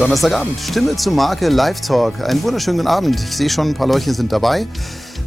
Donnerstagabend, Stimme zu Marke, Live Talk. Einen wunderschönen guten Abend. Ich sehe schon, ein paar Leute sind dabei.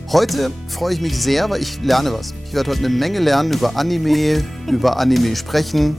Heute freue ich mich sehr, weil ich lerne was. Ich werde heute eine Menge lernen über Anime, über Anime sprechen,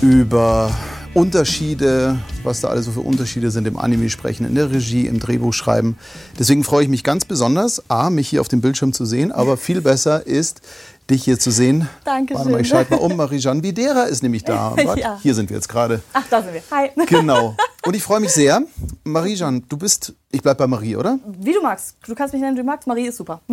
über Unterschiede, was da alles so für Unterschiede sind im Anime sprechen, in der Regie, im Drehbuch schreiben. Deswegen freue ich mich ganz besonders, A, mich hier auf dem Bildschirm zu sehen, aber viel besser ist, dich hier zu sehen. Danke Warte mal, ich schalte mal um. Marie-Jeanne Videra ist nämlich da. Ja. Hier sind wir jetzt gerade. Ach, da sind wir. Hi. Genau. Und ich freue mich sehr. Marie-Jeanne, du bist, ich bleib bei Marie, oder? Wie du magst. Du kannst mich nennen, wie du magst. Marie ist super.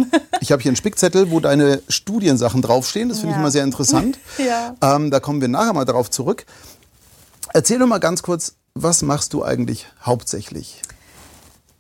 Ich habe hier einen Spickzettel, wo deine Studiensachen draufstehen. Das finde ich Ja. immer sehr interessant. Ja. Ähm, da kommen wir nachher mal darauf zurück. Erzähl doch mal ganz kurz, was machst du eigentlich hauptsächlich?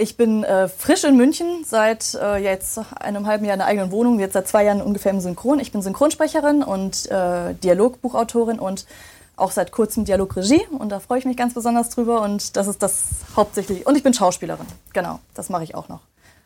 Ich bin äh, frisch in München, seit äh, jetzt einem halben Jahr in der eigenen Wohnung, jetzt seit zwei Jahren ungefähr im Synchron. Ich bin Synchronsprecherin und äh, Dialogbuchautorin und auch seit kurzem Dialogregie. Und da freue ich mich ganz besonders drüber. Und das ist das hauptsächlich. Und ich bin Schauspielerin. Genau, das mache ich auch noch.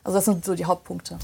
Also das sind so die Hauptpunkte.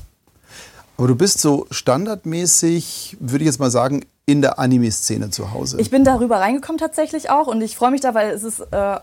Aber du bist so standardmäßig, würde ich jetzt mal sagen, in der Anime-Szene zu Hause. Ich bin darüber reingekommen tatsächlich auch und ich freue mich da, weil es ist äh,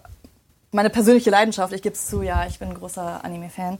meine persönliche Leidenschaft. Ich gebe es zu, ja, ich bin ein großer Anime-Fan.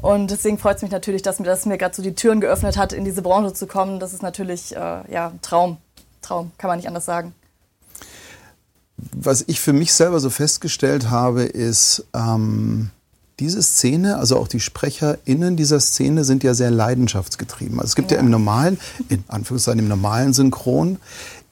Und deswegen freut es mich natürlich, dass mir das mir gerade so die Türen geöffnet hat, in diese Branche zu kommen. Das ist natürlich äh, ja, ein Traum. Traum, kann man nicht anders sagen. was ich für mich selber so festgestellt habe, ist, ähm, diese Szene, also auch die SprecherInnen dieser Szene sind ja sehr leidenschaftsgetrieben. Also es gibt ja, Ja. im normalen, in Anführungszeichen im normalen Synchron,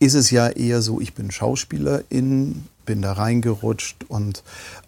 ist es ja eher so, ich bin Schauspielerin, bin da reingerutscht und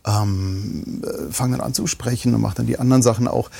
ähm, äh, fange dann an zu sprechen und mache dann die anderen Sachen auch.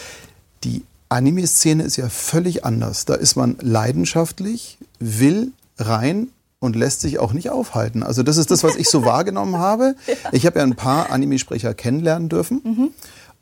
Die Anime-Szene ist ja völlig anders. Da ist man leidenschaftlich, will rein und lässt sich auch nicht aufhalten. Also das ist das, was ich so wahrgenommen habe. Ich habe ja ein paar Anime-Sprecher kennenlernen dürfen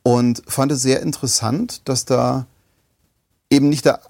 und fand es sehr interessant, dass da eben nicht der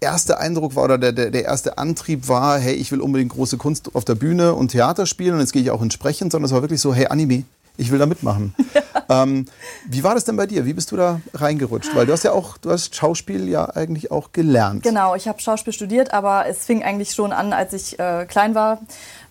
erste Eindruck war oder der, der, erste Antrieb war, hey, ich will unbedingt große Kunst auf der Bühne und Theater spielen und jetzt gehe ich auch ins Sprechen, sondern es war wirklich so, hey, Anime, ich will da mitmachen. Ähm, wie war das denn bei dir? Wie bist du da reingerutscht? Weil du hast ja auch, du hast Schauspiel ja eigentlich auch gelernt. Genau, ich habe Schauspiel studiert, aber es fing eigentlich schon an, als ich äh, klein war.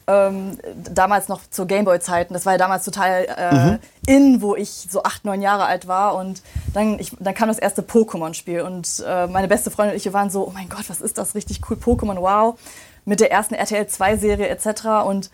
Ähm, damals noch zu Gameboy-Zeiten. Das war ja damals total äh, in, wo ich so acht, neun Jahre alt war. Und dann, ich, dann kam das erste Pokémon-Spiel. Und äh, meine beste Freundin und ich waren so, oh mein Gott, was ist das? Richtig cool, Pokémon, wow. Mit der ersten RTL 2-Serie etc. Und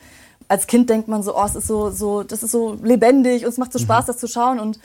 als Kind denkt man so, oh, es ist so, so, das ist so lebendig und es macht so Spaß, das zu schauen. Und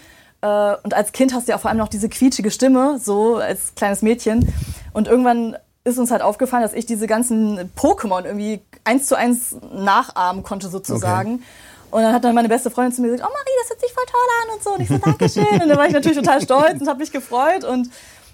äh, und als Kind hast du ja vor allem noch diese quietschige Stimme, so als kleines Mädchen. Und irgendwann ist uns halt aufgefallen, dass ich diese ganzen Pokémon irgendwie eins zu eins nachahmen konnte, sozusagen. Und dann hat dann meine beste Freundin zu mir gesagt, oh Marie, das hört sich voll toll an und so. Und ich so, Dankeschön. Und dann war ich natürlich total stolz und habe mich gefreut und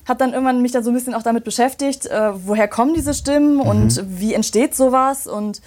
habe dann irgendwann mich dann so ein bisschen auch damit beschäftigt, äh, woher kommen diese Stimmen und wie entsteht sowas. Und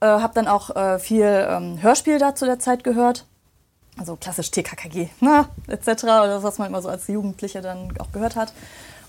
äh, habe dann auch äh, viel ähm, Hörspiel da zu der Zeit gehört also klassisch TKKG, na, etc. oder das, was man immer so als Jugendliche dann auch gehört hat.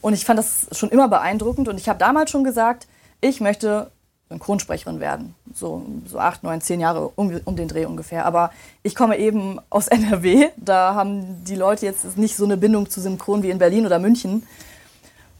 Und ich fand das schon immer beeindruckend und ich habe damals schon gesagt, ich möchte Synchronsprecherin werden. So, so acht, neun, zehn Jahre um, um den Dreh ungefähr. Aber ich komme eben aus NRW. Da haben die Leute jetzt nicht so eine Bindung zu Synchron wie in Berlin oder München.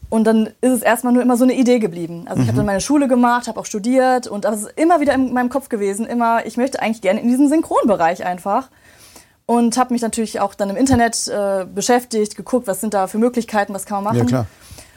Und dann ist es erstmal nur immer so eine Idee geblieben. Also ich habe dann meine Schule gemacht, habe auch studiert und das ist immer wieder in meinem Kopf gewesen, immer, ich möchte eigentlich gerne in diesen Synchronbereich einfach. Und habe mich natürlich auch dann im Internet äh, beschäftigt, geguckt, was sind da für Möglichkeiten, was kann man machen. Ja, klar.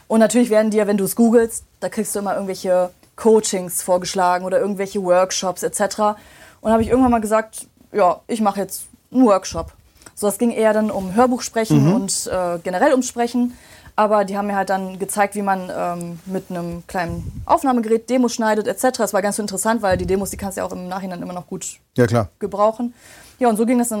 Und natürlich werden dir, wenn du es googelst, da kriegst du immer irgendwelche Coachings vorgeschlagen oder irgendwelche Workshops etc. Und habe ich irgendwann mal gesagt, ja, ich mache jetzt einen Workshop. So, es ging eher dann um Hörbuchsprechen und äh, generell ums Sprechen. Aber die haben mir halt dann gezeigt, wie man ähm, mit einem kleinen Aufnahmegerät Demos schneidet etc. Das war ganz so interessant, weil die Demos, die kannst du ja auch im Nachhinein immer noch gut Ja, klar. gebrauchen. Ja, und so ging das dann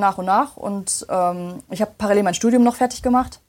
nach und nach. Und ähm, ich habe parallel mein Studium noch fertig gemacht.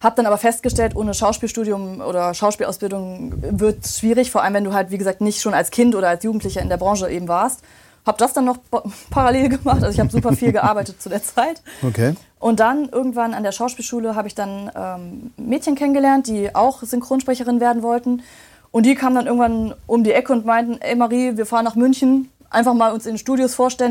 Habe dann aber festgestellt, ohne Schauspielstudium oder Schauspielausbildung wird es schwierig, vor allem wenn du halt, wie gesagt, nicht schon als Kind oder als Jugendlicher in der Branche eben warst. Habe das dann noch pa- parallel gemacht. Also ich habe super viel gearbeitet zu der Zeit. Okay. Und dann irgendwann an der Schauspielschule habe ich dann ähm, Mädchen kennengelernt, die auch Synchronsprecherin werden wollten. Und die kamen dann irgendwann um die Ecke und meinten, ey Marie, wir fahren nach München, einfach mal uns in den Studios vorstellen.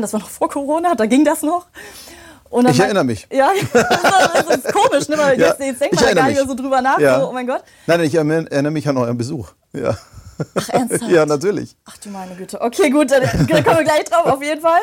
Das war noch vor Corona, da ging das noch. Ich erinnere mich. Ja, das ist komisch, ne? weil Ja, jetzt, jetzt denkt man da gar nicht mehr so drüber nach. Ja. So, oh mein Gott. Nein, nein, ich erinnere mich an euren Besuch. Ja. Ach, ernsthaft? ja, natürlich. Ach du meine Güte. Okay, gut, dann kommen wir gleich drauf, auf jeden Fall.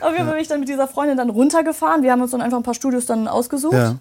Auf jeden Fall bin ich dann mit dieser Freundin dann runtergefahren. Wir haben uns dann einfach ein paar Studios dann ausgesucht. Ja.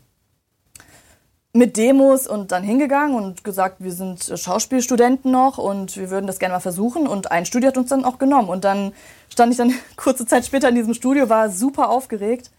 Mit Demos und dann hingegangen und gesagt, wir sind Schauspielstudenten noch und wir würden das gerne mal versuchen. Und ein Studio hat uns dann auch genommen. Und dann stand ich dann kurze Zeit später in diesem Studio, war super aufgeregt.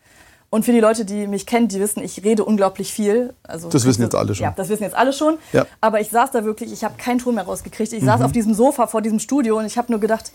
Und für die Leute, die mich kennen, die wissen, ich rede unglaublich viel. Also Das wissen jetzt alle schon. Ja, das wissen jetzt alle schon. Ja. Aber ich saß da wirklich, ich habe keinen Ton mehr rausgekriegt. Ich saß auf diesem Sofa vor diesem Studio und ich habe nur gedacht,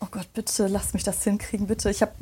oh Gott, bitte lass mich das hinkriegen, bitte. Ich habe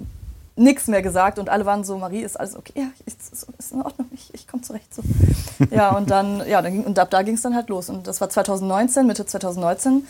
nichts mehr gesagt und alle waren so, Marie, ist alles okay? Ja, ist, ist, ist in Ordnung, ich, ich komme zurecht. So. ja, und dann, ja, dann ging, und ab da ging es dann halt los. Und das war 2019, Mitte 2019.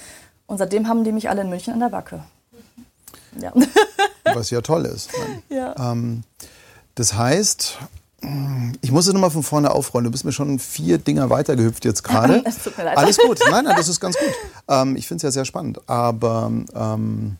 Und seitdem haben die mich alle in München an der Backe. Ja. Was ja toll ist. ja. Ähm, das heißt, ich muss es nochmal von vorne aufrollen. Du bist mir schon vier Dinger weitergehüpft jetzt gerade. Es tut mir leid. Alles gut. Nein, nein, das ist ganz gut. Ähm, ich finde es ja sehr spannend. Aber ähm,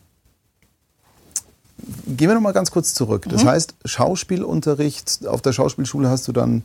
gehen wir nochmal ganz kurz zurück. Das Mhm. heißt, Schauspielunterricht, auf der Schauspielschule hast du dann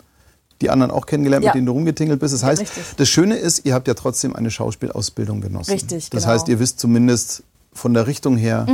die anderen auch kennengelernt, Ja. mit denen du rumgetingelt bist. Das heißt, Richtig. das Schöne ist, ihr habt ja trotzdem eine Schauspielausbildung genossen. Richtig, Das genau. heißt, ihr wisst zumindest von der Richtung her,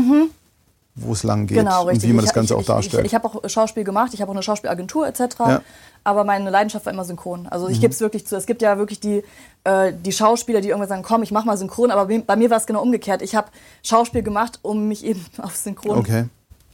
wo es lang geht Genau, und wie man das Ganze ich, auch darstellt. Ich, ich, habe auch Schauspiel gemacht, ich habe auch eine Schauspielagentur etc. Ja. Aber meine Leidenschaft war immer synchron. Also Mhm. ich gebe es wirklich zu. Es gibt ja wirklich die, äh, die Schauspieler, die irgendwann sagen, komm, ich mach mal synchron. Aber bei- mir war es genau umgekehrt. Ich habe Schauspiel gemacht, um mich eben auf synchron okay.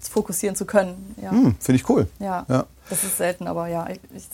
fokussieren zu können. Ja. Hm, Finde ich cool. ja. Ja. Das ist selten, aber ja.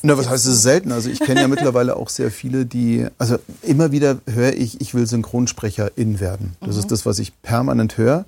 Na, was heißt es ist selten? Also ich kenne ja mittlerweile auch sehr viele, die, also immer wieder höre ich, ich will Synchronsprecherin werden. Das Mhm. ist das, was ich permanent höre.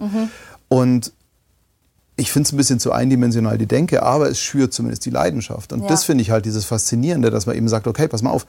Und ich finde es ein bisschen zu eindimensional, die Denke, aber es schürt zumindest die Leidenschaft. Und Ja. das finde ich halt dieses Faszinierende, dass man eben sagt, okay, pass mal auf,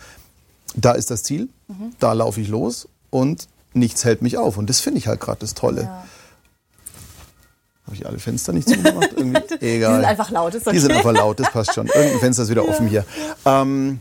da ist das Ziel, Mhm. da laufe ich los und nichts hält mich auf. Und das finde ich halt gerade das Tolle. Ja. Habe ich alle Fenster nicht zugemacht? Irgendwie? Die Egal. sind einfach laut, ist okay. Die sind einfach laut, das passt schon. Irgendein Fenster ist wieder offen hier. Ähm,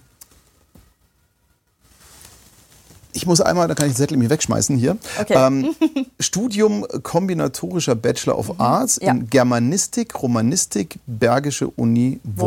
ich muss einmal, da kann ich den Zettel mir wegschmeißen hier. Okay. Ähm, Studium kombinatorischer Bachelor of Arts Mhm. Ja. in Germanistik, Romanistik, Bergische Uni Wuppertal.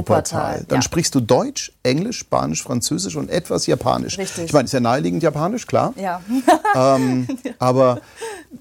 Wuppertal, Dann ja. sprichst du Deutsch, Englisch, Spanisch, Französisch und etwas Japanisch. Richtig. Ich meine, ist ja naheliegend Japanisch, klar. Ja. Ähm, aber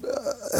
äh,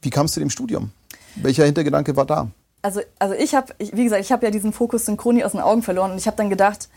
wie kamst du dem Studium? Welcher Hintergedanke war da? Also, also ich habe, wie gesagt, ich habe ja diesen Fokus Synchronie aus den Augen verloren und ich habe dann gedacht,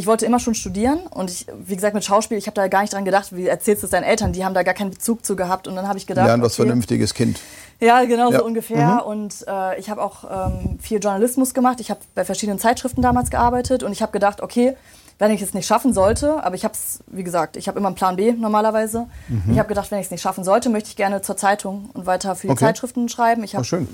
ich wollte immer schon studieren und ich, wie gesagt, mit Schauspiel, ich habe da gar nicht dran gedacht, wie erzählst du es deinen Eltern, die haben da gar keinen Bezug zu gehabt und dann habe ich gedacht, Lernen was okay, vernünftiges Kind. ja, genau Ja. so ungefähr. Und äh, ich habe auch ähm, viel Journalismus gemacht. Ich habe bei verschiedenen Zeitschriften damals gearbeitet und ich habe gedacht, okay, wenn ich es nicht schaffen sollte, aber ich habe es, wie gesagt, ich habe immer einen Plan B normalerweise. Mhm. Ich habe gedacht, wenn ich es nicht schaffen sollte, möchte ich gerne zur Zeitung und weiter für die Okay. Zeitschriften schreiben. Ich, hab, Oh, schön.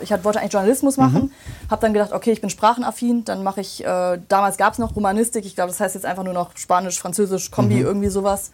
ich hab, wollte eigentlich Journalismus machen, habe dann gedacht, okay, ich bin sprachenaffin, dann mache ich, äh, damals gab es noch Romanistik, ich glaube, das heißt jetzt einfach nur noch Spanisch, Französisch, Kombi, irgendwie sowas.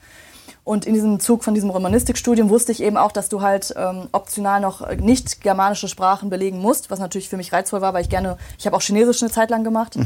Und in diesem Zug von diesem Romanistikstudium wusste ich eben auch, dass du halt ähm, optional noch äh, nicht germanische Sprachen belegen musst, was natürlich für mich reizvoll war, weil ich gerne, ich habe auch Chinesisch eine Zeit lang gemacht,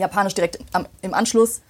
Japanisch direkt am, im Anschluss.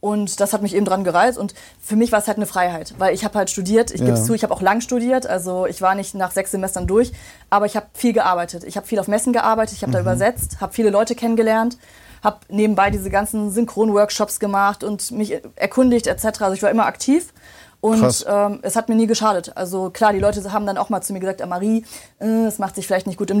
Und das hat mich eben dran gereizt. Und für mich war es halt eine Freiheit, weil ich habe halt studiert. Ich gebe es Ja. zu, ich habe auch lang studiert. Also ich war nicht nach sechs Semestern durch, aber ich habe viel gearbeitet. Ich habe viel auf Messen gearbeitet, ich habe da übersetzt, habe viele Leute kennengelernt, habe nebenbei diese ganzen Synchron-Workshops gemacht und mich erkundigt etc. Also ich war immer aktiv. Und ähm, es hat mir nie geschadet. Also klar, die Leute haben dann auch mal zu mir gesagt, ah, Marie, äh, es macht sich vielleicht nicht gut im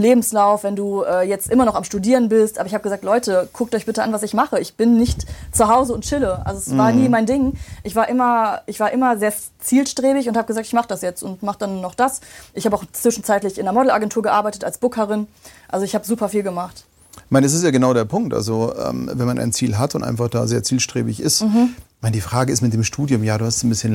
Lebenslauf, wenn du äh, jetzt immer noch am Studieren bist. Aber ich habe gesagt, Leute, guckt euch bitte an, was ich mache. Ich bin nicht zu Hause und chille. Also es war nie mein Ding. Ich war immer, ich war immer sehr zielstrebig und habe gesagt, ich mache das jetzt und mache dann noch das. Ich habe auch zwischenzeitlich in einer Modelagentur gearbeitet als Bookerin. Also ich habe super viel gemacht. Ich meine, das ist ja genau der Punkt. Also, ähm, wenn man ein Ziel hat und einfach da sehr zielstrebig ist. Mhm. Ich meine, die Frage ist mit dem Studium, ja, du hast es ein bisschen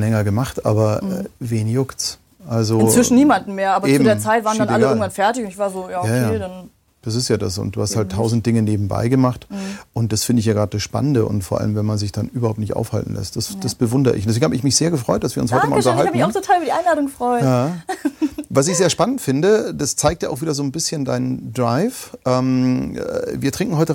länger gemacht, aber äh, wen juckt's? Also, Mhm. Inzwischen niemanden mehr, aber Eben, zu der Zeit waren dann alle egal. irgendwann fertig und ich war so, ja, okay, Ja, ja. dann Das ist ja das. Und du hast halt tausend Dinge nebenbei gemacht. Mhm. Und das finde ich ja gerade das Spannende. Und vor allem, wenn man sich dann überhaupt nicht aufhalten lässt. Das, das bewundere ich. Deswegen habe ich mich sehr gefreut, dass wir uns heute mal Dankeschön, ich habe unterhalten. mich auch total über die Einladung gefreut. Ja. Was ich sehr spannend finde, das zeigt ja auch wieder so ein bisschen deinen Drive. Ähm, äh, wir trinken heute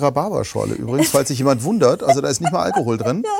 Rhabarberschorle übrigens, falls sich jemand wundert. Also da ist nicht mal Alkohol drin.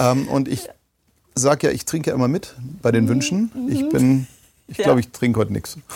Ähm, und ich sage ja, ich trinke ja immer mit bei den Wünschen. Ich bin, ich Ja. glaube, ich trinke heute nichts.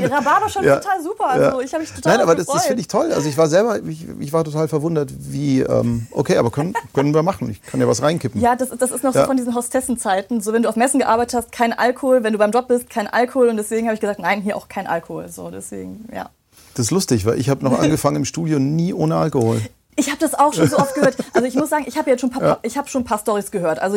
die. Rhabarber schon ja. total super. Also ich habe mich total Nein, aber das, das finde ich toll. Also ich war selber, ich, ich war total verwundert, wie, ähm, okay, aber können, können wir machen. Ich kann ja was reinkippen. Ja, das, das ist noch ja. so von diesen Hostessenzeiten. So, wenn du auf Messen gearbeitet hast, kein Alkohol. Wenn du beim Job bist, kein Alkohol. Und deswegen habe ich gesagt, nein, hier auch kein Alkohol. So, deswegen, ja. Das ist lustig, weil ich habe noch angefangen im Studio nie ohne Alkohol. Ich habe das auch schon so oft gehört. Also ich muss sagen, ich habe jetzt schon ein paar, ja. ich habe schon ein paar Stories gehört. Also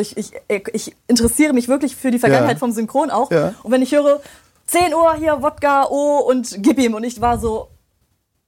ich, ich, ich interessiere mich wirklich für die Vergangenheit ja. vom Synchron auch. Ja. Und wenn ich höre 10 Uhr hier Wodka, oh und gib ihm und ich war so,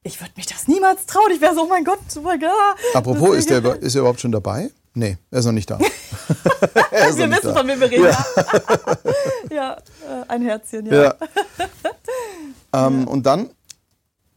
ich würde mich das niemals trauen. Ich wäre so, oh mein Gott, oh mein Gott. Apropos, ist, der, ist er überhaupt schon dabei? Nee, er ist noch nicht da. wir wissen, da. von wem wir reden. Ja, ja äh, ein Herzchen, ja. ja. Ähm, und dann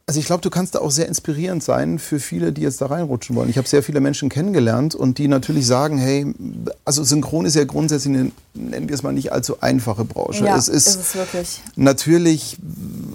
also ich glaube, du kannst da auch sehr inspirierend sein für viele, die jetzt da reinrutschen wollen. Ich habe sehr viele Menschen kennengelernt und die natürlich sagen, hey, also Synchron ist ja grundsätzlich eine, nennen wir es mal nicht allzu einfache Branche. Ja, es ist, ist es wirklich. natürlich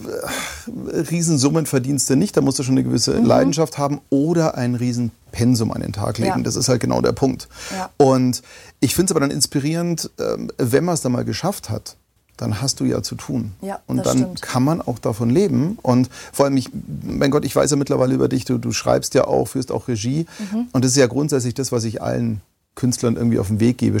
äh, Riesensummenverdienste nicht, da musst du schon eine gewisse mhm. Leidenschaft haben oder ein Riesenpensum an den Tag legen. Ja. Das ist halt genau der Punkt. Ja. Und ich finde es aber dann inspirierend, ähm, wenn man es dann mal geschafft hat dann hast du ja zu tun. Ja, und dann stimmt. kann man auch davon leben. Und vor allem, ich, mein Gott, ich weiß ja mittlerweile über dich, du, du schreibst ja auch, führst auch Regie. Mhm. Und das ist ja grundsätzlich das, was ich allen Künstlern irgendwie auf den Weg gebe.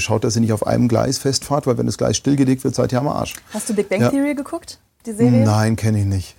Schaut, dass ihr nicht auf einem Gleis festfahrt, weil wenn das Gleis stillgelegt wird, seid ihr am Arsch. Hast du Big Bang ja. Theory geguckt, die Serie? Nein, kenne ich nicht.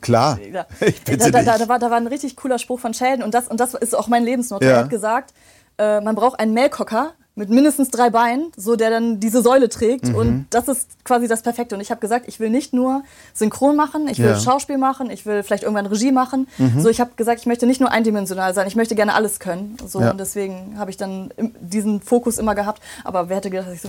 Klar. Ich bitte da, da, da, war, da war ein richtig cooler Spruch von Sheldon und das, und das ist auch mein Lebensmotto. Ja. Er hat gesagt, äh, man braucht einen Melkhocker, mit mindestens drei Beinen, so der dann diese Säule trägt. Mhm. Und das ist quasi das Perfekte. Und ich habe gesagt, ich will nicht nur Synchron machen, ich will ja. Schauspiel machen, ich will vielleicht irgendwann Regie machen. Mhm. So, ich habe gesagt, ich möchte nicht nur eindimensional sein, ich möchte gerne alles können. So, ja. und deswegen habe ich dann diesen Fokus immer gehabt. Aber wer hätte gedacht, dass ich so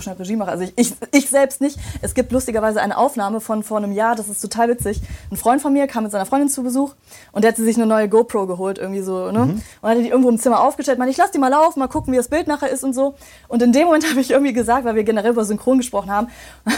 schnell Regie mache? Also ich, ich, ich selbst nicht. Es gibt lustigerweise eine Aufnahme von vor einem Jahr, das ist total witzig. Ein Freund von mir kam mit seiner Freundin zu Besuch und der hat sich eine neue GoPro geholt, irgendwie so, ne? Mhm. Und hat die irgendwo im Zimmer aufgestellt. Man, ich lass die mal laufen, mal gucken, wie das Bild nachher ist und so. Und in dem Moment habe ich irgendwie gesagt, weil wir generell über Synchron gesprochen haben,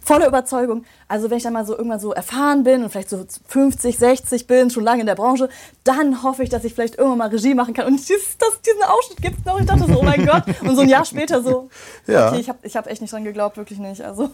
voller Überzeugung. Also wenn ich dann mal so irgendwann so erfahren bin und vielleicht so 50, 60 bin, schon lange in der Branche, dann hoffe ich, dass ich vielleicht irgendwann mal Regie machen kann. Und dieses, das, diesen Ausschnitt gibt es noch. Ich dachte so, oh mein Gott. Und so ein Jahr später so, ja. okay, ich habe ich hab echt nicht dran geglaubt, wirklich nicht. Also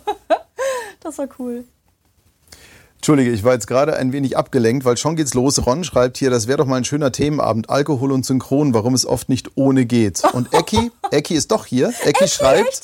das war cool. Entschuldige, ich war jetzt gerade ein wenig abgelenkt, weil schon geht's los. Ron schreibt hier, das wäre doch mal ein schöner Themenabend. Alkohol und Synchron, warum es oft nicht ohne geht. Und Ecki, Ecki ist doch hier. Ecki schreibt,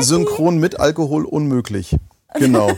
Synchron mit Alkohol unmöglich. Genau.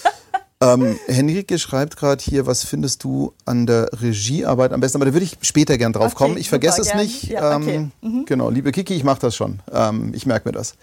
ähm, Henrike schreibt gerade hier, was findest du an der Regiearbeit am besten? Aber da würde ich später gern drauf okay, kommen. Ich vergesse es gern. nicht. Ja, okay. ähm, mhm. Genau, liebe Kiki, ich mache das schon. Ähm, ich merke mir das.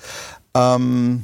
Ähm,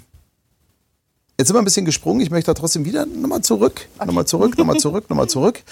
Jetzt sind wir ein bisschen gesprungen. Ich möchte da trotzdem wieder nochmal zurück, okay. nochmal zurück, nochmal zurück, nochmal zurück.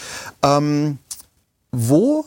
Ähm, wo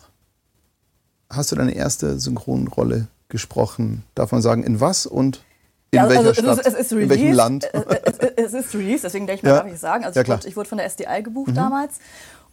hast du deine erste Synchronrolle gesprochen? Darf man sagen, in was und in ja, welcher also, Stadt? Es ist released, in welchem Land? Es, es, ist released, deswegen denke ich mal, ja. darf ich sagen. Also ja, ich, wurde, ich, wurde, von der SDI gebucht mhm. damals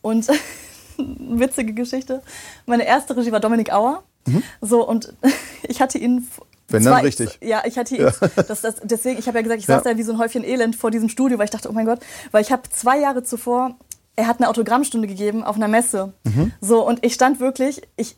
und witzige Geschichte. Meine erste Regie war Dominik Auer. Mhm. So, und ich hatte ihn wenn dann richtig. Ja, ich hatte ja. das, das, deswegen, ich habe ja gesagt, ich saß ja. da wie so ein Häufchen Elend vor diesem Studio, weil ich dachte, oh mein Gott, weil ich habe zwei Jahre zuvor, er hat eine Autogrammstunde gegeben auf einer Messe. Mhm. So, und ich stand wirklich, ich,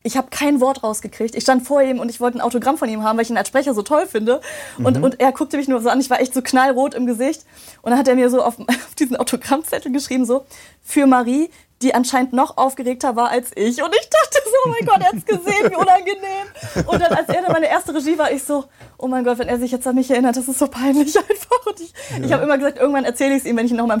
ich habe kein Wort rausgekriegt. Ich stand vor ihm und ich wollte ein Autogramm von ihm haben, weil ich ihn als Sprecher so toll finde. Und, mhm. und er guckte mich nur so an. Ich war echt so knallrot im Gesicht. Und dann hat er mir so auf, auf diesen Autogrammzettel geschrieben, so, für Marie, die anscheinend noch aufgeregter war als ich. Und ich dachte so, oh mein Gott, er hat's gesehen, wie unangenehm. Und dann, als er dann meine erste Regie war, ich so, oh mein Gott, wenn er sich jetzt an mich erinnert, das ist so peinlich einfach. Und ich, ja. ich habe immer gesagt, irgendwann erzähle ich es ihm, wenn ich ihn noch mal im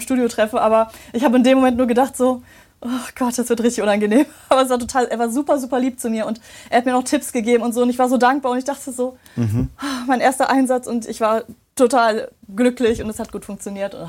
Studio treffe. Aber ich habe in dem Moment nur gedacht so, oh Gott, das wird richtig unangenehm. Aber es war total, er war super, super lieb zu mir und er hat mir noch Tipps gegeben und so. Und ich war so dankbar und ich dachte so, mhm. oh, mein erster Einsatz und ich war total glücklich und es hat gut funktioniert. Oh.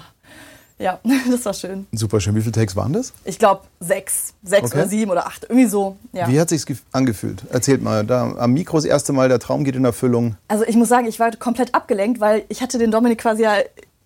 Ja, das war schön. Super schön. Wie viele Takes waren das? Ich glaube sechs. Sechs okay. oder sieben oder acht. Irgendwie so. Ja. Wie hat es sich angefühlt? Erzählt mal. Da am Mikro das erste Mal, der Traum geht in Erfüllung. Also ich muss sagen, ich war komplett abgelenkt, weil ich hatte den Dominik quasi ja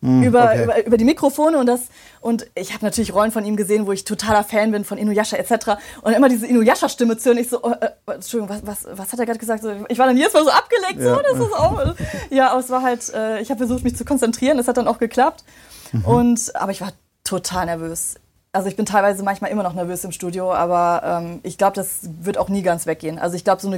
hm, über, okay. über, über, die Mikrofone und das und ich habe natürlich Rollen von ihm gesehen, wo ich totaler Fan bin von Inuyasha etc. Und immer diese Inuyasha-Stimme zu hören, ich so, äh, äh, Entschuldigung, was, was, was hat er gerade gesagt? So, ich war dann jedes Mal so abgelenkt, ja. so, das ist auch, ja, aber es war halt, äh, ich habe versucht, mich zu konzentrieren, es hat dann auch geklappt. Mhm. Und, aber ich war total nervös. Also ich bin teilweise manchmal immer noch nervös im Studio, aber ähm, ich glaube, das wird auch nie ganz weggehen. Also ich glaube, so eine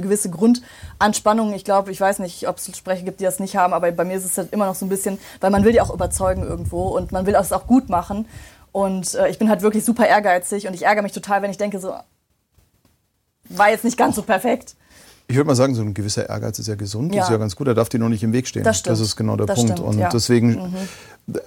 gewisse Grundanspannung, ich glaube, ich weiß nicht, ob es Sprecher gibt, die das nicht haben, aber bei mir ist es halt immer noch so ein bisschen, weil man will ja auch überzeugen irgendwo und man will das auch gut machen. Und äh, ich bin halt wirklich super ehrgeizig und ich ärgere mich total, wenn ich denke, so war jetzt nicht ganz so perfekt. Ich würde mal sagen, so ein gewisser Ehrgeiz ist ja gesund, Ja. das ist ja ganz gut, er darf dir noch nicht im Weg stehen. Das stimmt. ist genau der Das Punkt. stimmt, und ja. Mhm. deswegen,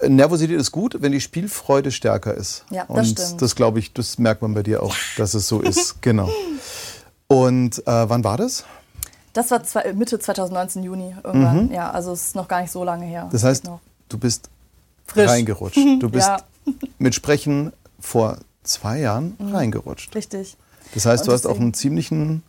Nervosität ist gut, wenn die Spielfreude stärker ist. Ja, das und stimmt. das glaube ich, das merkt man bei dir auch, dass es so ist. genau. Und äh, wann war das? Das war zwei, Mitte 2019, Juni irgendwann. Ja, also es ist noch gar nicht so lange her. Mhm. Das heißt, noch du bist frisch. reingerutscht. Du bist Ja. mit Sprechen vor zwei Jahren reingerutscht. Richtig. Das heißt, Und du hast auch deswegen- einen ziemlichen,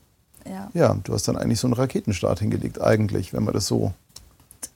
Ja. ja, du hast dann eigentlich so einen Raketenstart hingelegt, eigentlich, wenn man das so.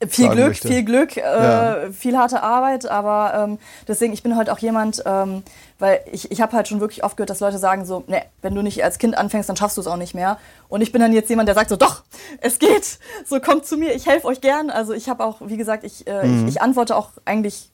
Viel Glück, möchte. viel Glück, äh, Ja. viel harte Arbeit, aber ähm, deswegen, ich bin halt auch jemand, ähm, weil ich, ich habe halt schon wirklich oft gehört, dass Leute sagen so, ne, wenn du nicht als Kind anfängst, dann schaffst du es auch nicht mehr. Und ich bin dann jetzt jemand, der sagt so, doch, es geht, so kommt zu mir, ich helfe euch gern. Also ich habe auch, wie gesagt, ich, äh, Mhm. ich, ich antworte auch eigentlich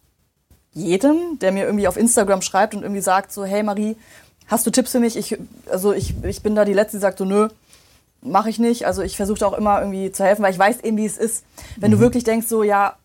jedem, der mir irgendwie auf Instagram schreibt und irgendwie sagt so, hey Marie, hast du Tipps für mich? Ich, also ich, ich bin da die Letzte, die sagt so, nö, mache ich nicht. Also ich versuche auch immer irgendwie zu helfen, weil ich weiß eben, wie es ist. Wenn du wirklich denkst, so, ja,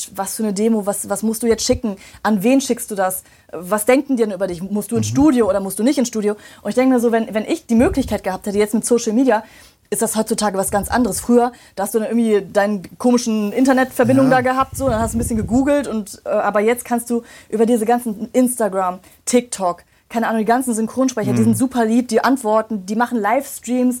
was für eine Demo, was, was musst du jetzt schicken? An wen schickst du das? Was denken die denn über dich? Musst du ins Studio oder musst du nicht ins Studio? Und ich denke mir so, wenn, wenn ich die Möglichkeit gehabt hätte, jetzt mit Social Media, ist das heutzutage was ganz anderes. Früher, da hast du dann irgendwie deine komischen Internetverbindungen Ja. da gehabt, so, dann hast du ein bisschen gegoogelt und äh, aber jetzt kannst du über diese ganzen Instagram, TikTok, keine Ahnung, die ganzen Synchronsprecher, die sind super lieb, die antworten, die machen Livestreams,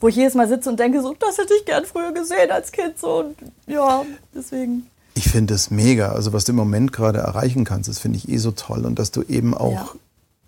wo ich jedes Mal sitze und denke so, das hätte ich gern früher gesehen als Kind so und ja, deswegen. Ich finde es mega. Also was du im Moment gerade erreichen kannst, das finde ich eh so toll. Und dass du eben auch Ja.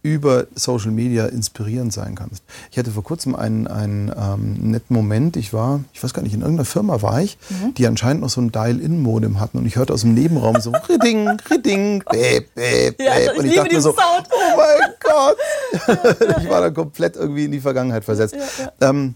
Über Social Media inspirierend sein kannst. Ich hatte vor kurzem einen, einen ähm, netten Moment. Ich war, ich weiß gar nicht, in irgendeiner Firma war ich, Mhm. die anscheinend noch so ein Dial-In-Modem hatten. Und ich hörte aus dem Nebenraum so Ridding, Ridding, bäb, bäb, Ja, bäb. ich Und ich dachte mir so, Sound. oh mein Gott. ich war da komplett irgendwie in die Vergangenheit versetzt. Ja, Ähm,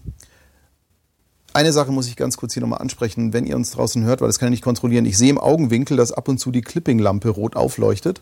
eine Sache muss ich ganz kurz hier nochmal ansprechen, wenn ihr uns draußen hört, weil das kann ich nicht kontrollieren. Ich sehe im Augenwinkel, dass ab und zu die Clipping-Lampe rot aufleuchtet.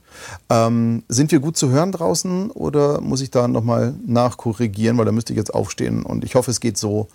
Ähm, sind wir gut zu hören draußen oder muss ich da nochmal nachkorrigieren, weil da müsste ich jetzt aufstehen und ich hoffe, es geht so.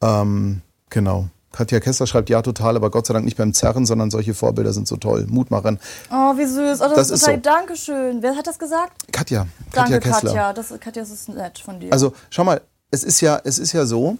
Ähm, genau. Katja Kessler schreibt ja total, aber Gott sei Dank nicht beim Zerren, sondern solche Vorbilder sind so toll. Mut machen. Oh, wie süß. Oh, das, Das ist ist total, so. Dankeschön. Wer hat das gesagt? Katja, Katja Danke, Kessler. Katja. Das, Katja, das ist nett von dir. Also schau mal, es ist ja, es ist ja so,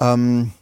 ähm,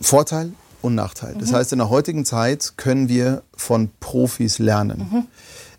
Vorteil und Nachteil. Das heißt, in der heutigen Zeit können wir von Profis lernen.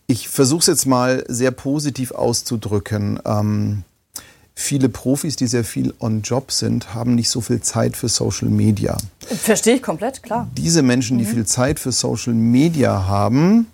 Ich versuche es jetzt mal sehr positiv auszudrücken. Ähm, viele Profis, die sehr viel on Job sind, haben nicht so viel Zeit für Social Media. Verstehe ich komplett, klar. Diese Menschen, die viel Zeit für Social Media haben,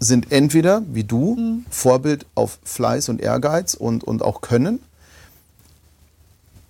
sind entweder, wie du, Vorbild auf Fleiß und Ehrgeiz und, und auch Können.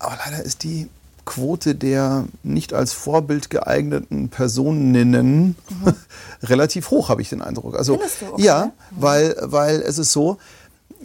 Aber leider ist die Quote der nicht als Vorbild geeigneten Personinnen relativ hoch, habe ich den Eindruck. Also? Okay. Ja, weil, weil es ist so,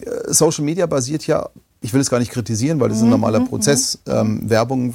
äh, Social Media basiert ja, ich will es gar nicht kritisieren, weil das ist Mhm, ein normaler Prozess. Ähm, Werbung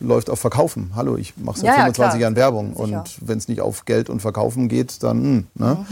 läuft auf Verkaufen. Hallo, ich mache seit Ja, ja, 25 klar. Jahren Werbung Sicher. und wenn es nicht auf Geld und Verkaufen geht, dann. hm, Mhm, Ne?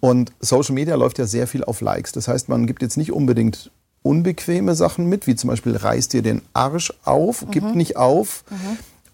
Und Social Media läuft ja sehr viel auf Likes. Das heißt, man gibt jetzt nicht unbedingt unbequeme Sachen mit, wie zum Beispiel reiß dir den Arsch auf, gib Mhm. nicht auf.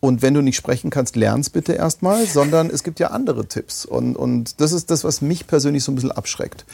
Und wenn du nicht sprechen kannst, lern's bitte erstmal, sondern es gibt ja andere Tipps. Und, und das ist das, was mich persönlich so ein bisschen abschreckt.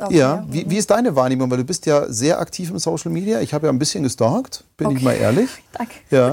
Auch, ja, ja. wie, wie ist deine Wahrnehmung? Weil du bist ja sehr aktiv im Social Media. Ich habe ja ein bisschen gestalkt, bin ich Okay. mal ehrlich. Danke. Ja.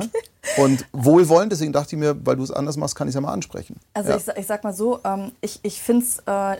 Und wohlwollend, deswegen dachte ich mir, weil du es anders machst, kann ich es ja mal ansprechen. Also ja. ich, ich sag mal so, ähm, ich, ich finde es äh,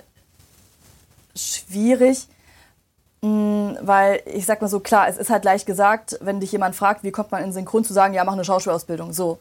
schwierig, weil ich sag mal so, klar, es ist halt leicht gesagt, wenn dich jemand fragt, wie kommt man in Synchron, zu sagen, ja, mach eine Schauspielausbildung, so.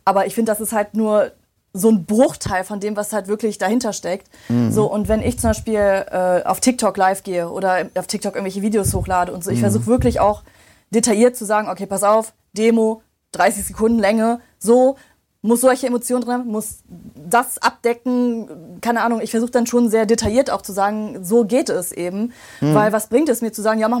Aber ich finde, das ist halt nur so ein Bruchteil von dem, was halt wirklich dahinter steckt. So, und wenn ich zum Beispiel äh, auf TikTok live gehe oder auf TikTok irgendwelche Videos hochlade und so, ich versuche wirklich auch detailliert zu sagen, okay, pass auf, Demo, 30 Sekunden Länge, so, muss solche Emotionen drin haben, muss das abdecken, keine Ahnung, ich versuche dann schon sehr detailliert auch zu sagen, so geht es eben, weil was bringt es mir zu sagen, ja, mach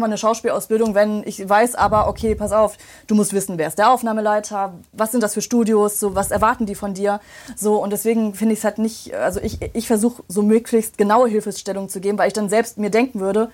mal eine Schauspielausbildung, wenn ich weiß aber, okay, pass auf, du musst wissen, wer ist der Aufnahmeleiter, was sind das für Studios, so, was erwarten die von dir, so, und deswegen finde ich es halt nicht, also ich, ich versuche so möglichst genaue Hilfestellung zu geben, weil ich dann selbst mir denken würde,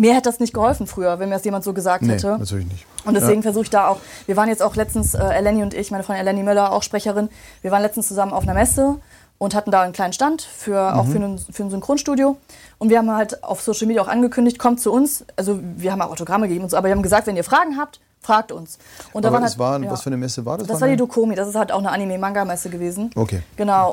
mir hätte das nicht geholfen früher, wenn mir das jemand so gesagt nee, hätte. natürlich nicht. Und deswegen versuche ich da auch, wir waren jetzt auch letztens, äh, Eleni und ich, meine Freundin Eleni Müller, auch Sprecherin, wir waren letztens zusammen auf einer Messe und hatten da einen kleinen Stand für auch für ein, für ein Synchronstudio. Und wir haben halt auf Social Media auch angekündigt, kommt zu uns. Also wir haben auch Autogramme gegeben und so, aber wir haben gesagt, wenn ihr Fragen habt, fragt uns. Und Aber waren das halt- war, ja. was für eine Messe war das? Das war die Dokomi, das ist halt auch eine Anime-Manga-Messe gewesen. Okay. Genau.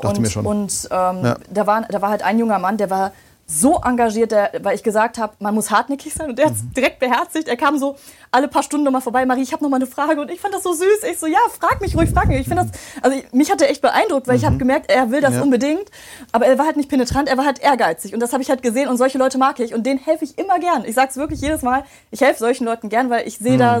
Dachte und mir schon. und ähm, Ja. da, war, da war halt ein junger Mann, der war so engagiert, der, weil ich gesagt habe, man muss hartnäckig sein. Und der hat Mhm. es direkt beherzigt. Er kam so alle paar Stunden nochmal vorbei. Marie, ich habe noch mal eine Frage. Und ich fand das so süß. Ich so, ja, frag mich ruhig, frag mich. Ich finde das, also ich, mich hat er echt beeindruckt, weil ich habe gemerkt, er will das Mhm. Ja. unbedingt. Aber er war halt nicht penetrant, er war halt ehrgeizig. Und das habe ich halt gesehen. Und solche Leute mag ich. Und denen helfe ich immer gern. Ich sage es wirklich jedes Mal. Ich helfe solchen Leuten gern, weil ich sehe da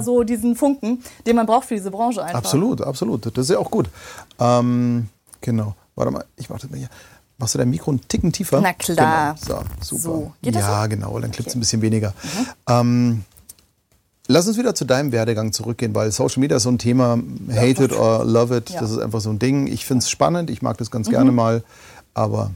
so diesen Funken, den man braucht für diese Branche einfach. Mhm. Absolut, absolut. Das ist ja auch gut. Ähm, genau. Warte mal, ich warte mal hier. Machst du dein Mikro einen Ticken tiefer? Na klar. Genau. So, super. So. Geht das ja, so? genau, dann klippt es Okay. Mhm. ein bisschen weniger. Ähm, lass uns wieder zu deinem Werdegang zurückgehen, weil Social Media ist so ein Thema, hate it or love it, Ja. Mhm. das ist einfach so ein Ding. Ich finde es spannend, ich mag das ganz gerne mal, aber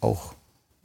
auch,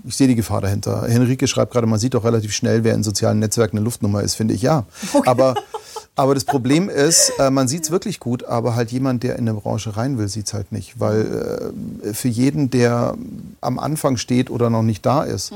ich sehe die Gefahr dahinter. Henrike schreibt gerade, man sieht doch relativ schnell, wer in sozialen Netzwerken eine Luftnummer ist, finde ich, ja. Aber, aber das Problem ist, äh, man sieht es wirklich gut, aber halt jemand, der in eine Branche rein will, sieht es halt nicht. Weil äh, für jeden, der am Anfang steht oder noch nicht da ist,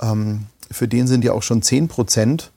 ähm, für den sind ja auch schon 10 Prozent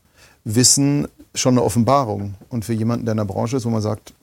Wissen schon eine Offenbarung. Und für jemanden, der in der Branche ist, wo man sagt,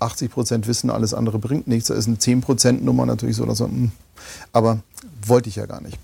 80 Prozent Wissen, alles andere bringt nichts, da ist eine 10 Prozent Nummer natürlich so oder so. hm. Aber wollte ich ja gar nicht.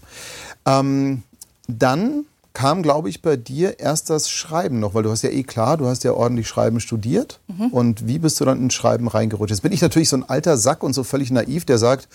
Ähm, dann kam, glaube ich, bei dir erst das Schreiben noch, weil du hast ja eh klar, du hast ja ordentlich Schreiben studiert. Und wie bist du dann ins Schreiben reingerutscht? Jetzt bin ich natürlich so ein alter Sack und so völlig naiv, der sagt,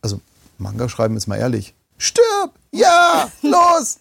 also Manga schreiben ist mal ehrlich. Stirb! Ja! Los!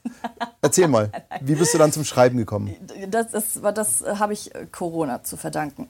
Erzähl mal, wie bist du dann zum Schreiben gekommen? Das, war- das äh, habe ich äh, Corona zu verdanken.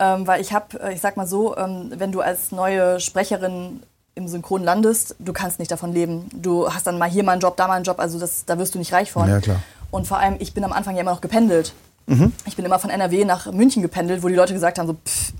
Ähm, weil ich habe, äh, ich sag mal so, ähm, wenn du als neue Sprecherin im Synchron landest, du kannst nicht davon leben. Du hast dann mal hier mal einen Job, da mal einen Job, also das, da wirst du nicht reich von. Ja, klar. Und vor allem, ich bin am Anfang ja immer noch gependelt. Mhm. Ich bin immer von NRW nach München gependelt, wo die Leute gesagt haben, so, pff,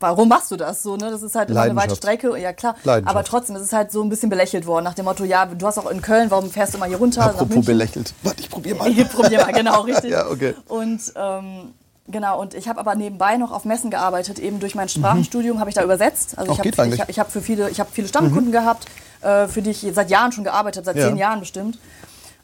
warum machst du das so? Ne? Das ist halt eine weite. Strecke, ja klar. Aber trotzdem, es ist halt so ein bisschen belächelt worden, nach dem Motto, ja, du hast auch in Köln, warum fährst du immer hier runter? Apropos belächelt. Warte, ich probiere mal. Ich probier mal, genau, richtig. Ja, okay. Und ähm, genau, und ich habe aber nebenbei noch auf Messen gearbeitet, eben durch mein Sprachenstudium habe ich da übersetzt. Also Auch ich habe ich ich hab für viele, ich habe viele Stammkunden gehabt, äh, für die ich seit Jahren schon gearbeitet habe, seit Ja. zehn Jahren bestimmt.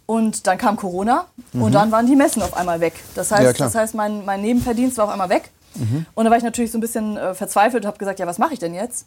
Und dann kam Corona und dann waren die Messen auf einmal weg. Das heißt, Ja, das heißt mein, mein Nebenverdienst war auf einmal weg. Und da war ich natürlich so ein bisschen äh, verzweifelt und habe gesagt, ja, was mache ich denn jetzt?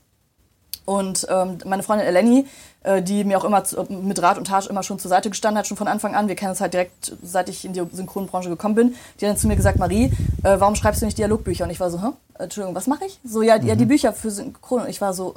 Und ähm, meine Freundin Eleni, äh, die mir auch immer zu, mit Rat und Tat immer schon zur Seite gestanden hat, schon von Anfang an, wir kennen uns halt direkt, seit ich in die Synchronbranche gekommen bin, die hat dann zu mir gesagt, Marie, äh, warum schreibst du nicht Dialogbücher? Und ich war so, Hä? Entschuldigung, was mache ich? So, ja, ja, die Bücher für Synchron. Und ich war so,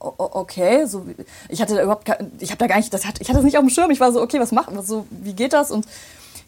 o- o- okay, so, ich hatte da überhaupt, ich habe da gar nicht, das hat, ich hatte das nicht auf dem Schirm. Ich war so, okay, was machen wir so, wie geht das? Und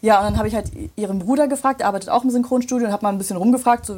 ja, und dann habe ich halt ihren Bruder gefragt, der arbeitet auch im Synchronstudio und habe mal ein bisschen rumgefragt, so,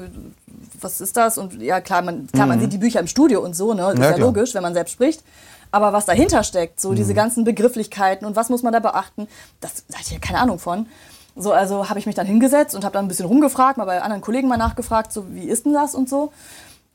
was ist das? Und ja, klar, man, klar, man sieht die Bücher im Studio und so, ne? Das ist Mhm. Ja, ja, klar. logisch, wenn man selbst spricht. Aber was dahinter steckt, so Mhm. diese ganzen Begrifflichkeiten und was muss man da beachten, das da hatte ich ja keine Ahnung von. So, also habe ich mich dann hingesetzt und habe dann ein bisschen rumgefragt, mal bei anderen Kollegen mal nachgefragt, so wie ist denn das und so.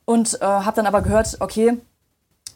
Und äh, habe dann aber gehört, okay,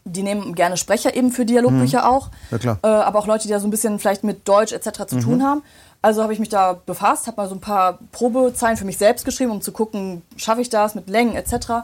die nehmen gerne Sprecher eben für Dialogbücher auch. Mhm. Ja, klar. Äh, aber auch Leute, die da so ein bisschen vielleicht mit Deutsch etc. zu tun haben. Also habe ich mich da befasst, habe mal so ein paar Probezeilen für mich selbst geschrieben, um zu gucken, schaffe ich das mit Längen etc.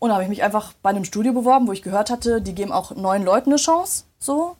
Und da habe ich mich einfach bei einem Studio beworben, wo ich gehört hatte, die geben auch neuen Leuten eine Chance. So.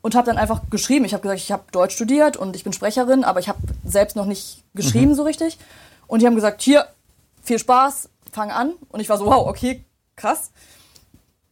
Und habe dann einfach geschrieben. Ich habe gesagt, ich habe Deutsch studiert und ich bin Sprecherin, aber ich habe selbst noch nicht geschrieben so richtig. Und die haben gesagt, hier, viel Spaß, fang an. Und ich war so, wow, okay, krass.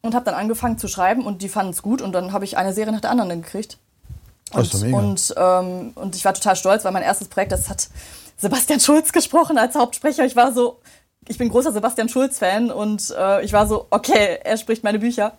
Und habe dann angefangen zu schreiben und die fanden es gut. Und dann habe ich eine Serie nach der anderen gekriegt. Mega. Und, ähm, und ich war total stolz, weil mein erstes Projekt, das hat Sebastian Schulz gesprochen als Hauptsprecher. Ich war so, ich bin großer Sebastian Schulz-Fan und äh, ich war so, okay, er spricht meine Bücher.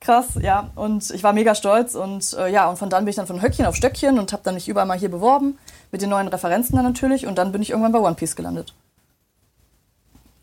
Krass, ja. Und ich war mega stolz und äh, ja, und von dann bin ich dann von Höckchen auf Stöckchen und habe dann mich überall mal hier beworben, mit den neuen Referenzen dann natürlich und dann bin ich irgendwann bei One Piece gelandet.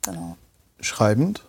Genau. Schreibend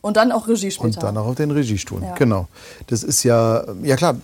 Und dann auch Regie später. und dann auch auf den Regiestuhl. Ja. Genau. Das ist ja, ja klar,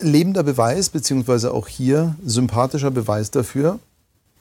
lebender Beweis, beziehungsweise auch hier sympathischer Beweis dafür,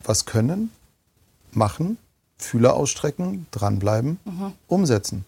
was können, machen, Fühler ausstrecken, dranbleiben, Mhm. umsetzen.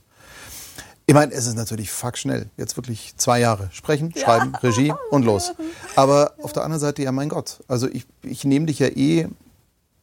Ich meine, es ist natürlich fuck schnell. Jetzt wirklich zwei Jahre. Sprechen, schreiben, Regie und los. Aber auf der anderen Seite, ja, mein Gott. Also ich, ich nehme dich ja eh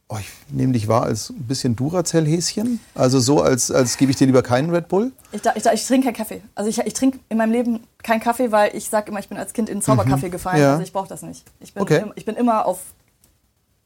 oh, ich nehme dich wahr als ein bisschen Duracell-Häschen. Also so, als, als gebe ich dir lieber keinen Red Bull. Ich, ich, ich trinke keinen Kaffee. Also ich, ich trinke in meinem Leben keinen Kaffee, weil ich sage immer, ich bin als Kind in Zauberkaffee mhm. gefallen. Ja. Also ich brauche das nicht. Ich bin, okay. ich bin immer auf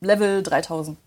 Level 3000.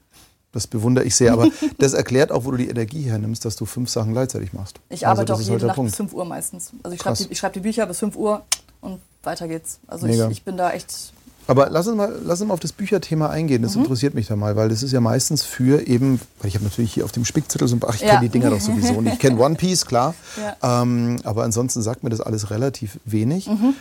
Das bewundere ich sehr, aber das erklärt auch, wo du die Energie hernimmst, dass du fünf Sachen gleichzeitig machst. Ich also arbeite auch jede halt Nacht Punkt. bis 5 Uhr meistens. Also ich schreibe die, schreib die, Bücher bis 5 Uhr und weiter geht's. Also ich, ich, bin da echt aber lass uns mal, lass uns mal auf das Bücherthema eingehen. Das mhm. interessiert mich da mal, weil das ist ja meistens für eben, weil ich habe natürlich hier auf dem Spickzettel so ein ach, ich ja. kenne die Dinger doch sowieso nicht. Ich kenne One Piece, klar. Ja. Ähm, aber ansonsten sagt mir das alles relativ wenig. Mhm.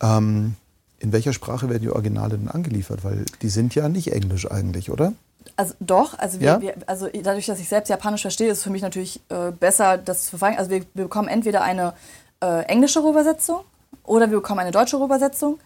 Ähm, in welcher Sprache werden die Originale denn angeliefert? Weil die sind ja nicht Englisch eigentlich, oder? Also doch, also, wir, ja? wir, also dadurch, dass ich selbst Japanisch verstehe, ist es für mich natürlich äh, besser, das zu verfolgen. Also wir, wir bekommen entweder eine äh, englische Übersetzung oder wir bekommen eine deutsche Übersetzung.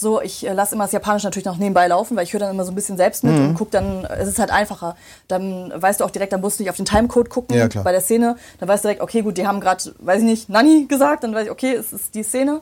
So, ich äh, lasse immer das Japanisch natürlich noch nebenbei laufen, weil ich höre dann immer so ein bisschen selbst mit mhm. und gucke dann, es ist halt einfacher. Dann weißt du auch direkt, dann musst du nicht auf den Timecode gucken ja, bei der Szene. Dann weißt du direkt, okay, gut, die haben gerade, weiß ich nicht, Nani gesagt, dann weiß ich, okay, es ist die Szene.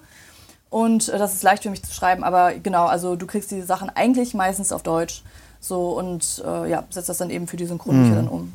Und äh, das ist leicht für mich zu schreiben. Aber genau, also du kriegst die Sachen eigentlich meistens auf Deutsch. So und äh, ja, setzt das dann eben für die Synchronbücher mhm. dann um.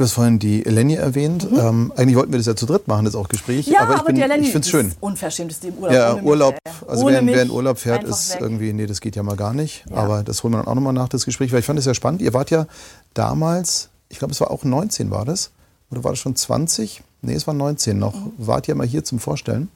Du hast vorhin die Eleni erwähnt. Mhm. Ähm, eigentlich wollten wir das ja zu dritt machen, das auch Gespräch. Ja, aber ich, aber ich finde es schön. Unverschämt ist die im Urlaub. Ja, Urlaub. Also wer, wer, in Urlaub fährt, ist weg. irgendwie, nee, das geht ja mal gar nicht. Ja. Aber das holen wir dann auch nochmal nach, das Gespräch, weil ich fand es ja spannend. Ihr wart ja damals, ich glaube, es war auch 19 war das. Oder war das schon 20? Nee, es war 19 noch. Mhm. Wart ja mal hier zum Vorstellen.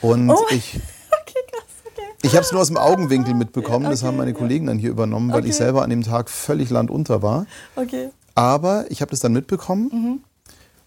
Und oh. ich. Ich habe es nur aus dem Augenwinkel mitbekommen. Okay, das haben meine Kollegen dann hier übernommen, weil okay. ich selber an dem Tag völlig landunter war. Okay. Aber ich habe das dann mitbekommen mhm.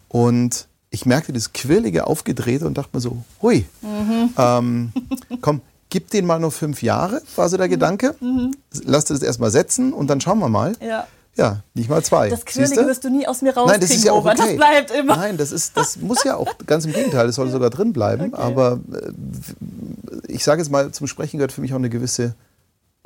und ich merkte das quirlige Aufgedrehte und dachte mir so, hui, mhm. ähm, komm, gib den mal nur fünf Jahre, war so der mhm. Gedanke. Mhm. Lass das erstmal setzen und dann schauen wir mal. Ja. Ja, nicht mal zwei. Das Quirlige wirst du nie aus mir rauskriegen, Nein, das ist ja auch okay. Das bleibt immer. Nein, das, ist, das muss ja auch, ganz im Gegenteil, das soll sogar drin bleiben. Okay. Aber äh, ich sage jetzt mal, zum Sprechen gehört für mich auch eine gewisse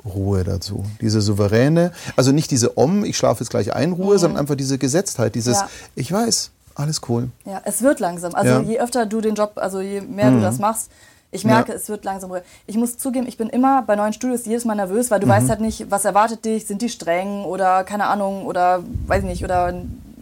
Ruhe dazu. Diese souveräne, also nicht diese Om, ich schlafe jetzt gleich ein, Ruhe, mhm. sondern einfach diese Gesetztheit, dieses, ja. ich weiß, alles cool. Ja, es wird langsam. Also ja. je öfter du den Job, also je mehr mhm. du das machst, ich merke, ja. es wird langsam ruhig. Ich muss zugeben, ich bin immer bei neuen Studios jedes Mal nervös, weil du mhm. weißt halt nicht, was erwartet dich, sind die streng oder keine Ahnung oder weiß nicht oder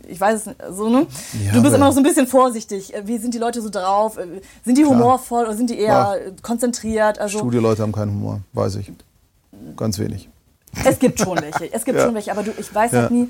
ich weiß es nicht, so, ne? Ja, du bist immer noch so ein bisschen vorsichtig. Wie sind die Leute so drauf? Sind die humorvoll oder sind die eher ja. konzentriert? Also, Studioleute haben keinen Humor, weiß ich. Ganz wenig. Es gibt schon welche. Es gibt ja. schon welche, aber du, ich weiß ja. halt nie.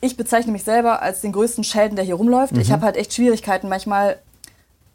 Ich bezeichne mich selber als den größten Schelden, der hier rumläuft. Mhm. Ich habe halt echt Schwierigkeiten, manchmal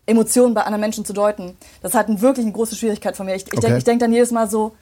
Emotionen bei anderen Menschen zu deuten. Das ist halt wirklich eine große Schwierigkeit von mir. Ich, ich okay. denke denk dann jedes Mal so,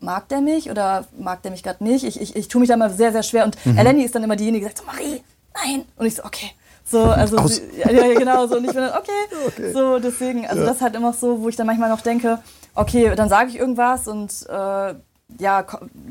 mag der mich oder mag der mich gerade nicht? Ich, ich, ich tue mich da mal sehr, sehr schwer. Und mhm. Eleni ist dann immer diejenige, die sagt so, Marie, nein. Und ich so, okay. So, also, sie, ja, genau, so. Und ich bin dann, okay. okay. So, deswegen, also ja. das ist halt immer so, wo ich dann manchmal noch denke, okay, dann sage ich irgendwas und äh, ja,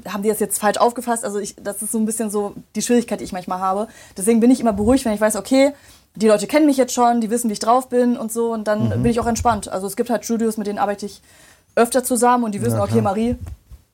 haben die das jetzt falsch aufgefasst? Also ich, das ist so ein bisschen so die Schwierigkeit, die ich manchmal habe. Deswegen bin ich immer beruhigt, wenn ich weiß, okay, die Leute kennen mich jetzt schon, die wissen, wie ich drauf bin und so und dann mhm. bin ich auch entspannt. Also es gibt halt Studios, mit denen arbeite ich öfter zusammen und die wissen, ja, okay, Marie,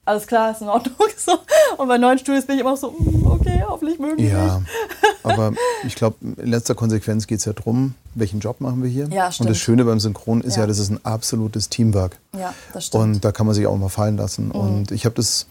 alles klar, ist in Ordnung. So. Und bei neuen Studios bin ich immer so, mm, okay, hoffentlich mögen die Ja, aber ich glaube, in letzter Konsequenz geht es ja darum, welchen Job machen wir hier. Ja, stimmt. Und das Schöne beim Synchron ist ja, ja das ist ein absolutes Teamwork. Ja, das stimmt. Und da kann man sich auch mal fallen lassen. Mhm. Und ich habe das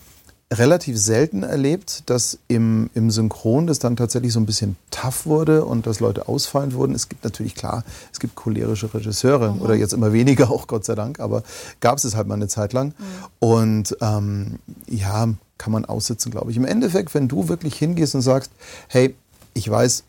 relativ selten erlebt, dass im, im Synchron das dann tatsächlich so ein bisschen tough wurde und dass Leute ausfallend wurden. Es gibt natürlich, klar, es gibt cholerische Regisseure mhm. oder jetzt immer weniger auch, Gott sei Dank, aber gab es es halt mal eine Zeit lang. Mhm. Und ähm, ja, kann man aussitzen, glaube ich. Im Endeffekt, wenn du wirklich hingehst und sagst, hey, ich weiß,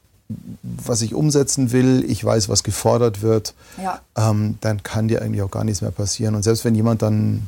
was ich umsetzen will, ich weiß, was gefordert wird, ja. ähm, dann kann dir eigentlich auch gar nichts mehr passieren. Und selbst wenn jemand dann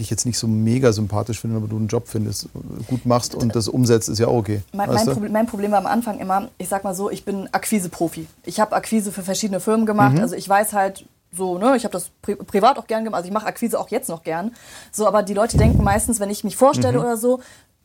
dich jetzt nicht so mega sympathisch finden, aber du einen Job findest, gut machst und das umsetzt, ist ja auch okay. Mein, mein, Problem, mein, Problem, war am Anfang immer, ich sag mal so, ich bin Akquise-Profi. Ich habe Akquise für verschiedene Firmen gemacht. Mhm. Also ich weiß halt, so, ne, ich habe das pri privat auch gern gemacht, also ich mache Akquise auch jetzt noch gern. So, aber die Leute denken meistens, wenn ich mich vorstelle mhm. oder so,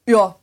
ja,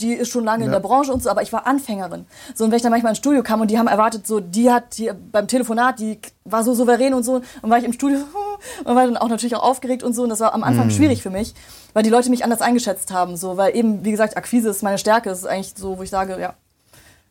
die ist schon lange ja. in der Branche und so, aber ich war Anfängerin. So, und wenn ich dann manchmal ins Studio kam und die haben erwartet, so, die hat die, beim Telefonat, die war so souverän und so, und war ich im Studio und war dann auch natürlich auch aufgeregt und so, und das war am Anfang mm. schwierig für mich, weil die Leute mich anders eingeschätzt haben, so, weil eben, wie gesagt, Akquise ist meine Stärke, das ist eigentlich so, wo ich sage, ja,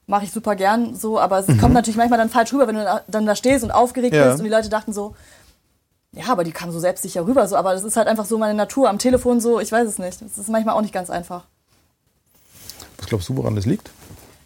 mache ich super gern, so, aber es mhm. kommt natürlich manchmal dann falsch rüber, wenn du dann da stehst und aufgeregt ja. bist und die Leute dachten so, ja, aber die kam so selbstsicher rüber, so, aber das ist halt einfach so meine Natur am Telefon so, ich weiß es nicht. Das ist manchmal auch nicht ganz einfach. Was glaubst du, woran das liegt?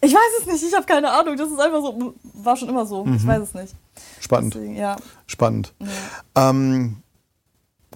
Ich weiß es nicht, ich habe keine Ahnung. Das ist einfach so, war schon immer so. Ich weiß es nicht. Spannend. Deswegen, ja. Spannend. Ähm,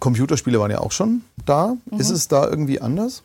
Computerspiele waren ja auch schon da. Ist es da irgendwie anders?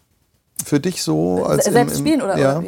Für dich so als im- Selbst im, spielen oder, ja. oder?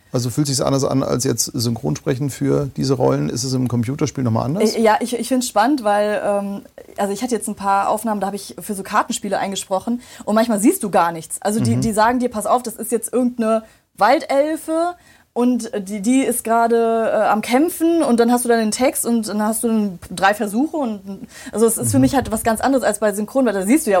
Also fühlt sich anders an als jetzt Synchronsprechen für diese Rollen? Ist es im Computerspiel nochmal anders? Äh, Ja, ich, ich finde es spannend, weil ähm, also ich hatte jetzt ein paar Aufnahmen, da habe ich für so Kartenspiele eingesprochen und manchmal siehst du gar nichts. Also die, die sagen dir, pass auf, das ist jetzt irgendeine Waldelfe und die, die ist gerade äh, am Kämpfen und dann hast du dann den Text und dann hast du dann drei Versuche und also es ist für mich halt was ganz anderes als bei Synchron, weil da siehst du ja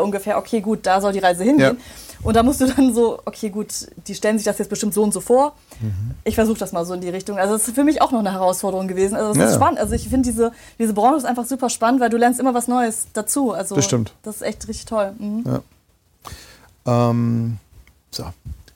ungefähr, okay, gut, da soll die Reise hingehen. Ja. Und da musst du dann so, okay, gut, die stellen sich das jetzt bestimmt so und so vor. Ich versuche das mal so in die Richtung. Also es ist für mich auch noch eine Herausforderung gewesen. Also es Ja. ist spannend. Also ich finde diese, diese Branche ist einfach super spannend, weil du lernst immer was Neues dazu. Also Das stimmt. Das ist echt richtig toll. Mhm. Ähm, so,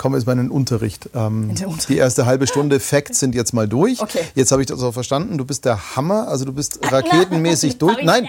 kommen wir jetzt mal in den Unterricht. Ähm, In den Unterricht. Die erste halbe Stunde Facts sind jetzt mal durch. Okay. Jetzt habe ich das auch verstanden. Du bist der Hammer, also du bist raketenmäßig durch. Nein,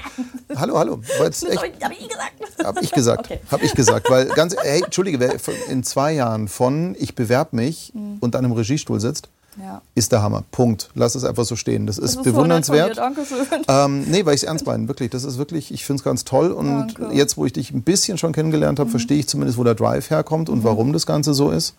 hallo, hallo. War jetzt echt, Hab ich, gesagt. Hab ich gesagt. Okay. Hab ich gesagt. Weil ganz, hey, Entschuldige, wer in zwei Jahren von ich bewerbe mich Mhm. und dann im Regiestuhl sitzt, Ja. ist der Hammer. Punkt. Lass es einfach so stehen. Das ist, Das ist so bewundernswert. Ähm, nee, weil ich es ernst meine, wirklich. Das ist wirklich, ich finde es ganz toll. Und Danke. jetzt, wo ich dich ein bisschen schon kennengelernt habe, verstehe ich zumindest, wo der Drive herkommt und warum das Ganze so ist.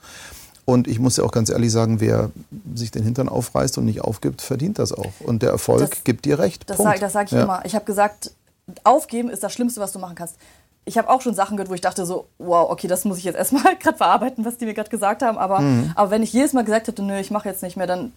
Und ich muss ja auch ganz ehrlich sagen, wer sich den Hintern aufreißt und nicht aufgibt, verdient das auch. Und der Erfolg Das- gibt dir recht. Das sage sag ich Ja. immer. Ich habe gesagt, aufgeben ist das Schlimmste, was du machen kannst. Ich habe auch schon Sachen gehört, wo ich dachte so, wow, okay, das muss ich jetzt erstmal gerade verarbeiten, was die mir gerade gesagt haben. Aber, Mhm. aber wenn ich jedes Mal gesagt hätte, nö, ich mache jetzt nicht mehr, dann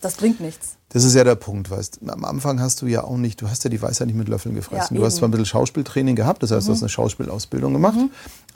das bringt nichts. Das ist ja der Punkt, weißt Am Anfang hast du ja auch nicht, du hast ja die Weisheit nicht mit Löffeln gefressen. Ja, du hast. Mhm. zwar ein bisschen Schauspieltraining gehabt, das heißt, du hast eine Schauspielausbildung gemacht,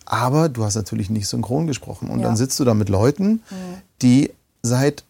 aber du hast natürlich nicht synchron gesprochen. Und Ja. Mhm. dann sitzt du da mit Leuten, die seit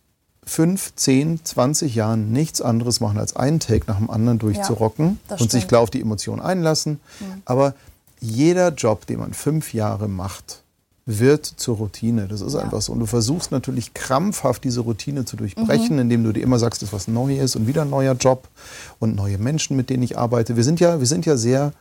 fünf, zehn, 20 Jahren nichts anderes machen, als einen Take nach dem anderen durchzurocken das und sich stimmt. klar auf die Emotionen einlassen. Aber jeder Job, den man fünf Jahre macht, wird zur Routine. Das ist Ja. einfach so. Und du versuchst natürlich krampfhaft diese Routine zu Mhm. durchbrechen, indem du dir immer sagst, dass was neu ist und wieder ein neuer Job und neue Menschen, mit denen ich arbeite. Wir sind ja, wir sind ja sehr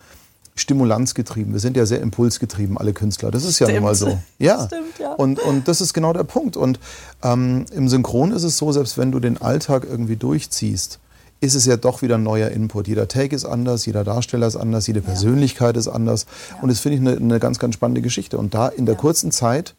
stimulanzgetrieben, wir sind ja sehr impulsgetrieben, alle Künstler. Das ist ja nun mal so. Stimmt. Ja. Stimmt, ja. Und, und das ist genau der Punkt. Und ähm, im Synchron ist es so, selbst wenn du den Alltag irgendwie durchziehst, ist es ja doch wieder ein neuer Input. Jeder Take ist anders, jeder Darsteller ist anders, jede Persönlichkeit ist anders. Und das finde ich eine, eine ganz, ganz spannende Geschichte. Und da in der Ja. kurzen Zeit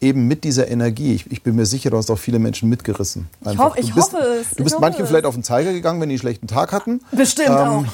eben mit dieser Energie, ich, ich bin mir sicher, du hast auch viele Menschen mitgerissen. Einfach. ich du bist, hoffe es, Du ich bist manchen es. vielleicht auf den Zeiger gegangen, wenn die einen schlechten Tag hatten. Bestimmt Ähm, auch, ja,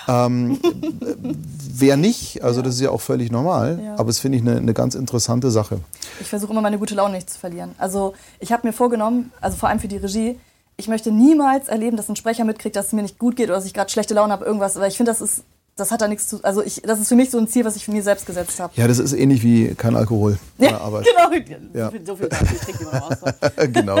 ja. Wer nicht, also das ist ja auch völlig normal. Ja. Aber das finde ich eine, eine ganz interessante Sache. Ich versuche immer meine gute Laune nicht zu verlieren. Also ich habe mir vorgenommen, also vor allem für die Regie, ich möchte niemals erleben, dass ein Sprecher mitkriegt, dass es mir nicht gut geht oder dass ich gerade schlechte Laune habe, irgendwas. Weil ich finde, das ist, das hat da nichts zu. Also ich, das ist für mich so ein Ziel, was ich für mir selbst gesetzt habe. Ja, das ist ähnlich wie kein Alkohol bei der Arbeit. genau. Ja. So viel, so viel ich trinke mal raus. genau.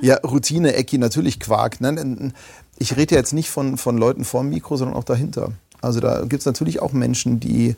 Ja, Routine, Ecki, natürlich Quark. Nein, ich rede ja jetzt nicht von, von Leuten vor dem Mikro, sondern auch dahinter. Also da gibt es natürlich auch Menschen, die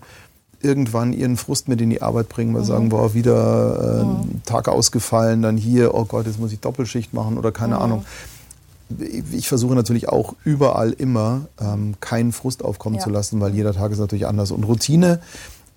irgendwann ihren Frust mit in die Arbeit bringen, weil sie sagen, boah, wieder äh, ein Tag ausgefallen, dann hier, oh Gott, jetzt muss ich Doppelschicht machen oder keine Ahnung. Ich versuche natürlich auch überall immer ähm, keinen Frust aufkommen Ja. zu lassen, weil jeder Tag ist natürlich anders. Und Routine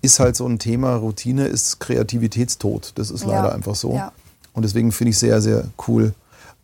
ist halt so ein Thema. Routine ist Kreativitätstod. Das ist Ja. leider einfach so. Ja. Und deswegen finde ich sehr, sehr cool,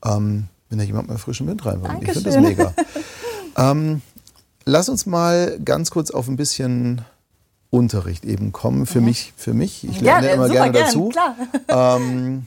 ähm, wenn da jemand mal frischen Wind reinbringt. Ich finde das mega. ähm, lass uns mal ganz kurz auf ein bisschen Unterricht eben kommen. Für mich, für mich. Ich lerne Gerne, immer super, gerne gern, dazu. klar. Ähm,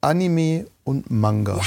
Anime und Manga.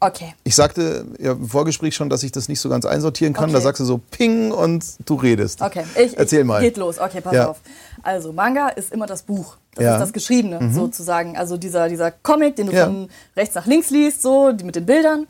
Okay. Ich sagte ja, im Vorgespräch schon, dass ich das nicht so ganz einsortieren kann. Da Okay. sagst du so Ping und du redest. Okay, ich, Erzähl ich, mal. Geht los, okay, pass Ja. auf. Also, Manga ist immer das Buch. Das Ja. Mhm. ist das Geschriebene, sozusagen. Also dieser, dieser Comic, den du Ja. von rechts nach links liest, so, die mit den Bildern.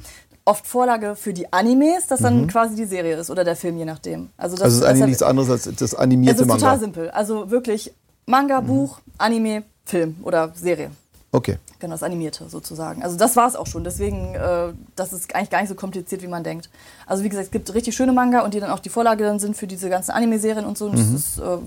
Oft Vorlage für die Animes, das dann quasi die Serie ist oder der Film, je nachdem. Also, das, Mhm. Also es ist eigentlich nichts anderes als das Es animierte ist Manga. total simpel. Also wirklich Manga, Buch, Anime, Film oder Serie. Okay. Genau, das Animierte sozusagen. Also das war es auch schon. Deswegen, äh, das ist eigentlich gar nicht so kompliziert, wie man denkt. Also wie gesagt, es gibt richtig schöne Manga und die dann auch die Vorlage dann sind für diese ganzen Anime-Serien und so. Und Mhm. ist, äh,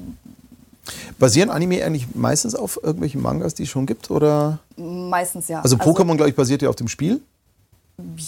Basieren Anime eigentlich meistens auf irgendwelchen Mangas, die es schon gibt? Oder? meistens ja. Also Pokémon, glaube ich, basiert ja auf dem Spiel.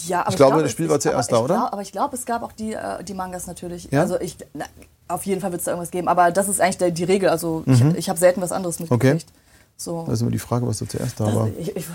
Ja, aber ich glaube, glaub, das Spiel war zuerst da, oder? Glaub, aber ich glaube, es gab auch die, äh, die Mangas natürlich. Ja? Also ich, na, auf jeden Fall wird es da irgendwas geben. Aber das ist eigentlich der, die Regel. Also ich, ich habe selten was anderes Mhm. Okay. mitgekriegt. So. Das ist immer die Frage, was du zuerst da war. Ich, ich,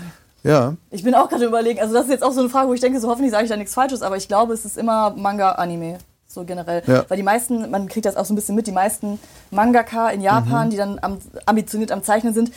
ja. Ich bin auch gerade überlegen, also das ist jetzt auch so eine Frage, wo ich denke, so hoffentlich sage ich da nichts Falsches, aber ich glaube, es ist immer Manga, Anime so generell. Ja. Weil die meisten, man kriegt das auch so ein bisschen mit, die meisten Mangaka in Japan, mhm. die dann am, ambitioniert am Zeichnen sind,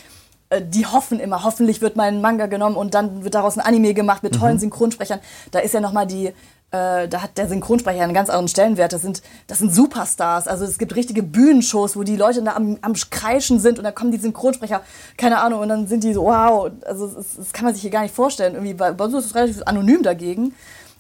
die hoffen immer, hoffentlich wird mein Manga genommen und dann wird daraus ein Anime gemacht mit tollen mhm. Synchronsprechern. Da ist ja nochmal die, äh, da hat der Synchronsprecher einen ganz anderen Stellenwert. Das sind, das sind Superstars. Also es gibt richtige Bühnenshows, wo die Leute da am, am Kreischen sind und dann kommen die Synchronsprecher, keine Ahnung, und dann sind die so, wow, also das, das kann man sich hier gar nicht vorstellen. Irgendwie, bei, bei uns ist es relativ anonym dagegen.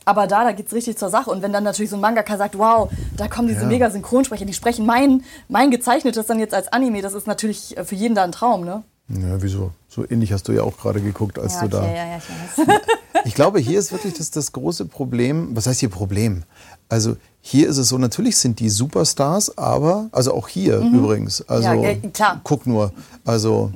Aber da, da geht es richtig zur Sache. Und wenn dann natürlich so ein Mangaka sagt, wow, da kommen diese ja. mega Synchronsprecher, die sprechen mein, mein gezeichnetes dann jetzt als Anime, das ist natürlich äh, für jeden da ein Traum, ne? Ja, wieso? So ähnlich hast du ja auch gerade geguckt, als ja, du da. Ja, ja, ich, weiß. ich glaube, hier ist wirklich das, das große Problem. Was heißt hier Problem? Also hier ist es so, natürlich sind die Superstars, aber, also auch hier mhm. übrigens. Also ja, klar. guck nur. Also.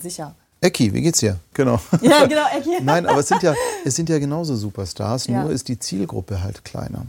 Sicher. Ecki, wie geht's dir? Genau. Ja, genau, Ecki. Nein, aber es sind ja, es sind ja genauso Superstars, ja. nur ist die Zielgruppe halt kleiner.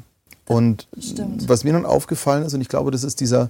Und Stimmt. was mir nun aufgefallen ist, und ich glaube, das ist dieser,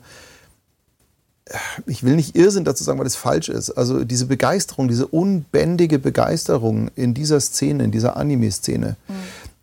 ich will nicht Irrsinn dazu sagen, weil das falsch ist. Also diese Begeisterung, diese unbändige Begeisterung in dieser Szene, in dieser Anime-Szene, mhm.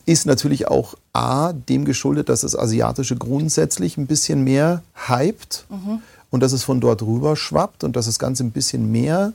ist natürlich auch A, dem geschuldet, dass das Asiatische grundsätzlich ein bisschen mehr hypt mhm. und dass es von dort rüber schwappt und dass das Ganze ein bisschen mehr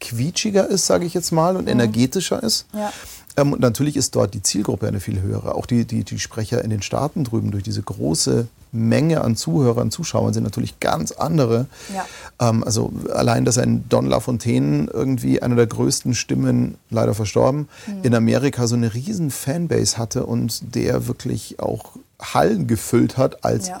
quietschiger ist, sage ich jetzt mal, und mhm. energetischer ist. Ja. Ähm, und natürlich ist dort die Zielgruppe eine viel höhere. Auch die, die, die Sprecher in den Staaten drüben durch diese große Menge an Zuhörern, Zuschauern sind natürlich ganz andere. Ja. Ähm, also allein, dass ein Don LaFontaine irgendwie einer der größten Stimmen, leider verstorben, mhm. in Amerika so eine riesen Fanbase hatte und der wirklich auch Hallen gefüllt hat als ja.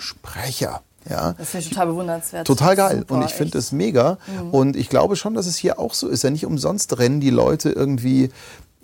Sprecher. Ja. Das finde ich total bewundernswert. Total geil. Super, und ich finde es mega. Mhm. Und ich glaube schon, dass es hier auch so ist. Ja, nicht umsonst rennen die Leute irgendwie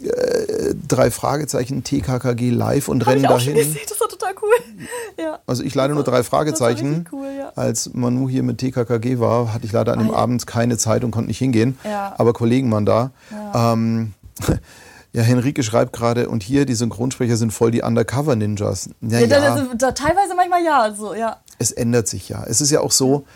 äh, drei Fragezeichen TKKG live und Hab rennen ich auch dahin. Schon gesehen. Das war total cool. Ja. Also ich leider nur drei Fragezeichen. Cool, ja. Als Manu hier mit TKKG war, hatte ich leider an dem ah, Abend keine Zeit und konnte nicht hingehen. Ja. Aber Kollegen waren da. Ja. Ähm, ja, Henrike schreibt gerade, und hier die Synchronsprecher sind voll die Undercover-Ninjas. Ja, ja, ja. Da, teilweise manchmal ja, also, ja. Es ändert sich ja. Es ist ja auch so,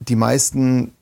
die meisten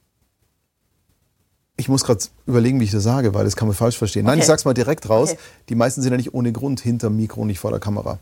ich muss gerade überlegen, wie ich das sage, weil das kann man falsch verstehen. Okay. Nein, ich sag's mal direkt raus. Okay. Die meisten sind ja nicht ohne Grund hinterm Mikro und nicht vor der Kamera.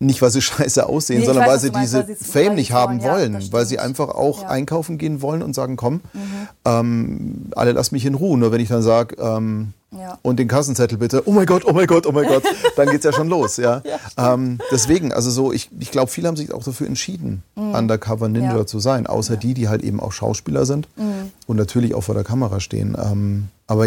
Nicht, weil sie scheiße aussehen, nee, sondern weiß, weil sie diese meinst, Fame nicht haben wollen, ja, weil sie einfach auch ja. einkaufen gehen wollen und sagen, komm, mhm. ähm, alle lass mich in Ruhe. Nur wenn ich dann sage, ähm, ja. und den Kassenzettel bitte, oh mein Gott, oh mein Gott, oh mein Gott, dann geht's ja schon los. Ja? ähm, deswegen, also so, ich, ich glaube, viele haben sich auch dafür entschieden, mhm. Undercover Ninja zu sein, außer die, die halt eben auch Schauspieler sind mhm. und natürlich auch vor der Kamera stehen. Ähm, aber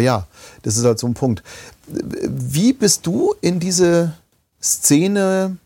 ja, das ist halt so ein Punkt. Wie bist du in diese Szene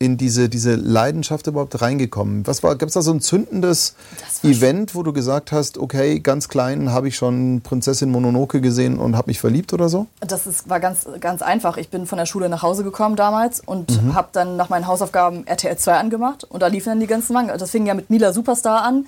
in diese, diese Leidenschaft überhaupt reingekommen? Was war, gab es da so ein zündendes Event, wo du gesagt hast, okay, ganz klein habe ich schon Prinzessin Mononoke gesehen und habe mich verliebt oder so? Das ist, war ganz, ganz einfach. Ich bin von der Schule nach Hause gekommen damals und mhm. habe dann nach meinen Hausaufgaben RTL 2 angemacht und da liefen dann die ganzen Manga. Das fing ja mit Mila Superstar an.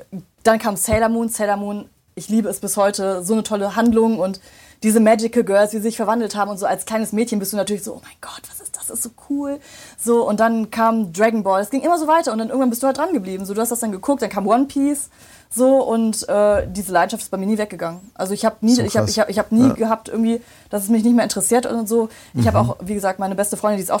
Dann kam Sailor Moon. Sailor Moon, ich liebe es bis heute, so eine tolle Handlung und diese Magical Girls, die sich verwandelt haben und so als kleines Mädchen bist du natürlich so, oh mein Gott, was ist das, das ist so cool. So, und dann kam Dragon Ball, es ging immer so weiter und dann irgendwann bist du halt dran geblieben. So, du hast das dann geguckt, dann kam One Piece, so, und äh, diese Leidenschaft ist bei mir nie weggegangen. Also ich habe nie, so ich habe ich hab, ich hab nie ja. gehabt irgendwie, dass es mich nicht mehr interessiert und so. Ich mhm. habe auch, wie gesagt, meine beste Freundin, die ist auch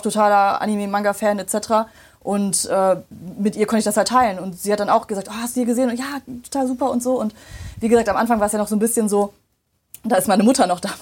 totaler Anime-Manga-Fan etc., und äh, mit ihr konnte ich das halt teilen. Und sie hat dann auch gesagt, oh, hast du die gesehen? Und ja, total super und so. Und wie gesagt, am Anfang war es ja noch so ein bisschen so, da ist meine Mutter noch damals.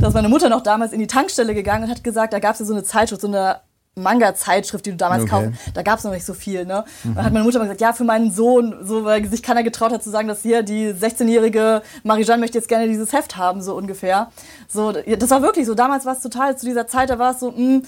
Da ist meine Mutter noch damals in die Tankstelle gegangen und hat gesagt, da gab es ja so eine Zeitschrift, so eine Manga-Zeitschrift, die du damals okay. kaufst. Da gab es noch nicht so viel. Ne? Mhm. Dann hat meine Mutter mal gesagt, ja, für meinen Sohn, so, weil sich keiner getraut hat zu sagen, dass hier die 16-jährige Marijanne möchte jetzt gerne dieses Heft haben, so ungefähr. So, das war wirklich so. Damals war es total, zu dieser Zeit, da war es so, mh. Mm.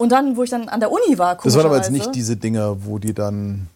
Und dann, wo ich dann an der Uni war, Das waren aber jetzt nicht diese Dinger, wo die dann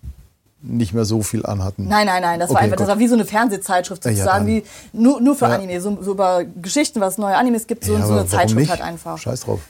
nicht mehr so viel anhatten. Nein, nein, nein, das okay, war einfach, das war wie so eine Fernsehzeitschrift sozusagen, ja, wie nur, nur für ja. Anime, so, so, über Geschichten, was neue Animes gibt, so, ja, so eine Zeitschrift nicht? halt einfach. Scheiß drauf.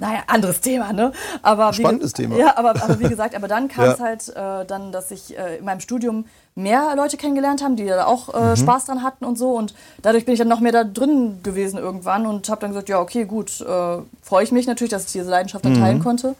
Naja, anderes Thema, ne? Aber Spannendes wie, Thema. Ja, aber, aber wie gesagt, aber dann kam es halt äh, dann, dass ich äh, in meinem Studium mehr Leute kennengelernt haben, die da auch äh, mhm. Spaß dran hatten und so. Und dadurch bin ich dann noch mehr da drin gewesen irgendwann und habe dann gesagt, ja, okay, gut, äh, freue ich mich natürlich, dass ich diese Leidenschaft dann mhm. teilen konnte.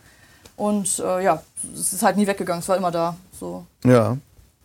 Und äh, ja, es ist halt nie weggegangen, es war immer da. So. Ja.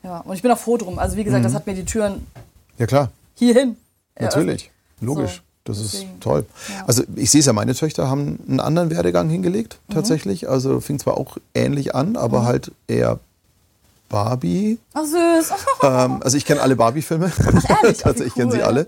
Ja, und ich bin auch froh drum. Also wie gesagt, mhm. das hat mir die Türen ja, klar. hierhin. Natürlich, logisch. So. Das Deswegen. ist toll. Ja. Also ich sehe es ja, meine Töchter haben einen anderen Werdegang hingelegt, mhm. tatsächlich. Also fing zwar auch ähnlich an, aber mhm. halt eher Barbie. Ach süß. Ähm, also ich kenne alle Barbie-Filme. Tatsächlich, ich kenne sie alle.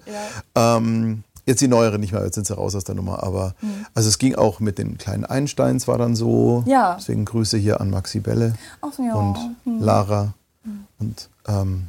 Ja. Ähm, jetzt die neueren nicht mehr, jetzt sind sie raus aus der Nummer. Aber mhm. also es ging auch mit den kleinen Einsteins war dann so. Ja. Deswegen Grüße hier an Maxi Belle Ach, ja. und mhm. Lara. Mhm. Und ähm,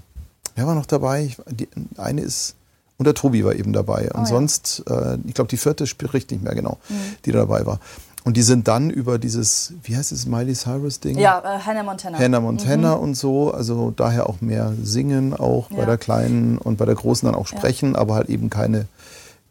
wer war noch dabei? Ich, die, eine ist und der Tobi war eben dabei. Und oh, sonst, ja. äh, ich glaube, die vierte spricht nicht mehr genau, mhm. die da dabei war. Und die sind dann über dieses, wie heißt es, Miley Cyrus Ding? Ja, äh, Hannah Montana. Hannah Montana mhm. und so. Also daher auch mehr singen, auch ja. bei der Kleinen und bei der Großen dann auch sprechen, ja. aber halt eben keine,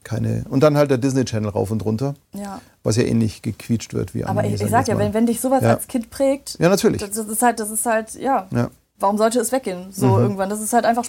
keine. Und dann halt der Disney Channel rauf und runter. Ja. Was ja ähnlich gequietscht wird wie Aber ich, ich sag ja, wenn, wenn dich sowas als Kind prägt. Ja, natürlich. Das, das, ist halt, das ist halt, ja. ja warum sollte es weggehen? So mhm. irgendwann. Das ist halt einfach,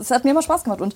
es hat mir immer Spaß gemacht. Und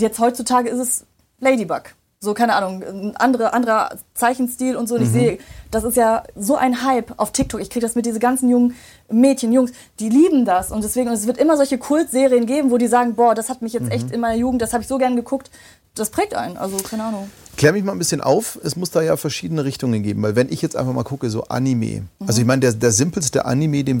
jetzt heutzutage ist es Ladybug. So, keine Ahnung, ein andere, anderer Zeichenstil und so. Und mhm. ich sehe, das ist ja so ein Hype auf TikTok. Ich kriege das mit diesen ganzen jungen Mädchen, Jungs, die lieben das. Und deswegen, und es wird immer solche Kultserien geben, wo die sagen, boah, das hat mich jetzt mhm. echt in meiner Jugend, das habe ich so gern geguckt. Das prägt einen. Also, keine Ahnung. Klär mich mal ein bisschen auf. Es muss da ja verschiedene Richtungen geben. Weil wenn ich jetzt einfach mal gucke, so Anime. Mhm. Also ich meine, der, der simpelste Anime, den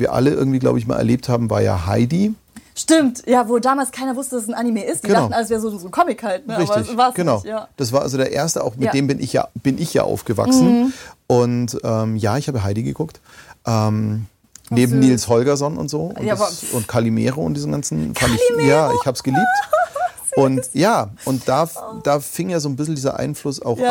wir alle irgendwie, glaube ich, mal erlebt haben, war ja Heidi. Stimmt, ja, wo damals keiner wusste, dass es ein Anime ist. Die genau. dachten, es wäre so, so ein Comic halt. Ne? Richtig, Aber genau. Nicht, ja. Das war also der erste, auch mit ja. dem bin ich ja, bin ich ja aufgewachsen. Mhm. Und ähm, ja, ich habe Heidi geguckt. Ähm, neben. Nils Holgersson und so. Und, ja, das, und Calimero und diesen ganzen. Calimero? Ich, ja, ich habe es geliebt. Und ja, und da, da fing ja so ein bisschen dieser Einfluss auch ja,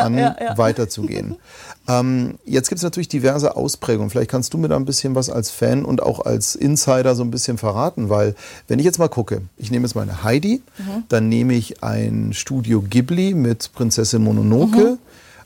an, ja, ja. weiterzugehen. ähm, jetzt gibt es natürlich diverse Ausprägungen. Vielleicht kannst du mir da ein bisschen was als Fan und auch als Insider so ein bisschen verraten, weil wenn ich jetzt mal gucke, ich nehme jetzt meine Heidi, mhm. dann nehme ich ein Studio Ghibli mit Prinzessin Mononoke. Mhm.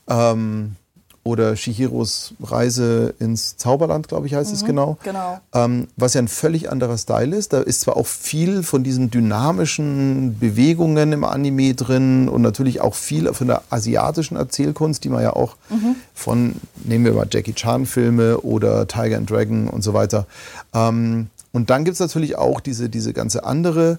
Ähm, oder Shihiros Reise ins Zauberland, glaube ich, heißt mhm, es genau. genau. Ähm, was ja ein völlig anderer Style ist. Da ist zwar auch viel von diesen dynamischen Bewegungen im Anime drin und natürlich auch viel von der asiatischen Erzählkunst, die man ja auch mhm. von, nehmen wir mal Jackie Chan-Filme oder Tiger and Dragon und so weiter. Ähm, und dann gibt es natürlich auch diese, diese ganze andere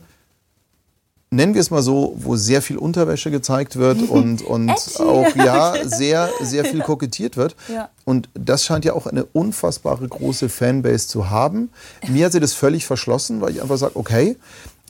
nennen wir es mal so, wo sehr viel Unterwäsche gezeigt wird und, und auch ja sehr, sehr viel kokettiert wird. Ja. Und das scheint ja auch eine unfassbare große Fanbase zu haben. Mir hat sie das völlig verschlossen, weil ich einfach sage, okay,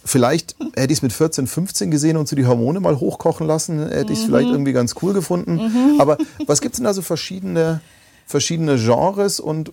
vielleicht hätte ich es mit 14, 15 gesehen und so die Hormone mal hochkochen lassen, hätte ich es mhm. vielleicht irgendwie ganz cool gefunden. Mhm. Aber was gibt es denn da so verschiedene verschiedene Genres und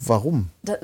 warum? Da,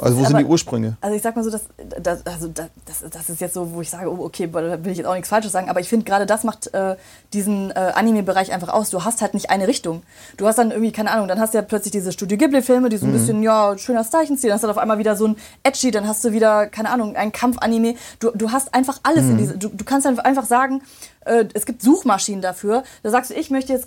also wo sind aber, die Ursprünge? Also ich sag mal so, das, das, also das, das ist jetzt so, wo ich sage, oh, okay, da will ich jetzt auch nichts Falsches sagen, aber ich finde gerade das macht äh, diesen äh, Anime-Bereich einfach aus. Du hast halt nicht eine Richtung. Du hast dann irgendwie, keine Ahnung, dann hast du ja plötzlich diese Studio Ghibli-Filme, die so ein mhm. bisschen, ja, schöner Zeichenstil, dann hast du auf einmal wieder so ein Edgy, dann hast du wieder, keine Ahnung, ein Kampf-Anime. Du, du hast einfach alles mhm. in diese, du, du kannst dann einfach sagen, äh, es gibt Suchmaschinen dafür. Da sagst du, ich möchte jetzt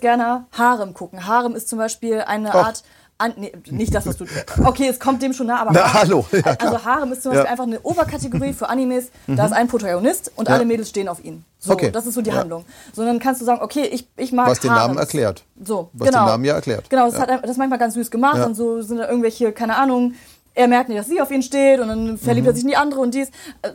gerne Harem gucken. Harem ist zum Beispiel eine Och. Art. An, nee, nicht das, was du. Okay, es kommt dem schon nah, aber. Na, hallo. Ja, also Harem ist zum Beispiel ja. einfach eine Oberkategorie für Animes. Mhm. Da ist ein Protagonist und ja. alle Mädels stehen auf ihn. So, okay. das ist so die Handlung. So, dann kannst du sagen, okay, ich, ich mag Was den Namen erklärt. So, Was genau. den Namen ja erklärt. Genau, das, hat, das manchmal ganz süß gemacht und so sind da irgendwelche, keine Ahnung, er merkt nicht, dass sie auf ihn steht und dann verliebt mhm. er sich in die andere und dies. Äh,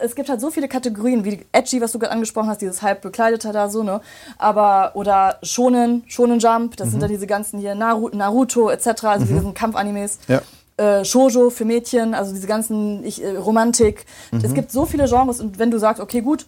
es gibt halt so viele Kategorien, wie Edgy, was du gerade angesprochen hast, dieses halb bekleidete da so, ne? Aber, oder Shonen, Shonen Jump, das mhm. sind dann diese ganzen hier Naruto etc., also mhm. diesen Kampfanimes. Ja. Äh, Shoujo für Mädchen, also diese ganzen ich, äh, Romantik. Mhm. Es gibt so viele Genres und wenn du sagst, okay, gut,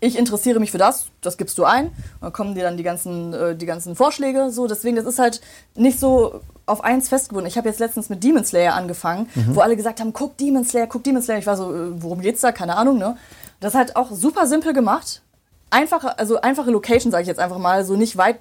ich interessiere mich für das, das gibst du ein, und dann kommen dir dann die ganzen, äh, die ganzen Vorschläge, so, deswegen, das ist halt nicht so auf eins festgebunden. Ich habe jetzt letztens mit Demon Slayer angefangen, mhm. wo alle gesagt haben, guck Demon Slayer, guck Demon Slayer. Ich war so, äh, worum geht's da? Keine Ahnung, ne? Das ist halt auch super simpel gemacht. Einfache, also einfache Location, sage ich jetzt einfach mal, so nicht weit,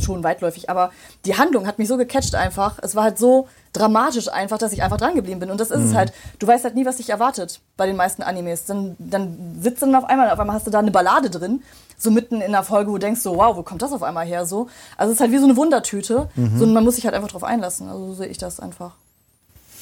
schon weitläufig, aber die Handlung hat mich so gecatcht einfach. Es war halt so dramatisch einfach, dass ich einfach dran geblieben bin. Und das ist mhm. es halt. Du weißt halt nie, was dich erwartet bei den meisten Animes. Dann, dann sitzt du dann auf einmal, auf einmal hast du da eine Ballade drin so mitten in der Folge, wo du denkst so, wow, wo kommt das auf einmal her so? Also es ist halt wie so eine Wundertüte. Mhm. So, man muss sich halt einfach drauf einlassen. Also so sehe ich das einfach.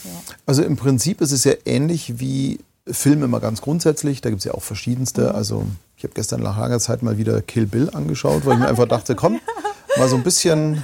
Ja. Also im Prinzip ist es ja ähnlich wie Filme mal ganz grundsätzlich. Da gibt es ja auch verschiedenste. Mhm. Also ich habe gestern nach langer Zeit mal wieder Kill Bill angeschaut, weil ich mir einfach dachte, komm, mal so ein bisschen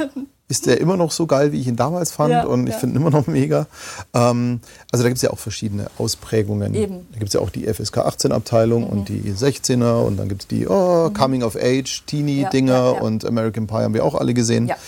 ist der immer noch so geil, wie ich ihn damals fand Ja, und ich ja. finde ihn immer noch mega. Ähm, also da gibt es ja auch verschiedene Ausprägungen. Eben. Mhm. Da gibt es ja auch die FSK 18 Abteilung und die 16er und dann gibt es die oh, Coming of Age, Teenie-Dinger Ja, und American Pie haben wir auch alle gesehen. Ja.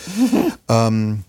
Ähm,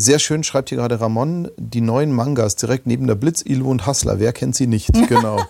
sehr schön schreibt hier gerade Ramon, die neuen Mangas direkt neben der Blitz, Ilu und Hustler. Wer kennt sie nicht? Genau.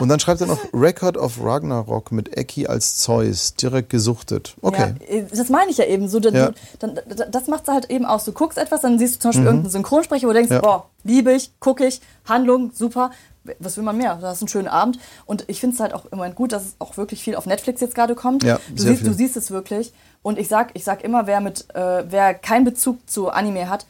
und dann schreibt er noch Record of Ragnarok mit Eki als Zeus, direkt gesuchtet. Okay. Ja, das meine ich ja eben so. Du, Ja. dann, das macht es halt eben aus. Du guckst etwas, dann siehst du zum Beispiel irgendeinen Synchronsprecher, wo du denkst, Mhm. Ja. boah, liebe ich, gucke ich, Handlung, super. Was will man mehr? Du hast einen schönen Abend. Und ich finde es halt auch im Moment gut, dass es auch wirklich viel auf Netflix jetzt gerade kommt. Ja, du, siehst, viel. du siehst es wirklich. Und ich sag, ich sag immer, wer mit, äh, wer keinen Bezug zu Anime hat,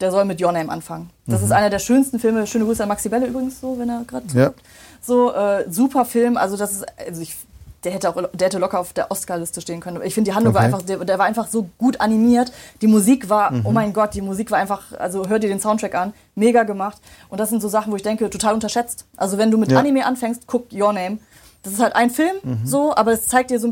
der soll mit Your Name anfangen. Das Mhm. ist einer der schönsten Filme. Schöne Grüße an Maxi Belle übrigens, so, wenn er gerade Ja. So, äh, super Film. Also, das ist, also ich, der hätte auch, der hätte locker auf der Oscar-Liste stehen können. Ich finde, die Handlung war Okay. einfach, der, der war einfach so gut animiert. Die Musik war, Mhm. oh mein Gott, die Musik war einfach, also hör dir den Soundtrack an, mega gemacht. Und das sind so Sachen, wo ich denke, total unterschätzt. Also, wenn du mit Ja. Anime anfängst, guck Your Name. Das ist halt ein Film, Mhm. so, aber es zeigt dir so ein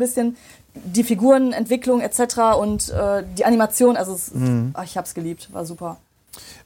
bisschen die Figurenentwicklung etc. und äh, die Animation. Also, es, Mhm. ach, ich hab's geliebt, war super.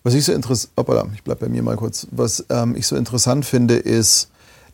Was ich so interessant, ich bleib bei mir mal kurz. Was ähm, ich so interessant finde, ist,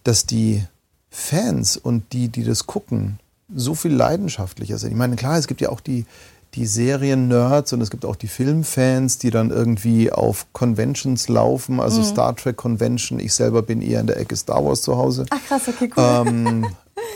dass die Fans und die, die das gucken, so viel leidenschaftlicher sind. Ich meine, klar, es gibt ja auch die, die Serien-Nerds und es gibt auch die Filmfans, die dann irgendwie auf Conventions laufen, also Star Trek Convention. Ich selber bin eher in der Ecke Star Wars zu Hause. Ach krass, okay, cool. Ähm,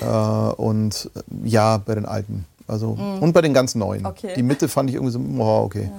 äh, und äh, ja, bei den alten. Also, Und bei den ganz neuen. Mhm. Okay. Die Mitte fand ich irgendwie so, oh, okay.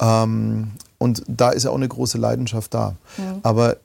Ähm, und da ist ja auch eine große Leidenschaft da. Mhm. Aber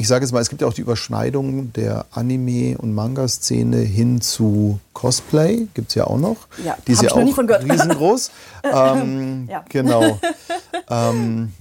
ich sage jetzt mal, es gibt ja auch die Überschneidung der Anime- und Manga-Szene hin zu Cosplay. Gibt es ja auch noch. Ja, die ist ja auch riesengroß. ähm, Ja. Genau. ähm,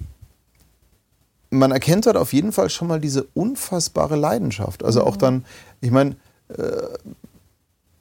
man erkennt dort auf jeden Fall schon mal diese unfassbare Leidenschaft. Also Mhm. auch dann, ich meine, äh,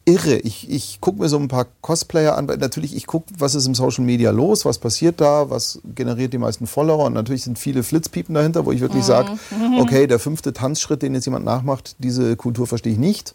irre. Ich, ich gucke mir so ein paar Cosplayer an. weil Natürlich, ich gucke, was ist im Social Media los, was passiert da, was generiert die meisten Follower. Und natürlich sind viele Flitzpiepen dahinter, wo ich wirklich sage, okay, der fünfte Tanzschritt, den jetzt jemand nachmacht, diese Kultur verstehe ich nicht.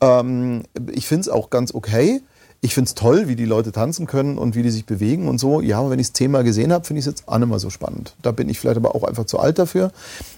Ähm, ich finde es auch ganz okay. Ich finde es toll, wie die Leute tanzen können und wie die sich bewegen und so. Ja, aber wenn ich es zehnmal gesehen habe, finde ich es jetzt auch nicht mehr so spannend. Da bin ich vielleicht aber auch einfach zu alt dafür.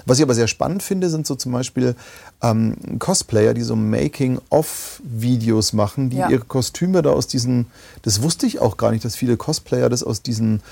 Was ich aber sehr spannend finde, sind so zum Beispiel ähm, Cosplayer, die so Making-of-Videos machen, die Ja. ihre Kostüme da aus diesen, das wusste ich auch gar nicht, dass viele Cosplayer das aus diesen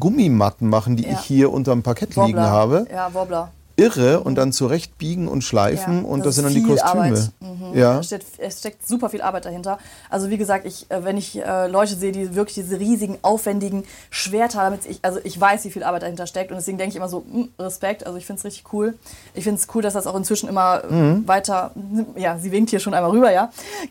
Gummimatten machen, die Ja. ich hier unterm Parkett liegen Wobbler. habe. Ja, Wobbler. Irre und dann zurecht biegen und schleifen Ja, und das das sind dann die Kostüme. Arbeit. Mhm. Ja. Es, steckt, es steckt super viel Arbeit dahinter. Also wie gesagt, ich, äh, wenn ich äh, Leute sehe, die wirklich diese riesigen, aufwendigen Schwerter, damit ich, also ich weiß, wie viel Arbeit dahinter steckt und deswegen denke ich immer so, mh, Respekt, also ich finde es richtig cool. Ich finde es cool, dass das auch inzwischen immer äh, Mhm. weiter, ja, sie winkt hier schon einmal rüber, ja,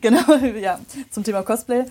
genau, ja, zum Thema Cosplay.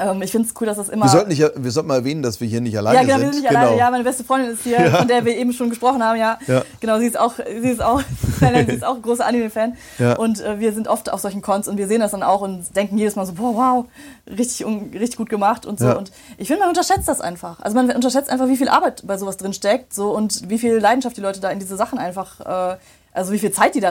Ähm, ich finde es cool, dass das immer... Wir sollten, nicht, wir sollten mal erwähnen, dass wir hier nicht alleine Ja, genau, sind. wir sind nicht alleine. Ja, meine beste Freundin ist hier, von der wir eben schon gesprochen haben. Ja, Ja. genau. Sie ist auch, sie ist auch, sie ist auch ein großer Anime-Fan. Ja. Und äh, wir sind oft auf solchen Cons und wir sehen das dann auch und denken jedes Mal so, boah, wow, richtig, un- richtig gut gemacht und so. Ja. Und ich finde, man unterschätzt das einfach. Also man unterschätzt einfach, wie viel Arbeit bei sowas drin steckt, so und wie viel Leidenschaft die Leute da in diese Sachen einfach, äh, also wie viel Zeit die da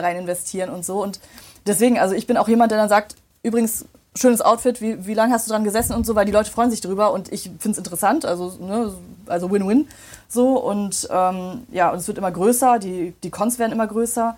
rein investieren und so. Und deswegen, also ich bin auch jemand, der dann sagt, übrigens schönes Outfit, wie, wie lange hast du dran gesessen und so, weil die Leute freuen sich drüber und ich finde es interessant, also, ne, also Win-Win. So und ähm, ja, und es wird immer größer, die, die Cons werden immer größer.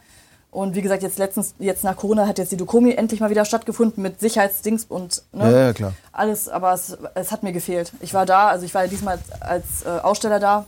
Und wie gesagt, jetzt letztens, jetzt nach Corona hat jetzt die Dokomi endlich mal wieder stattgefunden mit Sicherheitsdings und ne, Ja, ja, klar. alles, aber es, es hat mir gefehlt. Ich war da, also ich war diesmal als, als äh, Aussteller da,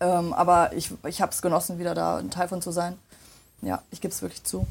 ähm, aber ich, ich habe es genossen, wieder da ein Teil von zu sein. Ja, ich gebe es wirklich zu.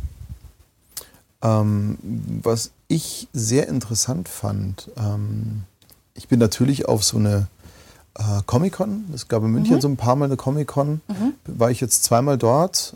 Ähm, was ich sehr interessant fand, ähm, ich bin natürlich auf so eine äh, Comic-Con, es gab in München so ein paar Mal eine Comic-Con, war ich jetzt zweimal dort.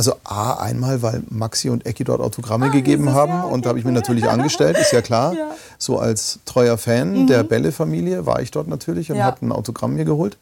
Also A, einmal, weil Maxi und Ecki dort Autogramme gegeben süß, haben ja, und okay, da habe ich mir natürlich angestellt, ist ja klar. Ja. So als treuer Fan der Bälle-Familie war ich dort natürlich und Ja. habe ein Autogramm mir geholt.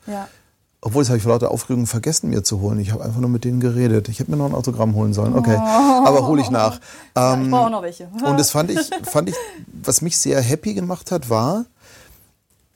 Obwohl, das habe ich vor lauter Aufregung vergessen, mir zu holen. Ich habe einfach nur mit denen geredet. Ich hätte mir noch ein Autogramm holen sollen. Okay, aber hole ich nach. Ähm, ich brauche auch noch welche. und das fand ich, fand ich, was mich sehr happy gemacht hat, war,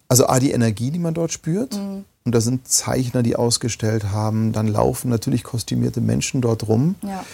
also A, die Energie, die man dort spürt. Mhm. Und da sind Zeichner, die ausgestellt haben. Dann laufen natürlich kostümierte Menschen dort rum. ja.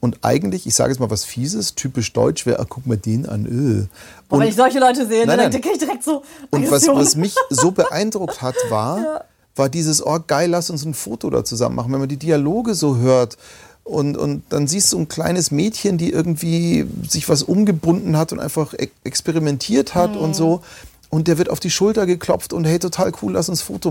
und eigentlich, ich sage jetzt mal was Fieses, typisch deutsch wäre, ah, guck mal den an. Öh. Und wenn ich solche Leute sehe, nein, dann kriege ich direkt so. Und was, Aggression. was mich so beeindruckt hat, war, Ja. War dieses, oh geil, lass uns ein Foto da zusammen machen. Wenn man die Dialoge so hört und, und dann siehst du ein kleines Mädchen, die irgendwie sich was umgebunden hat und einfach e experimentiert hat und so. Und der wird auf die Schulter geklopft und hey, total cool, lass uns ein Foto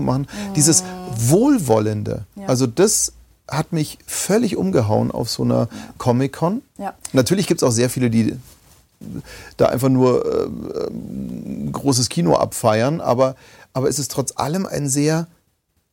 machen. Dieses Wohlwollende, Ja. also das hat mich völlig umgehauen auf so einer Comic-Con. Ja. Natürlich gibt es auch sehr viele, die da einfach nur äh, äh, großes Kino abfeiern, aber, aber es ist trotz allem ein sehr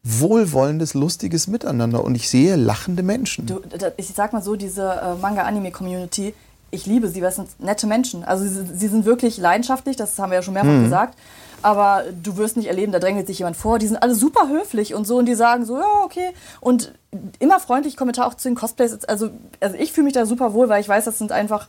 wohlwollendes, lustiges Miteinander und ich sehe lachende Menschen. Du, ich sag mal so, diese äh, Manga-Anime-Community, ich liebe sie, weil es sind nette Menschen. Also sie, sie sind wirklich leidenschaftlich, das haben wir ja schon mehrfach gesagt. Aber du wirst nicht erleben, da drängelt sich jemand vor. Die sind alle super höflich und so und die sagen so, ja, okay. Und immer freundlich Kommentar auch zu den Cosplays. Also, also ich fühle mich da super wohl, weil ich weiß, das sind einfach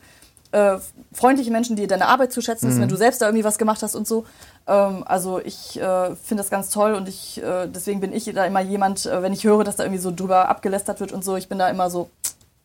äh, freundliche Menschen, die deine Arbeit zu schätzen wissen, wenn du selbst da irgendwie was gemacht hast und so. Ähm, also ich äh, finde das ganz toll und ich äh, deswegen bin ich da immer jemand, äh, wenn ich höre, dass da irgendwie so drüber abgelästert wird und so, ich bin da immer so,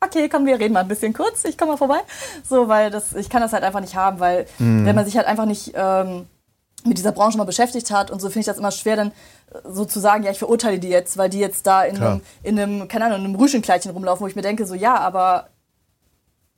okay, komm, wir reden mal ein bisschen kurz, ich komme mal vorbei. So, weil das, ich kann das halt einfach nicht haben, weil wenn man sich halt einfach nicht ähm, mit dieser Branche mal beschäftigt hat und so finde ich das immer schwer, dann äh, so zu sagen, ja, ich verurteile die jetzt, weil die jetzt da in Klar. einem, in einem, keine Ahnung, in einem Rüschenkleidchen rumlaufen, wo ich mir denke, so, ja, aber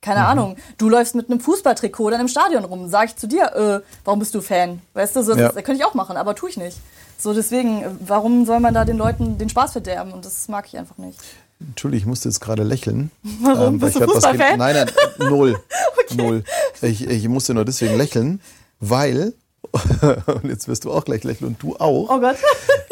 keine Ahnung, du läufst mit einem Fußballtrikot dann im Stadion rum, sag ich zu dir, äh, warum bist du Fan? Weißt du, so, Ja. das, das könnte ich auch machen, aber tue ich nicht. So, deswegen, äh, warum soll man da den Leuten den Spaß verderben? Und das mag ich einfach nicht. Entschuldigung, ich musste jetzt gerade lächeln. Warum? weil Bist ich du Fußballfan? Nein, nein, null. Null. Ich, ich musste nur deswegen lächeln, weil, und jetzt wirst du auch gleich lächeln und du auch. Oh Gott.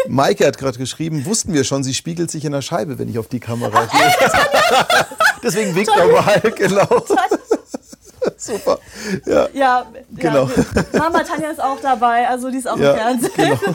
Maike hat gerade geschrieben, wussten wir schon, sie spiegelt sich in der Scheibe, wenn ich auf die Kamera gehe. Deswegen winkt nochmal, genau. Super. Ja, Ja, Genau. ja, Mama Tanja ist auch dabei, also die ist auch Ja, im Fernsehen. genau.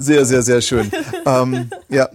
Sehr, sehr, sehr schön. Ähm, ja.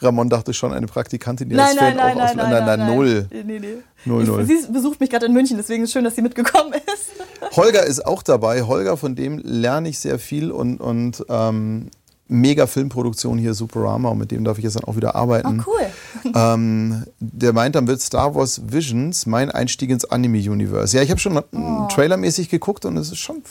Ramon dachte schon, eine Praktikantin, die Nein, als nein, Fan nein, auch nein, aus. nein, nein, nein, null. Nee, nee. Null, null. Sie besucht mich gerade in München, deswegen ist es schön, dass sie mitgekommen ist. Holger ist auch dabei. Holger, von dem lerne ich sehr viel und, und ähm, mega Filmproduktion hier, Superama, und mit dem darf ich jetzt dann auch wieder Oh, arbeiten. cool. Ähm, der meint, dann wird Star Wars Visions mein Einstieg ins Anime-Universe. Ja, ich habe schon Oh. trailermäßig geguckt und es ist schon,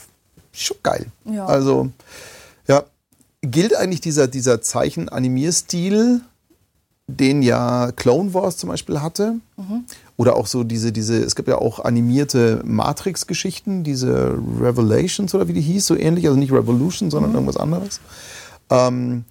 schon geil. Ja. Also, ja, gilt eigentlich dieser, dieser Zeichen-Animierstil, den ja Clone Wars zum Beispiel hatte? Mhm. Oder auch so diese, diese, es gibt ja auch animierte Matrix-Geschichten, diese Revelations oder wie die hieß, so ähnlich, also nicht Revolution, Mhm. sondern irgendwas anderes. Ähm,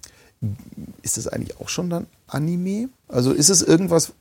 ist das eigentlich auch schon dann Anime? Also ist es irgendwas,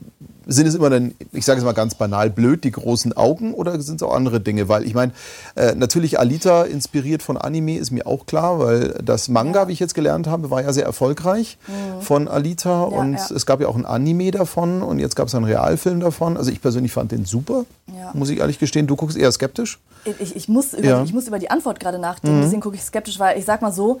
sind es immer dann, ich sage es mal ganz banal, blöd, die großen Augen oder sind es auch andere Dinge? Weil ich meine, äh, natürlich Alita inspiriert von Anime ist mir auch klar, weil das Manga, wie ich jetzt gelernt habe, war ja sehr erfolgreich von Alita und Mhm. ja. es gab ja auch ein Anime davon und jetzt gab es einen Realfilm davon. Also ich persönlich fand den super, Ja. muss ich ehrlich gestehen. Du guckst eher skeptisch. Ich, ich, muss über, Ja. Mhm. ich muss über die Antwort gerade nachdenken, deswegen gucke ich skeptisch, weil ich sag mal so,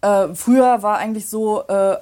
äh, früher war eigentlich so äh,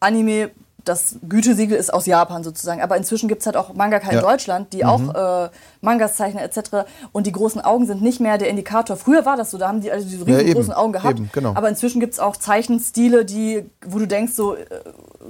Anime, das Gütesiegel ist aus Japan sozusagen, aber inzwischen gibt es halt auch Mangaka in Ja. Mhm. Deutschland, die auch äh, Mangas zeichnen etc. Und die großen Augen sind nicht mehr der Indikator. Früher war das so, da haben die also diese Ja, riesengroßen eben. Augen gehabt. Eben, genau. Aber inzwischen gibt es auch Zeichenstile, die, wo du denkst so, äh,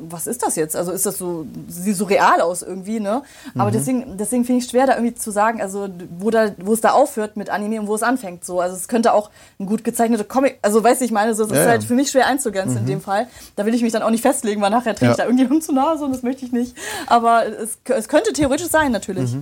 was ist das jetzt? Also ist das so, sieht so real aus irgendwie, ne? Aber Mhm. deswegen, deswegen finde ich schwer, da irgendwie zu sagen, also wo, da, wo es da aufhört mit Anime und wo es anfängt. So. Also es könnte auch ein gut gezeichneter Comic, also weiß ich meine, so, das Ja, ist ja. halt für mich schwer einzugrenzen in dem Fall. Da will ich mich dann auch nicht festlegen, weil nachher trinke ich Ja. da irgendjemandem zu Nase und das möchte ich nicht. Aber es, es könnte theoretisch sein, natürlich.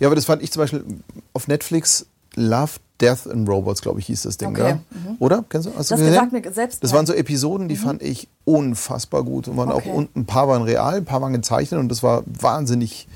Ja, aber das fand ich zum Beispiel auf Netflix Love, Death and Robots, glaube ich, hieß das Ding. Okay. Ja? Oder? Kennst du? Hast du Das gesehen? gesagt mir selbst. Das waren so Episoden, die fand ich unfassbar gut. Und waren Okay. auch und ein paar waren real, ein paar waren gezeichnet und das war wahnsinnig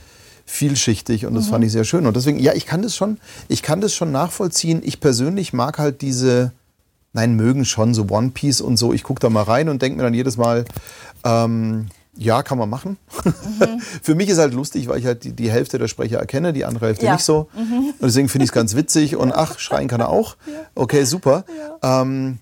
vielschichtig und das Mhm. fand ich sehr schön. Und deswegen, ja, ich kann das schon, ich kann das schon nachvollziehen. Ich persönlich mag halt diese, nein, mögen schon so One Piece und so. Ich gucke da mal rein und denke mir dann jedes Mal, ähm, ja, kann man machen. Mhm. Für mich ist halt lustig, weil ich halt die, die Hälfte der Sprecher erkenne, die andere Hälfte Ja. Mhm. nicht so. Und deswegen finde ich es ganz witzig und ach, schreien kann er auch. Okay, super. Ähm,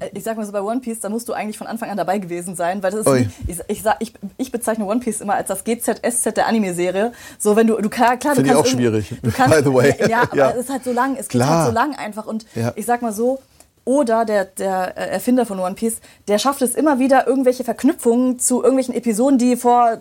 Äh, ich sag mal so bei One Piece, da musst du eigentlich von Anfang an dabei gewesen sein, weil das ist, ich, ich, sag, ich, ich bezeichne One Piece immer als das GZSZ der Anime-Serie. So, wenn du, du klar, klar, Finde ich auch schwierig, Du kannst, by the way. Ja, aber Ja. es ist halt so lang, es geht Klar. halt so lang einfach und Ja. ich sag mal so, oder der, der äh, Erfinder von One Piece, der schafft es immer wieder, irgendwelche Verknüpfungen zu irgendwelchen Episoden, die vor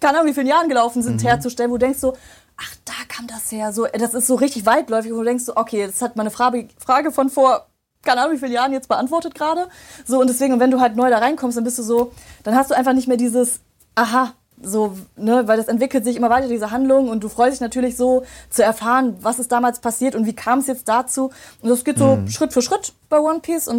keine Ahnung, wie vielen Jahren gelaufen sind, mhm. herzustellen, wo du denkst so, ach, da kam das her. So, das ist so richtig weitläufig, wo du denkst so, okay, das hat meine Frage, Frage von vor keine Ahnung, wie viele Jahren jetzt beantwortet gerade. So, und deswegen, wenn du halt neu da reinkommst, dann bist du so, dann hast du einfach nicht mehr dieses, aha, so, ne, weil das entwickelt sich immer weiter, diese Handlung, und du freust dich natürlich so zu erfahren, was ist damals passiert und wie kam es jetzt dazu. Und das geht so mhm. Schritt für Schritt bei One Piece. Und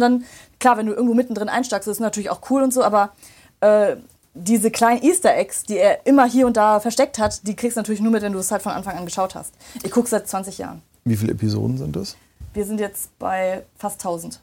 dann, klar, wenn du irgendwo mittendrin einsteigst, ist natürlich auch cool und so, aber äh, diese kleinen Easter Eggs, die er immer hier und da versteckt hat, die kriegst du natürlich nur mit, wenn du es halt von Anfang an geschaut hast. Ich gucke seit 20 Jahren. Wie viele Episoden sind das? Wir sind jetzt bei fast 1000.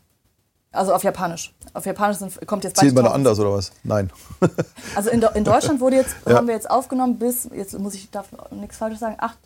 Also auf Japanisch. Auf Japanisch sind, kommt jetzt. Zählt man da anders oder was? Nein. also in, in Deutschland wurde jetzt, ja. haben wir jetzt aufgenommen bis, jetzt muss ich, darf nichts Falsches sagen, 8,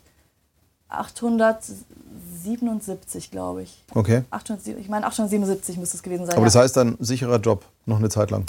877, glaube ich. Okay. 800, ich meine 877 müsste es gewesen sein. Aber ja. das heißt dann sicherer Job, noch eine Zeit lang.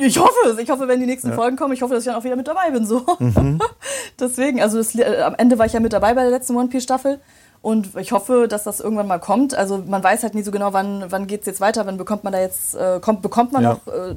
Ich hoffe es. Ich hoffe, wenn die nächsten ja. Folgen kommen, ich hoffe, dass ich dann auch wieder mit dabei bin. So. Mhm. Deswegen, also das, äh, am Ende war ich ja mit dabei bei der letzten One Piece Staffel. Und ich hoffe, dass das irgendwann mal kommt. Also man weiß halt nie so genau, wann, wann geht es jetzt weiter, wann bekommt man da jetzt, äh, kommt, bekommt man ja. noch, äh,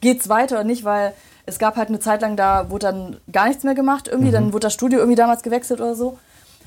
geht es weiter oder nicht, weil es gab halt eine Zeit lang, da wurde dann gar nichts mehr gemacht irgendwie, mhm. dann wurde das Studio irgendwie damals gewechselt oder so.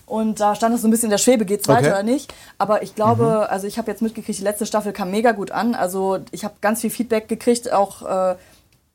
Und da stand es so ein bisschen in der Schwebe, geht es weiter okay. oder nicht. Aber ich glaube, mhm. also ich habe jetzt mitgekriegt, die letzte Staffel kam mega gut an. Also ich habe ganz viel Feedback gekriegt, auch äh,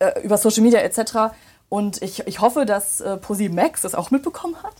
äh über Social Media etc. Und ich, ich hoffe, dass äh, Posi Max das auch mitbekommen hat.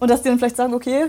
Und dass die dann vielleicht sagen, okay,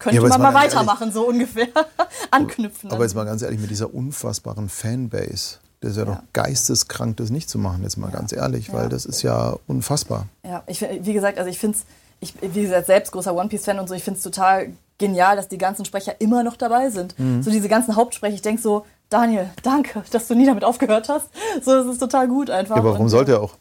könnte ja, man mal weitermachen, ehrlich, so ungefähr. Anknüpfen. Aber jetzt mal ganz ehrlich, mit dieser unfassbaren Fanbase, das ist ja, ja. doch geisteskrank, das nicht zu machen, jetzt mal ja. ganz ehrlich, weil das ist ja unfassbar. Ja, ich, wie gesagt, also ich finde es, ich, wie gesagt, selbst großer One Piece-Fan und so, ich finde es total genial, dass die ganzen Sprecher immer noch dabei sind. Mhm. So diese ganzen Hauptsprecher, ich denke so, Daniel, danke, dass du nie damit aufgehört hast. So, das ist total gut einfach. Ja, aber warum und, sollte er auch?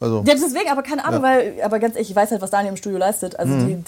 Also, ja, deswegen, aber keine Ahnung, weil, aber ganz ehrlich, ich weiß halt, was Daniel im Studio leistet. Also mhm. die,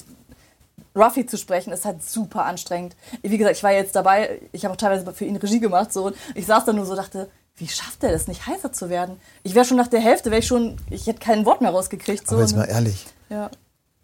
Ruffy zu sprechen, ist halt super anstrengend. Wie gesagt, ich war jetzt dabei, ich habe auch teilweise für ihn Regie gemacht, so, und ich saß da nur so, dachte, wie schafft er das nicht, heißer zu werden? Ich wäre schon nach der Hälfte, wäre ich schon, ich hätte kein Wort mehr rausgekriegt. So, Aber jetzt mal ehrlich, ja.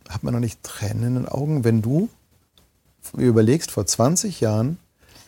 hat man noch nicht Tränen in den Augen, wenn du überlegst, vor 20 Jahren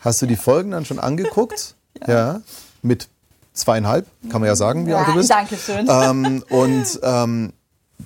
hast du die Folgen dann schon angeguckt, ja. ja. mit zweieinhalb, kann man ja sagen, wie ja, alt du bist. Danke schön. Ähm, und ähm,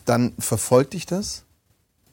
dann verfolgt dich das,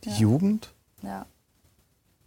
die ja. Jugend, ja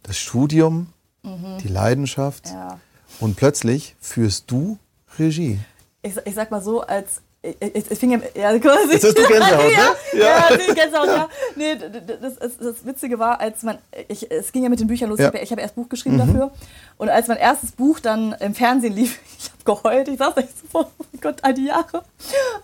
das Studium, mhm. die Leidenschaft ja. und plötzlich führst du Regie. Ich, ich sag mal so, als es, es fing ja, ja quasi. Jetzt hast du Gänsehaut, ja, ne? Ja, ja nee, Gänsehaut, ja. Nee, das, das, das, Witzige war, als man, ich, es ging ja mit den Büchern los, ja. ich habe erst Buch geschrieben mhm. dafür. Und als mein erstes Buch dann im Fernsehen lief, ich habe geheult, ich saß echt so, oh mein Gott, all die Jahre,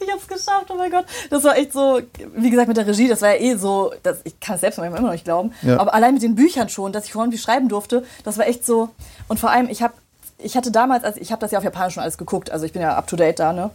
ich habe es geschafft, oh mein Gott. Das war echt so, wie gesagt, mit der Regie, das war ja eh so, das, ich kann es selbst immer noch nicht glauben, ja. aber allein mit den Büchern schon, dass ich vorhin wie schreiben durfte, das war echt so, und vor allem, ich habe ich hatte damals, also ich habe das ja auf Japanisch schon alles geguckt, also ich bin ja up to date da, ne?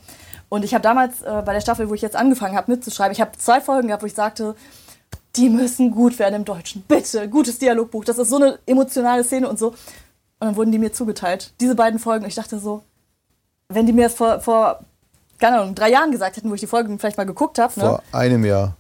Und ich habe damals äh, bei der Staffel, wo ich jetzt angefangen habe mitzuschreiben, ich habe zwei Folgen gehabt, wo ich sagte, die müssen gut werden im Deutschen. Bitte, gutes Dialogbuch. Das ist so eine emotionale Szene und so. Und dann wurden die mir zugeteilt. Diese beiden Folgen. Ich dachte so, wenn die mir das vor, vor keine Ahnung, drei Jahren gesagt hätten, wo ich die Folgen vielleicht mal geguckt habe. Ne? Vor einem Jahr.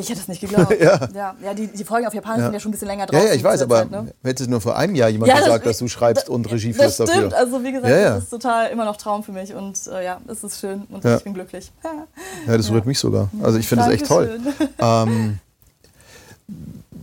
Ich hätte es nicht geglaubt. ja. ja. Ja, die, die Folgen auf Japanisch ja. sind ja schon ein bisschen länger drauf. Ja, ja, ich weiß, aber Zeit, ne? hättest nur vor einem Jahr jemand ja, gesagt, das, dass du schreibst das, und Regie führst dafür. Das stimmt, also wie gesagt, das ist total immer noch Traum für mich und äh, ja, es ist schön und ich bin glücklich. ja, das rührt mich sogar. Also ich finde das echt toll. Ähm,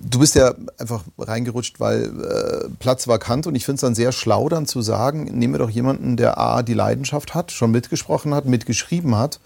du bist ja einfach reingerutscht, weil äh, Platz vakant und ich finde es dann sehr schlau, dann zu sagen, nehmen wir doch jemanden, der A, die Leidenschaft hat, schon mitgesprochen hat, mitgeschrieben hat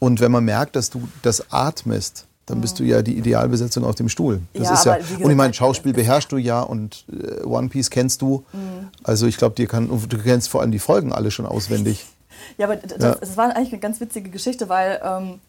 und wenn man merkt, dass du das atmest, dann bist du ja die Idealbesetzung auf dem Stuhl. Das ja, ist ja. Gesagt, und ich meine, Schauspiel beherrschst du ja und äh, One Piece kennst du. Mhm. Also ich glaube, dir kann du kennst vor allem die Folgen alle schon auswendig. Ja, aber das, ja. das war eigentlich eine ganz witzige Geschichte, weil ähm,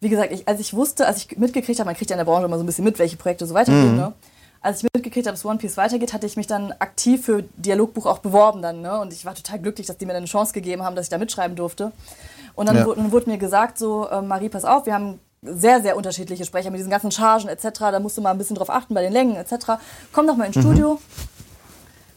wie gesagt, ich, als ich wusste, als ich mitgekriegt habe, man kriegt ja in der Branche immer so ein bisschen mit, welche Projekte so weitergehen. Mhm. Ne? Als ich mitgekriegt habe, dass One Piece weitergeht, hatte ich mich dann aktiv für Dialogbuch auch beworben dann. Ne? Und ich war total glücklich, dass die mir dann eine Chance gegeben haben, dass ich da mitschreiben durfte. Und dann, ja. wurde, dann wurde mir gesagt, so, äh, Marie, pass auf, wir haben sehr, sehr unterschiedliche Sprecher mit diesen ganzen Chargen etc. Da musst du mal ein bisschen drauf achten bei den Längen etc. Komm doch mal ins mhm. Studio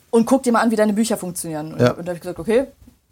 und guck dir mal an, wie deine Bücher funktionieren. Ja. Und da habe ich gesagt, okay,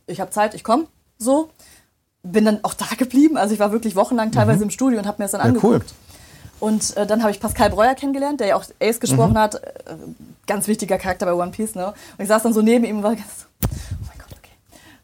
ich habe Zeit, ich komme. So. Bin dann auch da geblieben. Also ich war wirklich wochenlang teilweise mhm. im Studio und habe mir das dann ja, angeguckt. Cool. Und äh, dann habe ich Pascal Breuer kennengelernt, der ja auch Ace gesprochen mhm. hat. Äh, ganz wichtiger Charakter bei One Piece. Ne? Und ich saß dann so neben ihm und war ganz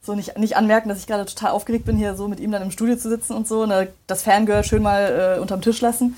so, nicht, nicht anmerken, dass ich gerade total aufgeregt bin, hier so mit ihm dann im Studio zu sitzen und so, ne, das Fangirl schön mal äh, unterm Tisch lassen.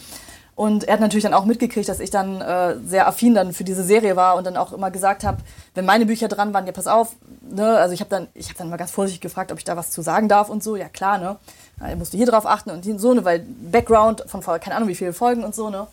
Und er hat natürlich dann auch mitgekriegt, dass ich dann äh, sehr affin dann für diese Serie war und dann auch immer gesagt habe, wenn meine Bücher dran waren, ja pass auf, ne, also ich habe dann, ich dann mal ganz vorsichtig gefragt, ob ich da was zu sagen darf und so, ja klar, ne, er musste hier drauf achten und so, ne, weil Background von keine Ahnung wie viele Folgen und so, ne.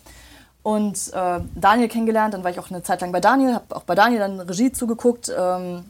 Und äh, Daniel kennengelernt, dann war ich auch eine Zeit lang bei Daniel, habe auch bei Daniel dann Regie zugeguckt, ähm,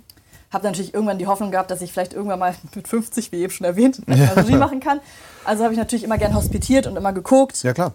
habe natürlich irgendwann die Hoffnung gehabt, dass ich vielleicht irgendwann mal mit 50, wie eben schon erwähnt, Regie machen kann. Also habe ich natürlich immer gern hospitiert und immer geguckt. Ja klar.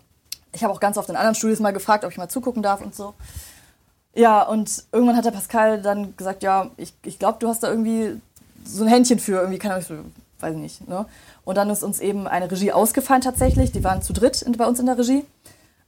Ich habe auch ganz oft in anderen Studios mal gefragt, ob ich mal zugucken darf und so. Ja, und irgendwann hat der Pascal dann gesagt, ja, ich, ich glaube, du hast da irgendwie so ein Händchen für, irgendwie, kann ich, weiß ich nicht. Ne? Und dann ist uns eben eine Regie ausgefallen tatsächlich. Die waren zu dritt in, bei uns in der Regie.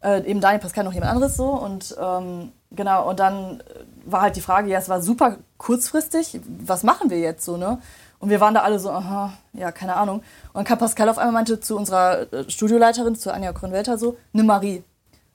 Äh, eben Daniel Pascal noch jemand anderes so. Und ähm, genau, und dann war halt die Frage, ja, es war super kurzfristig, was machen wir jetzt so, ne? Und wir waren da alle so, aha, ja, keine Ahnung. Und dann kam Pascal auf einmal meinte zu unserer äh, Studioleiterin, zu Anja Kronwelter so, ne Marie.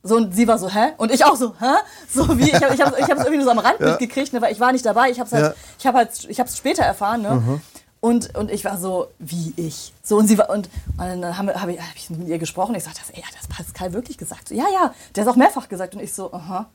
So, und sie war so, hä? Und ich auch so, hä? So wie, ich habe ich hab, ich irgendwie nur so am Rand ja. mitgekriegt, ne, weil ich war nicht dabei. Ich habe es halt, ja. ich hab halt, ich hab's später erfahren, ne? Mhm. Und, und ich war so, wie ich. So, und sie war, und, und dann habe hab ich, hab ich mit ihr gesprochen. Ich sagte, ey, hat das Pascal wirklich gesagt? So, ja, ja, der hat auch mehrfach gesagt. Und ich so, aha,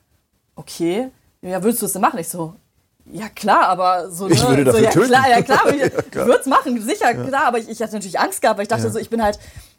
okay. Ja, würdest du es denn machen? Ich so, ja klar, aber so. Ich ne, würde dafür so, ja, töten. Klar, ja klar, ich, ich würde es machen, sicher, ja. klar, aber ich, ich hatte natürlich Angst gehabt, weil ich dachte ja. so, ich bin halt,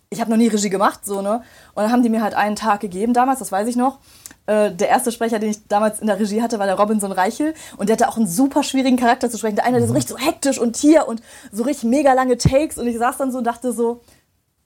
ich habe noch nie Regie gemacht, so, ne? Und dann haben die mir halt einen Tag gegeben damals, das weiß ich noch. Äh, der erste Sprecher, den ich damals in der Regie hatte, war der Robinson Reichel. Und der hatte auch einen super schwierigen Charakter zu sprechen. Der eine, der so mhm. richtig so hektisch und hier und so richtig mega lange Takes. Und ich saß dann so und dachte so,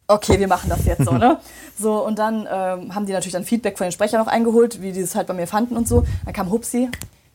okay, wir machen das jetzt so, ne? So, und dann ähm, haben die natürlich dann Feedback von den Sprechern noch eingeholt, wie die es halt bei mir fanden und so. Dann kam Hupsi,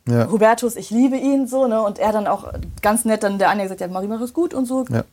ja. Hubertus, ich liebe ihn so, ne? Und er dann auch ganz nett, dann der eine gesagt, ja, Marie macht es gut und so. Ja.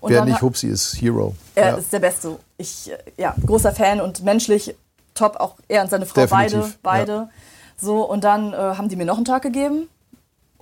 Und Wer nicht Hupsi ist Hero. Er ja. ist der Beste. Ich, äh, ja, großer Fan und menschlich top, auch er und seine Frau Definitiv. beide, beide. So, und dann äh, haben die mir noch einen Tag gegeben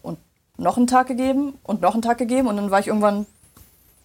und noch einen Tag gegeben und noch einen Tag gegeben und dann war ich irgendwann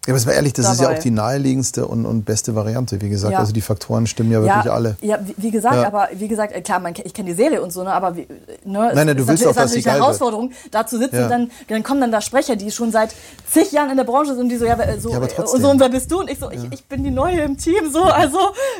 ja, aber es war ehrlich, das dabei. ist ja auch die naheliegendste und, und beste Variante, wie gesagt. Ja. Also die Faktoren stimmen ja wirklich ja, alle. Ja, wie, wie gesagt, ja. aber wie gesagt, äh, klar, man, ich kenne die Serie und so, ne, aber wie, ne, nein, nein, du willst auch, dass sie geil Herausforderung, wird. da zu sitzen, dann, dann kommen dann da Sprecher, die schon seit zig Jahren in der Branche sind, die so, ja, so, ja, aber trotzdem. und so, und wer bist du? Und ich so, ich, ich bin die Neue im Team, so, also,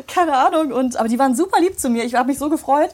keine Ahnung. Und, aber die waren super lieb zu mir, ich habe mich so gefreut.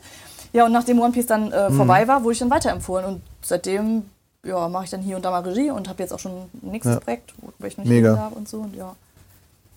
Ja, und nachdem One Piece dann äh, mhm. vorbei war, wurde ich dann weiterempfohlen und seitdem ja, mache ich dann hier und da mal Regie und habe jetzt auch schon ein nächstes ja. Projekt, wo ich noch nicht habe und so. Und ja.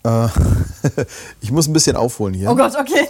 Äh, ich muss ein bisschen aufholen hier. Oh Gott, okay.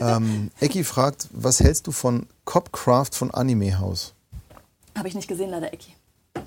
ähm, Eki fragt, was hältst du von Copcraft von Anime House? Habe ich nicht gesehen, leider, Eki.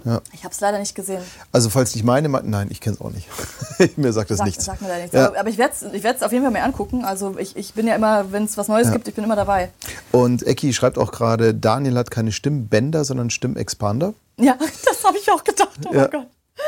Ja. Ich habe es leider nicht gesehen. Also falls dich meine, nein, ich kenne es auch nicht. mir sagt das sag, nichts. Sagt mir da nichts. Ja. Aber ich werde es ich auf jeden Fall mal angucken. Also ich, ich bin ja immer, wenn es was Neues ja. gibt, ich bin immer dabei. Und Eki schreibt auch gerade, Daniel hat keine Stimmbänder, sondern Stimmexpander. Ja, das habe ich auch gedacht. Oh mein Gott.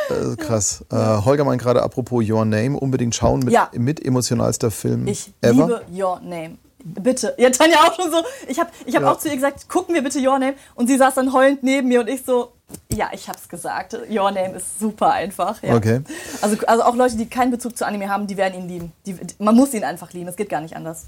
Äh, krass. Ja. Äh, Holger meint gerade, apropos Your Name, unbedingt schauen mit, ja. mit emotionalster Film ich ever. Ich liebe Your Name. Bitte. Ja, Tanja auch schon so. Ich habe ich hab ja. auch zu ihr gesagt, gucken wir bitte Your Name. Und sie saß dann heulend neben mir und ich so, ja, ich hab's gesagt. Your Name ist super einfach. Ja. Okay. Also, also auch Leute, die keinen Bezug zu Anime haben, die werden ihn lieben. Die, man muss ihn einfach lieben. Es geht gar nicht anders.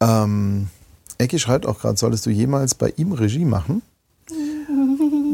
Ähm, Ecki schreibt auch gerade, solltest du jemals bei ihm Regie machen?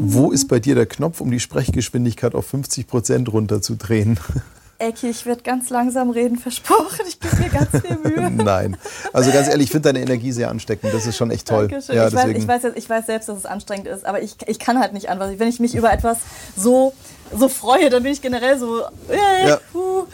Wo ist bei dir der Knopf, um die Sprechgeschwindigkeit auf 50 Prozent runterzudrehen? Ecki, ich werde ganz langsam reden, versprochen. Ich gebe mir ganz viel Mühe. Nein. Also ganz ehrlich, ich finde deine Energie sehr ansteckend. Das ist schon echt toll. Dankeschön. Ja, ich, weiß, ich, weiß, ich weiß selbst, dass es anstrengend ist, aber ich, ich kann halt nicht anders. Wenn ich mich über etwas so, so freue, dann bin ich generell so, äh, ja. uh,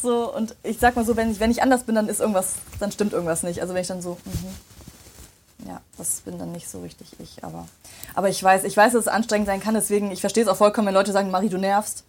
so. Und ich sag mal so, wenn ich, wenn ich anders bin, dann ist irgendwas, dann stimmt irgendwas nicht. Also wenn ich dann so, mhm. ja, das bin dann nicht so richtig ich. Aber, aber ich weiß, ich weiß, dass es anstrengend sein kann. Deswegen, ich verstehe es auch vollkommen, wenn Leute sagen, Marie, du nervst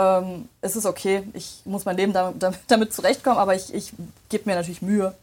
ähm, es ist okay, ich muss mein Leben damit, damit zurechtkommen, aber ich, ich gebe mir natürlich Mühe.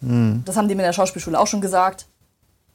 Mhm. Das haben die mir in der Schauspielschule auch schon gesagt.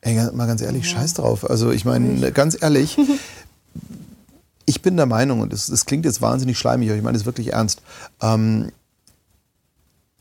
Ey, mal ganz ehrlich, ja. scheiß drauf. Also ich meine, ganz ehrlich, ich bin der Meinung, und das, klingt jetzt wahnsinnig schleimig, aber ich meine es wirklich ernst, ähm,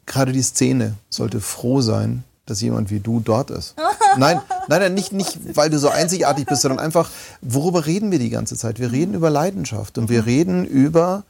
gerade die Szene sollte froh sein, dass jemand wie du dort ist. Nein, nein, nein, nicht, nicht, weil du so einzigartig bist, sondern einfach, worüber reden wir die ganze Zeit? Wir reden über Leidenschaft und wir mhm. reden über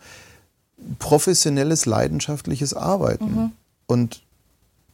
professionelles, leidenschaftliches Arbeiten. Mhm. Und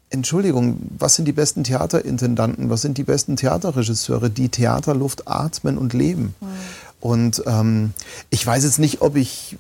Entschuldigung, was sind die besten Theaterintendanten, was sind die besten Theaterregisseure, die Theaterluft atmen und leben? Mhm. Und ähm, ich weiß jetzt nicht, ob ich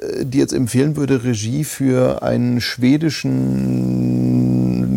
äh, dir jetzt empfehlen würde, Regie für einen schwedischen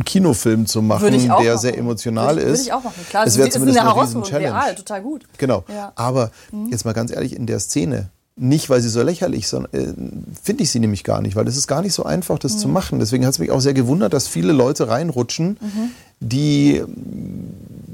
Kinofilm zu machen, der machen. sehr emotional würde, ist. Würde ich auch machen. Klar, es wäre zumindest eine, eine Herausforderung, real, total gut. Genau. Ja. Aber mhm. jetzt mal ganz ehrlich, in der Szene, nicht, weil sie so lächerlich, sondern äh, finde ich sie nämlich gar nicht, weil es ist gar nicht so einfach, das mhm. zu machen. Deswegen hat es mich auch sehr gewundert, dass viele Leute reinrutschen, mhm. die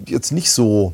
jetzt nicht so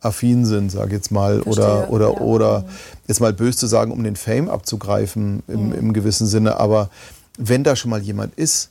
affin sind, sage ich jetzt mal, Verstehe, oder, oder, ja. oder jetzt mal böse zu sagen, um den Fame abzugreifen im, mhm. im gewissen Sinne. Aber wenn da schon mal jemand ist,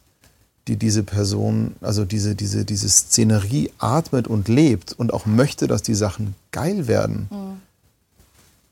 die diese Person, also diese, diese, diese Szenerie atmet und lebt und auch möchte, dass die Sachen geil werden, mhm.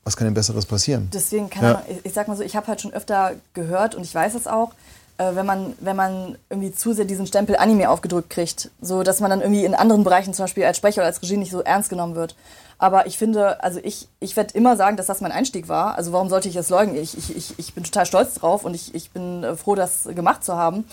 was kann denn Besseres passieren? Deswegen kann ja. ich, ich sag mal so, ich habe halt schon öfter gehört und ich weiß es auch, äh, wenn man, wenn man irgendwie zu sehr diesen Stempel Anime aufgedrückt kriegt. So, dass man dann irgendwie in anderen Bereichen zum Beispiel als Sprecher oder als Regie nicht so ernst genommen wird. Aber ich finde, also ich, ich werde immer sagen, dass das mein Einstieg war. Also warum sollte ich es leugnen? Ich, ich, ich, ich bin total stolz drauf und ich, ich bin äh, froh, das gemacht zu haben.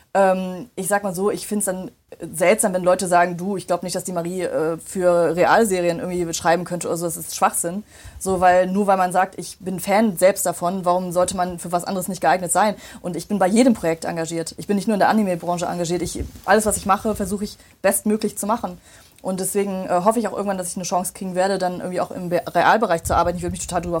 Ähm, ich sag mal so, ich finde es dann seltsam, wenn Leute sagen, du, ich glaube nicht, dass die Marie äh, für Realserien irgendwie schreiben könnte oder so, das ist Schwachsinn. So, weil nur weil man sagt, ich bin Fan selbst davon, warum sollte man für was anderes nicht geeignet sein? Und ich bin bei jedem Projekt engagiert. Ich bin nicht nur in der Anime-Branche engagiert. Ich, alles, was ich mache, versuche ich bestmöglich zu machen. Und deswegen äh, hoffe ich auch irgendwann, dass ich eine Chance kriegen werde, dann irgendwie auch im Realbereich zu arbeiten. Ich würde mich total darüber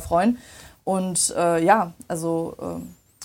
freuen. Und äh, ja, also äh,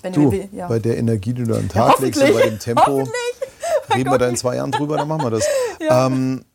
wenn du, will, ja. bei der Energie, die du an den Tag ja, legst und bei dem Tempo, reden wir da in zwei Jahren drüber, dann machen wir das. Ja. Ähm,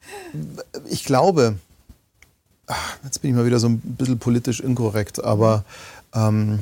ich glaube, ach, jetzt bin ich mal wieder so ein bisschen politisch inkorrekt, aber ähm,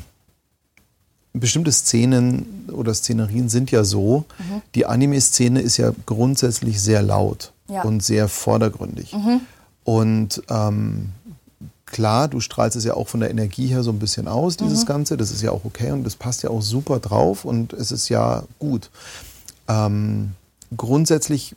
bestimmte Szenen oder Szenerien sind ja so, mhm. die Anime-Szene ist ja grundsätzlich sehr laut und sehr vordergründig. Mhm. Und ähm, klar, du strahlst es ja auch von der Energie her so ein bisschen aus, dieses mhm. Ganze. Das ist ja auch okay und das passt ja auch super drauf und es ist ja gut. Ähm, grundsätzlich,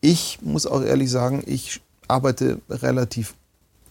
ich muss auch ehrlich sagen, ich arbeite relativ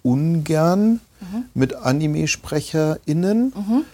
ungern mhm. mit Anime-SprecherInnen, mhm.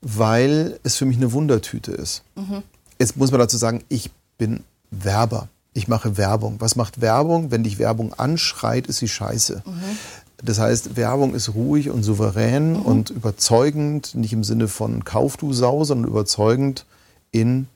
weil es für mich eine Wundertüte ist. Mhm. Jetzt muss man dazu sagen, ich bin Werber. Ich mache Werbung. Was macht Werbung? Wenn dich Werbung anschreit, ist sie scheiße. Das heißt, Werbung ist ruhig und souverän mhm. und überzeugend, nicht im Sinne von Kauf du Sau, sondern überzeugend in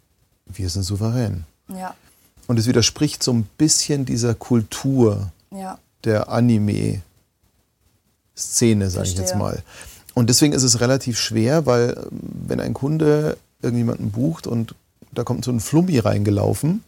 wir sind souverän. Ja. Und es widerspricht so ein bisschen dieser Kultur ja. der Anime-Szene, sage ich jetzt mal. Und deswegen ist es relativ schwer, weil wenn ein Kunde irgendjemanden bucht und da kommt so ein Flummi reingelaufen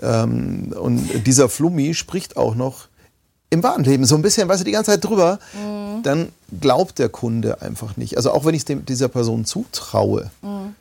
ähm, und dieser Flummi spricht auch noch im wahren Leben so ein bisschen, weißt du, die ganze Zeit drüber, mhm. dann glaubt der Kunde einfach nicht. Also auch wenn ich es dieser Person zutraue, mhm.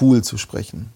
cool zu sprechen,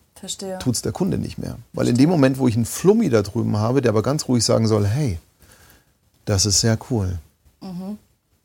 tut es der Kunde nicht mehr. Weil in dem Moment, wo ich einen Flummi da drüben habe, der aber ganz ruhig sagen soll, hey, das ist sehr cool, mhm.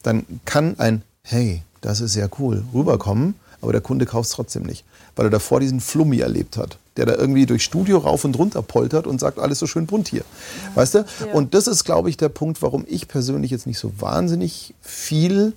dann kann ein Hey, das ist sehr cool rüberkommen, aber der Kunde kauft es trotzdem nicht, weil er davor diesen Flummi erlebt hat der da irgendwie durchs Studio rauf und runter poltert und sagt, alles so schön bunt hier. Ja, weißt du? Ja. Und das ist, glaube ich, der Punkt, warum ich persönlich jetzt nicht so wahnsinnig viel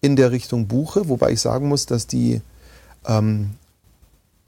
in der Richtung buche, wobei ich sagen muss, dass die ähm,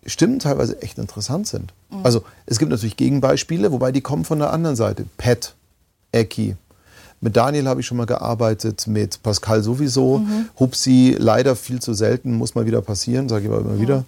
Stimmen teilweise echt interessant sind. Mhm. Also es gibt natürlich Gegenbeispiele, wobei die kommen von der anderen Seite. Pat, Eki. Mit Daniel habe ich schon mal gearbeitet, mit Pascal sowieso. Mhm. Hupsi leider viel zu selten, muss mal wieder passieren, sage ich aber immer mhm. wieder.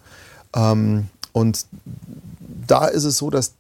Ähm, und da ist es so, dass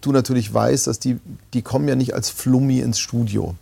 du natürlich weißt, dass die, die kommen ja nicht als Flummi ins Studio.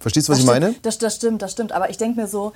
Verstehst du, was das ich stimmt, meine? Das, das stimmt, das stimmt. Aber ich denke mir so,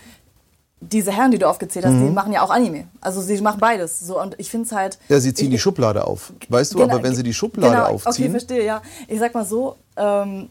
diese Herren, die du aufgezählt hast, mhm. die machen ja auch Anime. Also sie machen beides. So, und ich finde es halt. Ja, sie ziehen ich, die Schublade auf. Weißt du, genau, aber wenn sie die Schublade genau, aufziehen. Okay, verstehe, ja. Ich sag mal so, ähm,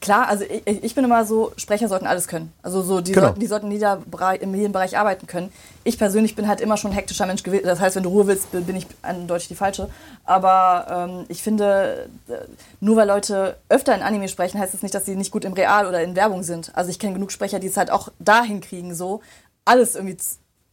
Klar, also ich, ich, bin immer so, Sprecher sollten alles können. Also so, die, genau. sollten, die sollten in, jeder Bereich, in jedem Bereich arbeiten können. Ich persönlich bin halt immer schon ein hektischer Mensch gewesen. Das heißt, wenn du Ruhe willst, bin ich eindeutig die Falsche. Aber ähm, ich finde, äh, nur weil Leute öfter in Anime sprechen, heißt das nicht, dass sie nicht gut im Real oder in Werbung sind. Also ich kenne genug Sprecher, die es halt auch dahin kriegen, so alles irgendwie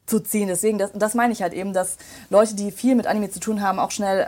zu ziehen. Deswegen, das, das meine ich halt eben, dass Leute, die viel mit Anime zu tun haben, auch schnell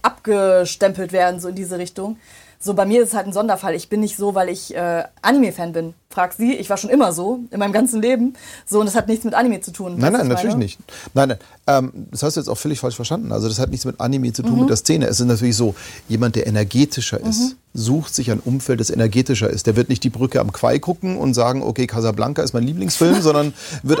abgestempelt werden, so in diese Richtung. So bei mir ist es halt ein Sonderfall. Ich bin nicht so, weil ich äh, Anime-Fan bin. Frag sie, ich war schon immer so, in meinem ganzen Leben. So, und das hat nichts mit Anime zu tun. Nein, nein, natürlich nicht. Nein, nein. Ähm, das hast du jetzt auch völlig falsch verstanden. Also das hat nichts mit Anime zu Mhm. tun, mit der Szene. Es ist natürlich so, jemand, der energetischer ist, sucht sich ein Umfeld, das energetischer ist. Der wird nicht die Brücke am Quai gucken und sagen, okay, Casablanca ist mein Lieblingsfilm, sondern wird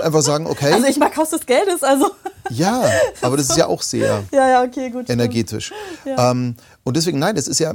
einfach sagen, okay, Also ich mag Haus des Geldes, also. ja, aber das ist ja auch sehr ja, ja, okay, gut. energetisch. Ja. Ähm, und deswegen, nein, das ist ja,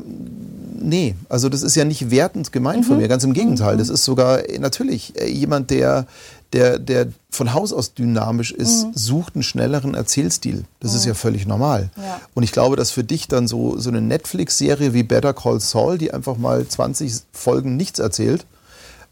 nee, also das ist ja nicht wertend gemeint von mir, ganz im Gegenteil. Das ist sogar äh, natürlich äh, jemand, der, der, der von Haus aus dynamisch ist, sucht einen schnelleren Erzählstil. Das ist ja völlig normal. Ja. Und ich glaube, dass für dich dann so, so eine Netflix-Serie wie Better Call Saul, die einfach mal 20 Folgen nichts erzählt,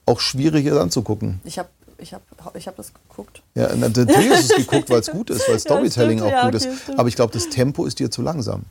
auch schwierig ist anzugucken. Ich habe ich hab, ich hab das geguckt. Ja, na, natürlich hast du es geguckt, weil es gut ist, weil Storytelling stimmt, auch ja, gut okay, ist. stimmt. Aber ich glaube, das Tempo ist dir zu langsam.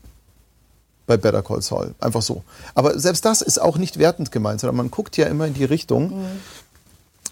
Bei Better Call Saul. Einfach so. Aber selbst das ist auch nicht wertend gemeint, sondern man guckt ja immer in die Richtung, Mhm.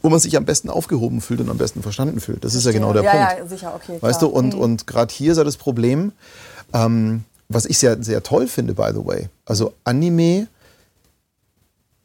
wo man sich am besten aufgehoben fühlt und am besten verstanden fühlt. Das ist ja genau der ja, Punkt. Ja, sicher, okay. Weißt klar. du, und, Mhm. und gerade hier ist ja das Problem, ähm, was ich sehr, sehr toll finde, by the way. Also Anime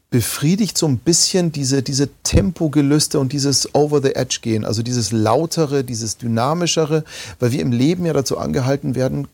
befriedigt so ein bisschen diese, diese Tempogelüste und dieses Over the Edge gehen, also dieses lautere, dieses dynamischere, weil wir im Leben ja dazu angehalten werden,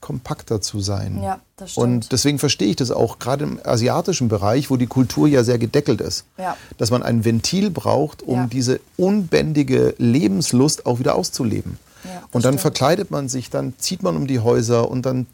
kompakter zu sein. Ja, das stimmt. Und deswegen verstehe ich das auch, gerade im asiatischen Bereich, wo die Kultur ja sehr gedeckelt ist, Ja. dass man ein Ventil braucht, um Ja. diese unbändige Lebenslust auch wieder auszuleben. Ja, und dann stimmt. verkleidet man sich, dann zieht man um die Häuser und dann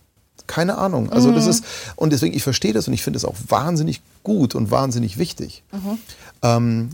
keine Ahnung. Also Mhm. das ist und deswegen ich verstehe das und ich finde es auch wahnsinnig gut und wahnsinnig wichtig. Mhm. Ähm,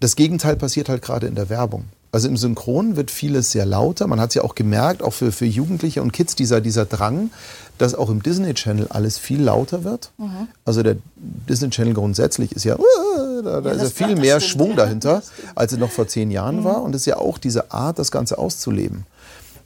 das Gegenteil passiert halt gerade in der Werbung. Also im Synchron wird vieles sehr lauter. Man hat es ja auch gemerkt, auch für, für Jugendliche und Kids, dieser, dieser Drang, dass auch im Disney Channel alles viel lauter wird. Mhm. Also der Disney Channel grundsätzlich ist ja, uh, da, da ist ja viel mehr stimmt, Schwung ja, dahinter, als es noch vor zehn Jahren war. Und es ist ja auch diese Art, das Ganze auszuleben.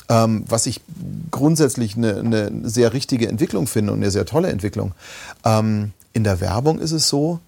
Ähm, was ich grundsätzlich eine, eine sehr richtige Entwicklung finde und eine sehr tolle Entwicklung. Ähm, in der Werbung ist es so,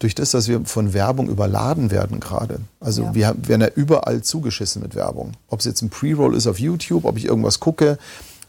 durch das, dass wir von Werbung überladen werden gerade. Also Ja. wir werden ja überall zugeschissen mit Werbung. Ob es jetzt ein Pre-Roll ist auf YouTube, ob ich irgendwas gucke.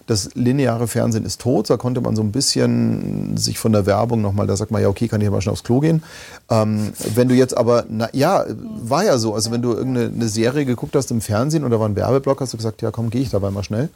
Das lineare Fernsehen ist tot. Da konnte man so ein bisschen sich von der Werbung nochmal, da sagt man ja, okay, kann ich aber schnell aufs Klo gehen. Ähm, wenn du jetzt aber, na, ja, war ja so. Also wenn du irgendeine eine Serie geguckt hast im Fernsehen und da war ein Werbeblock, hast du gesagt, ja komm, gehe ich dabei mal schnell.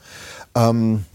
Ähm,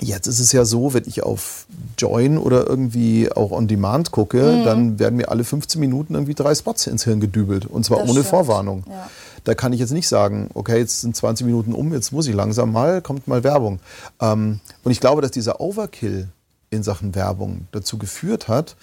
Jetzt ist es ja so, wenn ich auf Join oder irgendwie auch on Demand gucke, Mhm. dann werden mir alle 15 Minuten irgendwie drei Spots ins Hirn gedübelt. Und zwar Das ohne stimmt. Vorwarnung. Ja. Da kann ich jetzt nicht sagen, okay, jetzt sind 20 Minuten um, jetzt muss ich langsam mal, kommt mal Werbung. Ähm, und ich glaube, dass dieser Overkill in Sachen Werbung dazu geführt hat,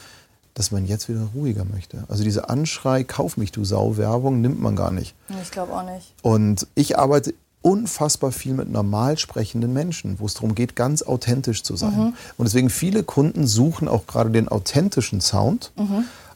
dass man jetzt wieder ruhiger möchte. Also diese Anschrei, kauf mich du Sau, Werbung nimmt man gar nicht. Ich glaube auch nicht. Und ich arbeite unfassbar viel mit normal sprechenden Menschen, wo es darum geht, ganz authentisch zu sein. Und deswegen viele Kunden suchen auch gerade den authentischen Sound.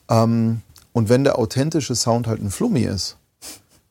Ähm, und wenn der authentische Sound halt ein Flummi ist,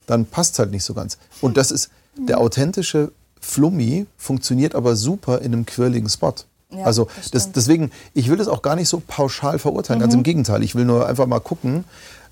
dann passt es halt nicht so ganz. Und das ist, der authentische Flummi funktioniert aber super in einem quirligen Spot. Ja, also das das, deswegen, ich will das auch gar nicht so pauschal verurteilen, ganz im Gegenteil. Ich will nur einfach mal gucken,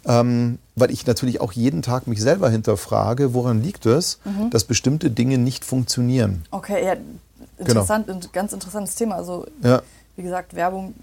ähm, weil ich natürlich auch jeden Tag mich selber hinterfrage, woran liegt es, dass bestimmte Dinge nicht funktionieren. Okay, ja, interessant, ein ganz interessantes Thema. Also, Genau. Ja. wie gesagt, Werbung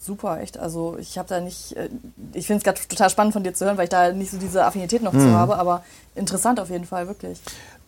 super, echt. Also, ich habe da nicht, äh, ich finde es gerade total spannend von dir zu hören, weil ich da nicht so diese Affinität noch Mhm. zu habe, aber interessant auf jeden Fall, wirklich.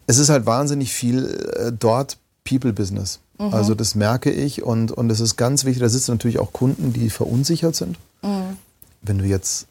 es ist halt wahnsinnig viel äh, dort People-Business. Mhm. Also das merke ich und, und es ist ganz wichtig, da sitzen natürlich auch Kunden, die verunsichert sind. Mhm. Wenn du jetzt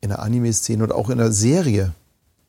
in der Anime-Szene oder auch in der Serie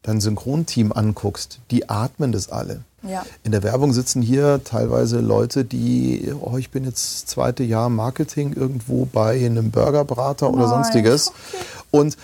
dein Synchronteam anguckst, die atmen das alle. Ja. In der Werbung sitzen hier teilweise Leute, die, oh, ich bin jetzt zweite Jahr Marketing irgendwo bei einem Burgerbrater oder sonstiges. okay. Und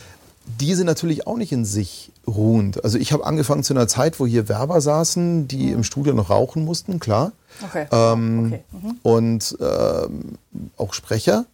die sind natürlich auch nicht in sich ruhend. Also ich habe angefangen zu einer Zeit, wo hier Werber saßen, die im Studio noch rauchen mussten, klar. Okay. Ähm, okay. Mhm. Und ähm, auch Sprecher.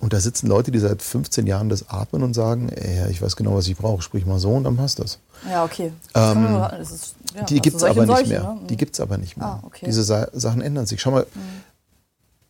Und da sitzen Leute, die seit 15 Jahren das atmen und sagen, ey, ich weiß genau, was ich brauche, sprich mal so und dann passt das. Ja, okay. Ähm, Das kann man- das ist, ja, Die also gibt es aber und nicht solche, mehr. ne? Mhm. Die gibt es aber nicht mehr. Diese Sa Sachen ändern sich. Schau mal,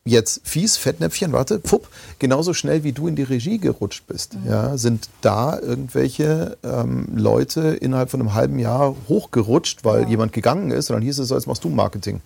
jetzt fies, Fettnäpfchen, warte, pupp, genauso schnell wie du in die Regie gerutscht bist, Mhm. ja, sind da irgendwelche ähm, Leute innerhalb von einem halben Jahr hochgerutscht, weil Ja. jemand gegangen ist und dann hieß es so, jetzt machst du Marketing.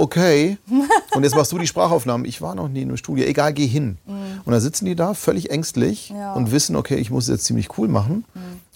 Mhm. okay, und jetzt machst du die Sprachaufnahmen. Ich war noch nie in einem Studio. Egal, geh hin. Und dann sitzen die da völlig ängstlich Mhm. Ja. und wissen, okay, ich muss es jetzt ziemlich cool machen.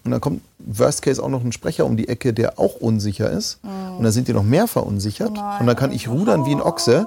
Und dann kommt Worst Case auch noch ein Sprecher um die Ecke, der auch unsicher ist. Und dann sind die noch mehr verunsichert. Mhm. Nein. Und dann kann ich rudern wie ein Ochse.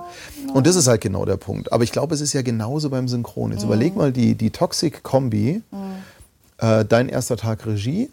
Und das ist halt genau der Punkt. Aber ich glaube, es ist ja genauso beim Synchron. Mhm. Jetzt überleg mal die, die Toxic-Kombi. Äh, dein erster Tag Regie.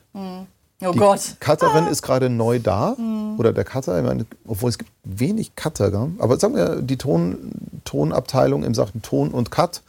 Oh Die Gott. Cutterin ist gerade neu da. Oder der Cutter, ich meine, obwohl es gibt wenig Cutter. Gell? Aber sagen wir, die Ton, Tonabteilung im Sachen Ton und Cut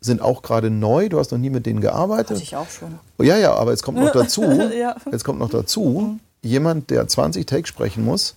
sind auch gerade neu. Du hast noch nie mit denen gearbeitet. Hatte ich auch schon. Ja, ja, aber jetzt kommt noch dazu, Ja. jetzt kommt noch dazu, jemand, der 20 Takes sprechen muss,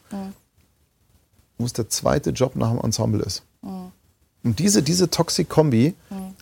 wo es der zweite Job nach dem Ensemble ist. Und diese, diese Toxic-Kombi,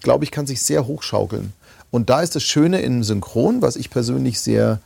glaube ich, kann sich sehr hochschaukeln. Und da ist das Schöne im Synchron, was ich persönlich sehr,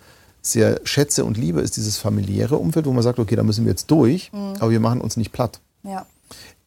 sehr schätze und liebe, ist dieses familiäre Umfeld, wo man sagt, okay, da müssen wir jetzt durch, aber wir machen uns nicht platt. Ja.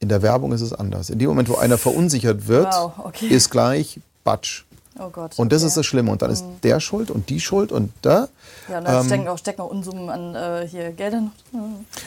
In der Werbung ist es anders. In dem Moment, wo einer verunsichert wird, Wow, okay. ist gleich Batsch. Oh Gott. Und das okay. ist das Schlimme. Und dann ist der schuld und die schuld und da. Ja, und da ähm, stecken auch, stecken auch Unsummen an äh, hier Geldern noch.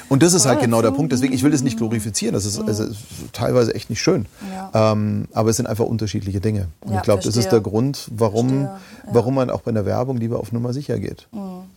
Und das ist halt genau der Punkt. Deswegen, ich will das nicht glorifizieren. Das ist, es ist teilweise echt nicht schön. Ja. Ähm, aber es sind einfach unterschiedliche Dinge. Und Ja, ich glaube, das ist der Grund, warum, ja. warum man auch bei der Werbung lieber auf Nummer sicher geht.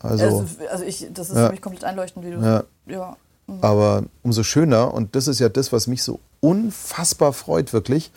Also, Also, also ich, das ist für mich komplett einleuchtend, wie du Ja. ja. aber umso schöner, und das ist ja das, was mich so unfassbar freut, wirklich,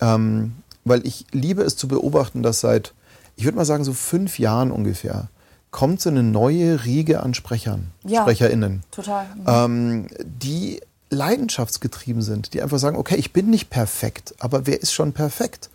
ähm, weil ich liebe es zu beobachten, dass seit, ich würde mal sagen, so fünf Jahren ungefähr, kommt so eine neue Riege an Sprechern, Ja. SprecherInnen. Total. Mhm. ähm, die leidenschaftsgetrieben sind, die einfach sagen, okay, ich bin nicht perfekt, aber wer ist schon perfekt?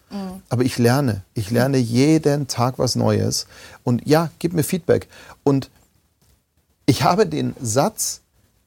Aber ich lerne. Ich lerne jeden Tag was Neues. Und ja, gib mir Feedback. Und ich habe den Satz,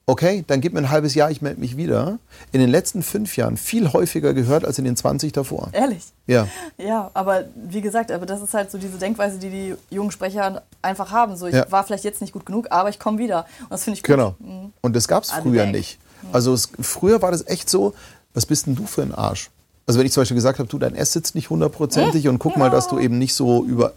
okay, dann gib mir ein halbes Jahr, ich melde mich wieder, in den letzten fünf Jahren viel häufiger gehört als in den 20 davor. Ehrlich. Ja. Ja, aber wie gesagt, aber das ist halt so diese Denkweise, die die jungen Sprecher einfach haben. So, ich Ja. war vielleicht jetzt nicht gut genug, aber ich komme wieder. Und das finde ich gut. Genau. Und das gab es früher weg. nicht. Also es, früher war das echt so, was bist denn du für ein Arsch? Also wenn ich zum Beispiel gesagt habe, du, dein S sitzt nicht hundertprozentig und guck mal, dass du eben nicht so über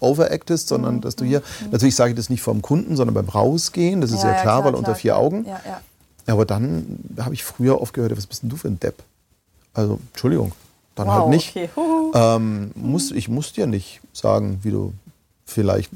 overactest, sondern dass du hier, natürlich sage ich das nicht vom Kunden, sondern beim Rausgehen, das ist ja, klar, weil unter vier klar. Augen. Ja, ja. Aber dann habe ich früher oft gehört, was bist denn du für ein Depp? Also, Entschuldigung, dann Wow, halt nicht. okay. Ähm, muss, ich muss dir nicht sagen, wie du vielleicht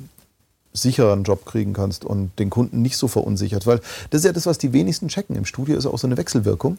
sicherer einen Job kriegen kannst und den Kunden nicht so verunsichert. Weil das ist ja das, was die wenigsten checken. Im Studio ist auch so eine Wechselwirkung.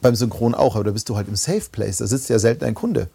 Beim Synchron auch, aber da bist du halt im Safe Place. Da sitzt ja selten ein Kunde.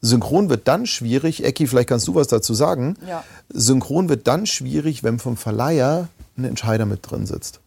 Synchron wird dann schwierig, Ecki, vielleicht kannst du was dazu sagen. Ja. Synchron wird dann schwierig, wenn vom Verleiher ein Entscheider mit drin sitzt.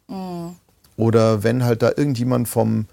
Oder wenn halt da irgendjemand vom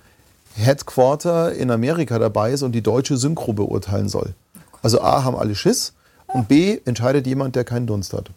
Headquarter in Amerika dabei ist und die deutsche Synchro beurteilen soll. Also A, haben alle Schiss und B, entscheidet jemand, der keinen Dunst hat.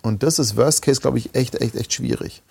Und das ist Worst Case, glaube ich, echt, echt, echt schwierig.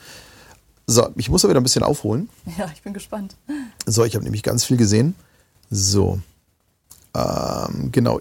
So, ich muss aber wieder ein bisschen aufholen. ja, ich bin gespannt. So, ich habe nämlich ganz viel gesehen. So, ähm, genau.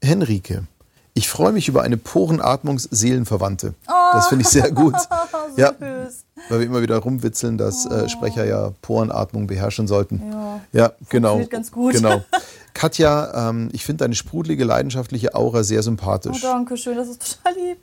Henrike, ich freue mich über eine Porenatmungs-Seelenverwandte. Das finde ich sehr gut. ja, Süß. Weil wir immer wieder rumwitzeln, dass äh, Sprecher ja Porenatmung beherrschen sollten. Ja. Ja, genau. Ganz gut. Genau. Katja, ähm, ich finde deine sprudelige, leidenschaftliche Aura sehr Oh, sympathisch. danke schön, das ist total lieb.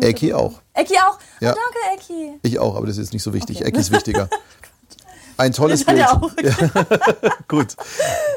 Ecki auch. Ecki auch? Ja. Oh, danke, Ecki. Ich auch, aber das ist jetzt nicht so wichtig. Okay. Ecki ist wichtiger. Ein tolles Bild. ja auch. Gut.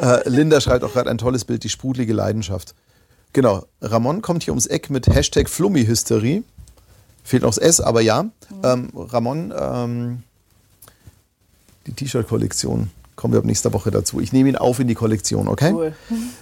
Äh, Linda schreibt auch gerade ein tolles Bild, die sprudelige Leidenschaft. Genau. Ramon kommt hier ums Eck mit Hashtag Flummi-Hysterie. Fehlt noch das S, aber ja. Ähm, Ramon, ähm, die T-Shirt-Kollektion. Kommen wir ab nächster Woche dazu. Ich nehme ihn auf in die Kollektion, okay? Cool.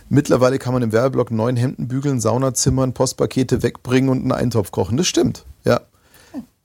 Mittlerweile kann man im Werbeblock neun Hemden bügeln, Sauna zimmern, Postpakete wegbringen und einen Eintopf kochen. Das stimmt, ja.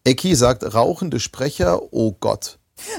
Ecki sagt, rauchende Sprecher, oh Gott.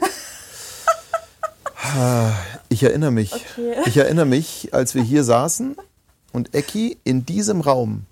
Ich erinnere mich. Okay. Ich erinnere mich, als wir hier saßen und Ecki in diesem Raum,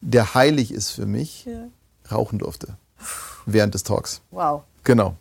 der heilig ist für mich, Ja. Rauchen durfte. Während des Talks. Wow. Genau.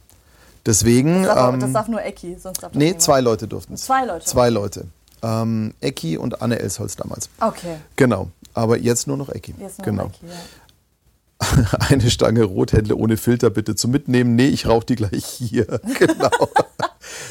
Deswegen. Das darf, ähm, das darf nur Ecki, sonst darf das nee, niemand. zwei Leute durften es. Zwei Leute? Zwei Leute. Ähm, Ecki und Anne Elsholz damals. Okay. Genau. Aber jetzt nur noch Ecki. Jetzt nur genau. Ecki, ja. Eine Stange Rothändle ohne Filter bitte zum Mitnehmen. Nee, ich rauche die gleich hier. Genau.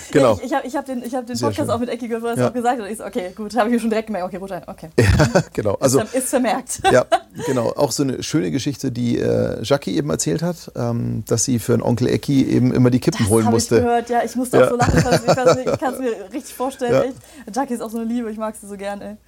genau. Ja, ich ich habe ich hab den, ich hab den Podcast auch mit Ecki gehört, ja. auch gesagt. Und ich so, okay, gut, habe ich mir schon direkt gemerkt, okay, Rotwein, okay. Ja, genau. Also, ist, ist vermerkt. Ja, genau. Auch so eine schöne Geschichte, die äh, Jackie eben erzählt hat, ähm, dass sie für einen Onkel Ecki eben immer die Kippen das holen musste. Ich gehört, ja. Ich musste auch so lachen. Ich kann es mir richtig vorstellen. Echt. Jackie ist auch so eine Liebe, ich mag sie so gerne.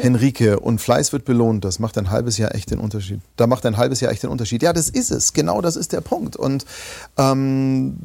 Henrike, und Fleiß wird belohnt. Das macht ein halbes Jahr echt den Unterschied. Da macht ein halbes Jahr echt den Unterschied. Ja, das ist es. Genau das ist der Punkt. Und ähm,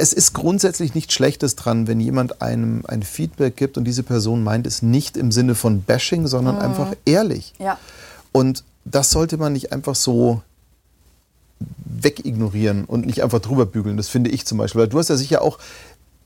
es ist grundsätzlich nichts Schlechtes dran, wenn jemand einem ein Feedback gibt und diese Person meint es nicht im Sinne von Bashing, sondern mhm. einfach ehrlich. Ja. Und das sollte man nicht einfach so wegignorieren und nicht einfach drüber bügeln. Das finde ich zum Beispiel. Weil du hast ja sicher auch.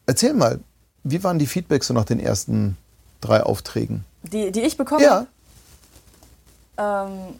Erzähl mal, wie waren die Feedbacks so nach den ersten drei Aufträgen? Die, die ich bekomme? Ja. Ähm,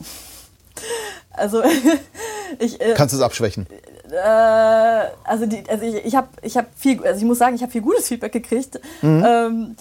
also ich. Äh, Kannst du es abschwächen? Äh, also, die, also ich, ich habe ich hab viel, also ich muss sagen, ich habe viel gutes Feedback gekriegt. Mhm. Ähm,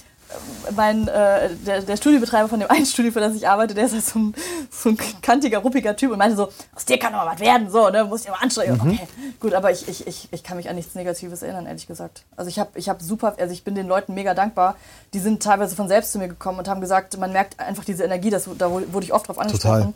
mein, äh, der, der Studiobetreiber von dem einen Studio, für das ich arbeite, der ist halt so ein, so ein kantiger, ruppiger Typ und meinte so, aus dir kann doch mal was werden, so, ne, musst dich mal anstrengen. Mhm. Okay, gut, aber ich, ich, ich, ich kann mich an nichts Negatives erinnern, ehrlich gesagt. Also ich habe ich hab super, also ich bin den Leuten mega dankbar. Die sind teilweise von selbst zu mir gekommen und haben gesagt, man merkt einfach diese Energie, das, da wurde ich oft drauf angesprochen.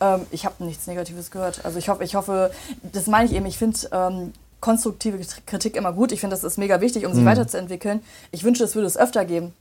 Ähm, ich habe nichts Negatives gehört. Also ich hoffe, ich hoffe, das meine ich eben, ich finde ähm, konstruktive Kritik immer gut. Ich finde, das ist mega wichtig, um sich mhm. weiterzuentwickeln. Ich wünsche, es würde es öfter geben.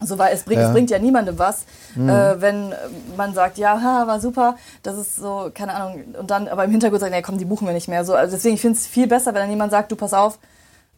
So, weil es bringt, ja. es bringt ja niemandem was, mhm. äh, wenn man sagt, ja, ha, war super, das ist so, keine Ahnung, und dann aber im Hintergrund sagt, nee, komm, die buchen wir nicht mehr. So, also deswegen, ich finde es viel besser, wenn dann jemand sagt, du pass auf,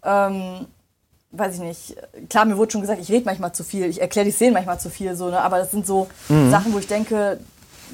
ähm, weiß ich nicht, klar, mir wurde schon gesagt, ich rede manchmal zu viel, ich erkläre die Szenen manchmal zu viel, so, ne, aber das sind so mhm. Sachen, wo ich denke,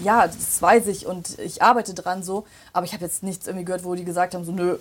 ja, das weiß ich und ich arbeite dran so, aber ich habe jetzt nichts irgendwie gehört, wo die gesagt haben, so, nö,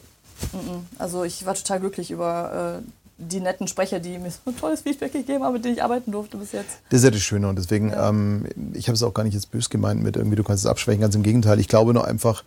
also ich war total glücklich über äh, die netten Sprecher, die mir so ein tolles Feedback gegeben haben, mit denen ich arbeiten durfte bis jetzt. Das ist ja das Schöne und deswegen, ja. ähm, ich habe es auch gar nicht jetzt bös gemeint mit irgendwie, du kannst es abschwächen, ganz im Gegenteil. Ich glaube nur einfach,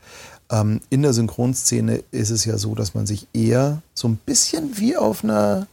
ähm, in der Synchronszene ist es ja so, dass man sich eher so ein bisschen wie auf einer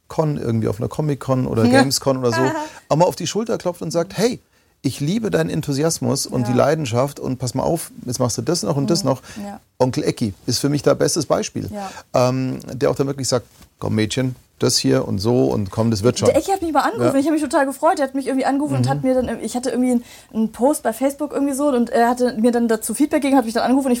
Con, irgendwie auf einer Comic-Con oder Gamescon oder so, auch mal auf die Schulter klopft und sagt, hey, ich liebe deinen Enthusiasmus und ja. die Leidenschaft und pass mal auf, jetzt machst du das noch und das mhm. noch. Ja. Onkel Ecki ist für mich da bestes Beispiel, ja. ähm, der auch dann wirklich sagt, komm Mädchen, das hier und so und komm, das wird schon. Der Ecki hat mich mal angerufen, ich habe mich total gefreut, der hat mich irgendwie angerufen mhm. und hat mir dann, ich hatte irgendwie einen, Post bei Facebook irgendwie so und er hatte mir dann dazu Feedback gegeben, hat mich dann angerufen und ich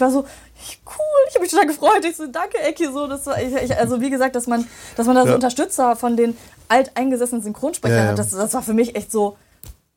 war so, cool, ich habe mich total gefreut, ich so, danke Ecki, so, das war, ich, ich, also wie gesagt, dass man, dass man da so Unterstützer von den alteingesessenen Synchronsprechern hat, das, das war für mich echt so,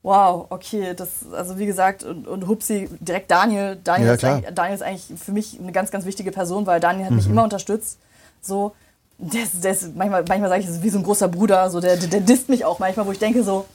wow, okay, das, also wie gesagt, und, und Hupsi, direkt Daniel. Daniel, ja, ist Daniel ist eigentlich für mich eine ganz, ganz wichtige Person, weil Daniel hat mhm. mich immer unterstützt. So, der ist, der ist manchmal, manchmal sage ich, das ist wie so ein großer Bruder, so, der, der, der disst mich auch manchmal, wo ich denke so,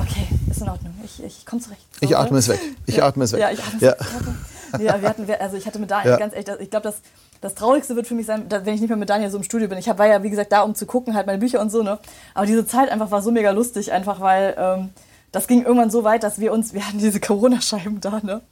okay, ist in Ordnung, ich, ich komme zurecht. So, ich atme ne? es weg, ich ja. atme es weg. Ja, ich atme es ja. weg. Ja, wir hatten, also ich hatte mit Daniel ganz echt, ich glaube, das, das Traurigste wird für mich sein, wenn ich nicht mehr mit Daniel so im Studio bin. Ich war ja, wie gesagt, da, um zu gucken, halt meine Bücher und so, ne? Aber diese Zeit einfach war so mega lustig, einfach weil, ähm, das ging irgendwann so weit, dass wir uns, wir hatten diese Corona-Scheiben da, ne?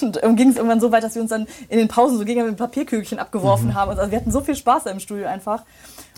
Und ähm, ging es irgendwann so weit, dass wir uns dann in den Pausen so gegen ein Papierkügelchen abgeworfen mhm. haben. Also wir hatten so viel Spaß da im Studio einfach.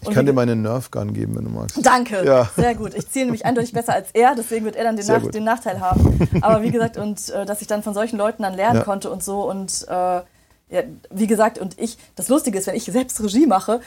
Und ich kann dir meine Nerf Gun geben, wenn du magst. Danke. Ja. Sehr gut. Ich ziehe nämlich eindeutig besser als er, deswegen wird er dann den, Nach den Nachteil haben. Aber wie gesagt, und äh, dass ich dann von solchen Leuten dann lernen ja. konnte und so. Und äh, ja, wie gesagt, und ich, das Lustige ist, wenn ich selbst Regie mache,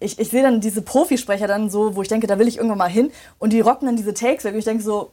ich, ich sehe dann diese Profisprecher dann so, wo ich denke, da will ich irgendwann mal hin und die rocken dann diese Takes weg und ich denke so,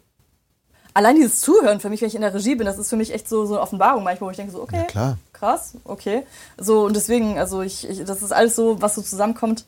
allein dieses Zuhören für mich, wenn ich in der Regie bin, das ist für mich echt so, so eine Offenbarung manchmal, wo ich denke so, okay, ja, krass, okay. So und deswegen, also ich, ich, das ist alles so, was so zusammenkommt,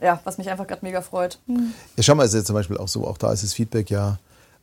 ja, was mich einfach gerade mega freut. Hm. Ja, schau mal, ist jetzt zum Beispiel auch so, auch da ist das Feedback ja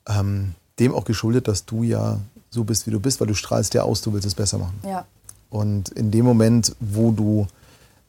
ähm, dem auch geschuldet, dass du ja so bist, wie du bist, weil du strahlst ja aus, du willst es besser machen. Ja. Und in dem Moment, wo du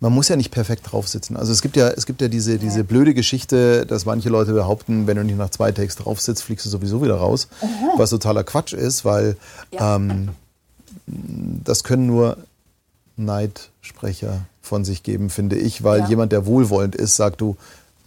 man muss ja nicht perfekt drauf sitzen. Also es gibt ja, es gibt ja diese, diese blöde Geschichte, dass manche Leute behaupten, wenn du nicht nach zwei Takes drauf sitzt, fliegst du sowieso wieder raus. Aha. Was totaler Quatsch ist, weil ja. ähm, das können nur Neidsprecher von sich geben, finde ich, weil ja. jemand, der wohlwollend ist, sagt du,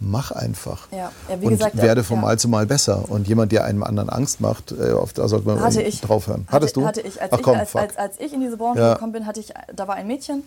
mach einfach. Ja. Ja, und gesagt, werde von Mal zu Mal besser. Und jemand, der einem anderen Angst macht, äh, da sollte man hatte drauf hören. Hattest du? Hatte ich. Als, Ach, komm, ich, als, als, als, ich in diese Branche gekommen bin, hatte ich, da war ein Mädchen,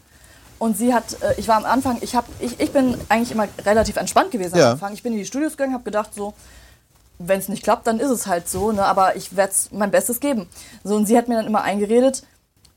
und sie hat, äh, ich war am Anfang, ich, hab, ich, ich bin eigentlich immer relativ entspannt gewesen am Anfang. Ich bin in die Studios gegangen, habe gedacht so, wenn es nicht klappt, dann ist es halt so, ne? aber ich werde mein Bestes geben. So, und sie hat mir dann immer eingeredet,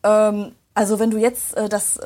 ähm, also wenn du jetzt äh, das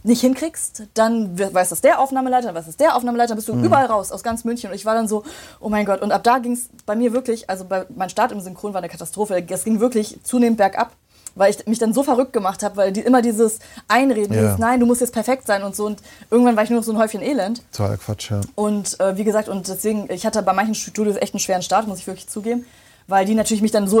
nicht hinkriegst, dann weiß das der Aufnahmeleiter, dann weiß das der Aufnahmeleiter, dann bist du mhm. überall raus, aus ganz München. Und ich war dann so, oh mein Gott. Und ab da ging es bei mir wirklich, also bei, mein Start im Synchron war eine Katastrophe. Es ging wirklich zunehmend bergab, weil ich mich dann so verrückt gemacht habe, weil die, immer dieses Einreden, ja. dieses Nein, du musst jetzt perfekt sein und so. Und irgendwann war ich nur noch so ein Häufchen Elend. Total Quatsch, ja. Und äh, wie gesagt, und deswegen, ich hatte bei manchen Studios echt einen schweren Start, muss ich wirklich zugeben. Weil die natürlich mich dann so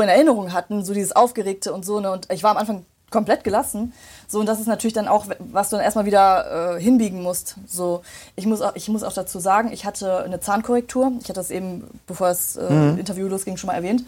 in Erinnerung hatten, so dieses Aufgeregte und so. Ne? Und ich war am Anfang komplett gelassen. So, und das ist natürlich dann auch, was du dann erstmal wieder äh, hinbiegen musst. So, ich muss, auch, ich muss auch dazu sagen, ich hatte eine Zahnkorrektur. Ich hatte das eben, bevor das äh, mhm. Interview losging, schon mal erwähnt.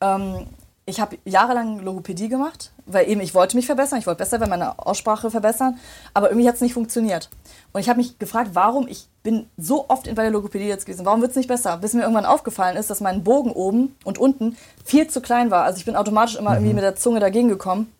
Ähm, ich habe jahrelang Logopädie gemacht, weil eben ich wollte mich verbessern, ich wollte besser werden, meine Aussprache verbessern, aber irgendwie hat es nicht funktioniert. Und ich habe mich gefragt, warum ich bin so oft in bei der Logopädie jetzt gewesen, warum wird es nicht besser? Bis mir irgendwann aufgefallen ist, dass mein Bogen oben und unten viel zu klein war. Also ich bin automatisch immer mhm. irgendwie mit der Zunge dagegen gekommen.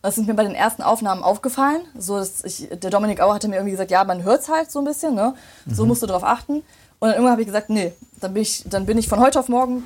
Das ist mir bei den ersten Aufnahmen aufgefallen. So, dass ich, der Dominik Auer hatte mir irgendwie gesagt, ja, man hört es halt so ein bisschen, ne? So mhm. musst du darauf achten. Und dann irgendwann habe ich gesagt, nee, dann bin ich, dann bin ich von heute auf morgen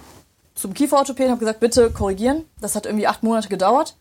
zum Kieferorthopäden, habe gesagt, bitte korrigieren. Das hat irgendwie acht Monate gedauert.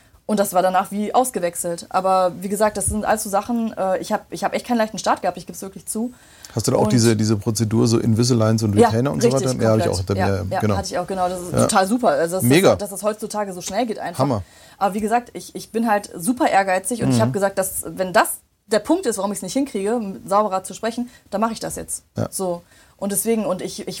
Und das war danach wie ausgewechselt. Aber wie gesagt, das sind alles so Sachen, äh, ich habe ich hab echt keinen leichten Start gehabt, ich gebe es wirklich zu. Hast du da auch diese, diese Prozedur, so Invisaligns und Retainer ja, und so weiter? Komplett. Ja, habe ich auch. Ja, mir, ja, genau. hatte ich auch, genau. Das ist ja. total super. Also das, Mega. Dass, dass das heutzutage so schnell geht einfach. Hammer. Aber wie gesagt, ich, ich bin halt super ehrgeizig und mhm. ich habe gesagt, dass wenn das der Punkt ist, warum ich es nicht hinkriege, sauberer zu sprechen, dann mache ich das jetzt. Ja. So. Und deswegen, und ich, ich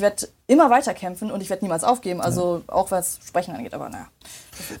werde immer weiter kämpfen und ich werde niemals aufgeben, also ja. auch was Sprechen angeht, aber naja.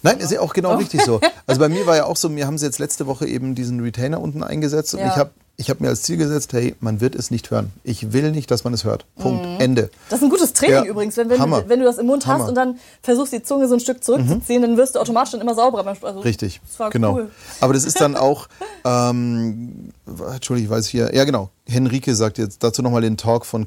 Nein, ist ja auch genau oh. richtig so. Also bei mir war ja auch so, mir haben sie jetzt letzte Woche eben diesen Retainer unten eingesetzt und ja. ich habe ich habe mir als Ziel gesetzt, hey, man wird es nicht hören. Ich will nicht, dass man es hört. Punkt. Mhm. Ende. Das ist ein gutes Training ja. übrigens. Wenn, wenn, du, wenn, du das im Mund Hammer. hast und dann versuchst, die Zunge so ein Stück zurückzuziehen, mhm. dann wirst du automatisch dann immer sauberer. Also, Richtig. genau. Cool. Aber das ist dann auch, ähm, Entschuldigung, ich weiß hier, ja genau, Henrike sagt jetzt dazu nochmal den Talk von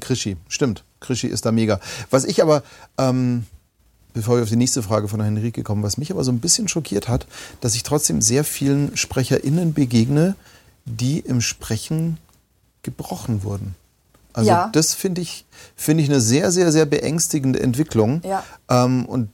Krischi. Stimmt, Krischi ist da mega. Was ich aber, ähm, bevor wir auf die nächste Frage von Henrike kommen, was mich aber so ein bisschen schockiert hat, dass ich trotzdem sehr vielen SprecherInnen begegne, die im Sprechen gebrochen wurden. Also ja. das finde ich, find ich eine sehr, sehr, sehr beängstigende Entwicklung. Ja. Ähm, und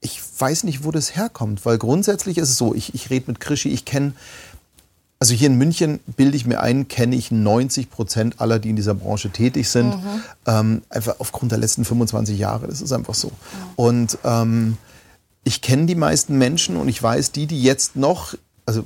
ich weiß nicht, wo das herkommt, weil grundsätzlich ist es so, ich, ich rede mit Krischi, ich kenne, also hier in München bilde ich mir ein, kenne ich 90 Prozent aller, die in dieser Branche tätig sind, mhm. ähm, einfach aufgrund der letzten 25 Jahre, das ist einfach so. Mhm. Und ähm, ich kenne die meisten Menschen und ich weiß, die, die jetzt noch, also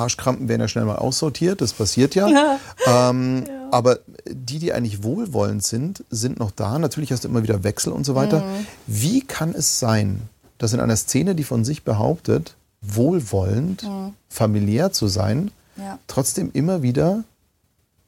Arschkrampen werden ja schnell mal aussortiert, das passiert ja. ähm, ja. Aber die, die eigentlich wohlwollend sind, sind noch da. Natürlich hast du immer wieder Wechsel und so weiter. Mhm. Wie kann es sein, dass in einer Szene, die von sich behauptet, wohlwollend, mhm. familiär zu sein, ja. trotzdem immer wieder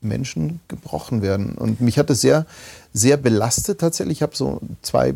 Menschen gebrochen werden. Und mich hat es sehr, sehr belastet tatsächlich. Ich habe so zwei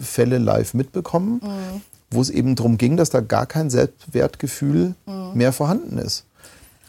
Fälle live mitbekommen. Mhm wo es eben darum ging, dass da gar kein Selbstwertgefühl mhm. mehr vorhanden ist.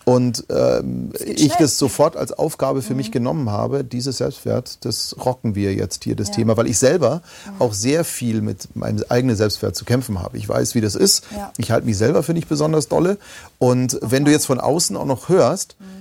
Und ähm, ich das sofort als Aufgabe für mhm. mich genommen habe, dieses Selbstwert, das rocken wir jetzt hier, das ja. Thema, weil ich selber mhm. auch sehr viel mit meinem eigenen Selbstwert zu kämpfen habe. Ich weiß, wie das ist. Ja. Ich halte mich selber für nicht besonders dolle. Und Ach, wenn du jetzt von außen auch noch hörst, mhm.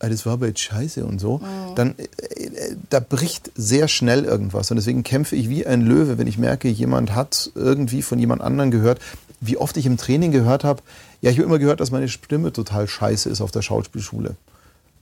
Ah, das war aber jetzt scheiße und so, mhm. dann äh, äh, da bricht sehr schnell irgendwas. Und deswegen kämpfe ich wie ein Löwe, wenn ich merke, jemand hat irgendwie von jemand anderem gehört. Wie oft ich im Training gehört habe, ja, ich habe immer gehört, dass meine Stimme total scheiße ist auf der Schauspielschule.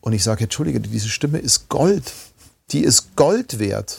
Und ich sage, Entschuldige, diese Stimme ist Gold. Die ist Gold wert.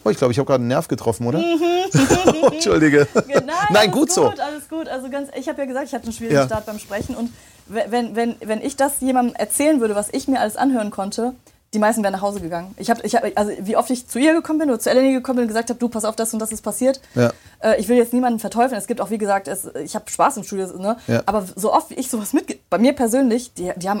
Oh, ich glaube, ich habe gerade einen Nerv getroffen, oder? Mhm. Entschuldige. Nein, Nein gut, gut, so. Alles gut. Also ganz, ich habe ja gesagt, ich hatte einen schwierigen ja. Start beim Sprechen. Und wenn, wenn, wenn ich das jemandem erzählen würde, was ich mir alles anhören konnte, die meisten wären nach Hause gegangen. Ich habe, ich hab, also wie oft ich zu ihr gekommen bin oder zu Eleni gekommen bin und gesagt habe, du pass auf, das und das ist passiert. Ja. Äh, ich will jetzt niemanden verteufeln. Es gibt auch, wie gesagt, es, ich habe Spaß im Studio. Ne? Ja. Aber so oft wie ich sowas mit, bei mir persönlich, die, die haben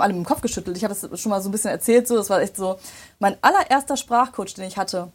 alle mit dem Kopf geschüttelt. Ich habe das schon mal so ein bisschen erzählt. So, das war echt so mein allererster Sprachcoach, den ich hatte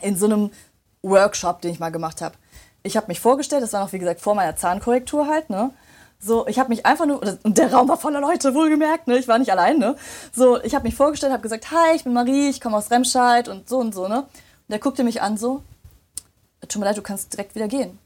in so einem Workshop, den ich mal gemacht habe. Ich habe mich vorgestellt, das war noch wie gesagt vor meiner Zahnkorrektur halt, ne? So, ich habe mich einfach nur, und der Raum war voller Leute, wohlgemerkt, ne? Ich war nicht allein, ne? So, ich habe mich vorgestellt, habe gesagt, hi, ich bin Marie, ich komme aus Remscheid und so und so, ne? Und der guckte mich an so, tut mir leid, du kannst direkt wieder gehen.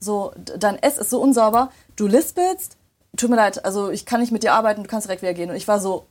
So, dein S ist so unsauber, du lispelst, tut mir leid, also ich kann nicht mit dir arbeiten, du kannst direkt wieder gehen. Und ich war so,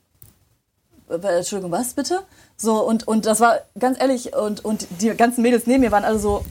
äh, Entschuldigung, was bitte? So, und, und das war ganz ehrlich, und, und die ganzen Mädels neben mir waren alle so,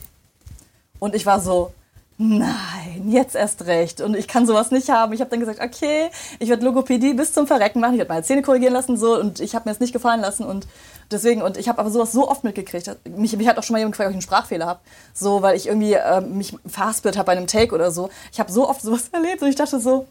und ich war so, nein, jetzt erst recht. Und ich kann sowas nicht haben. Ich habe dann gesagt, okay, ich werde Logopädie bis zum Verrecken machen. Ich werde meine Zähne korrigieren lassen so und ich habe mir das nicht gefallen lassen und deswegen und ich habe aber sowas so oft mitgekriegt. Mich, mich hat auch schon mal jemand gefragt, ob ich einen Sprachfehler habe, so weil ich irgendwie äh, mich verhaspelt habe bei einem Take oder so. Ich habe so oft sowas erlebt und ich dachte so,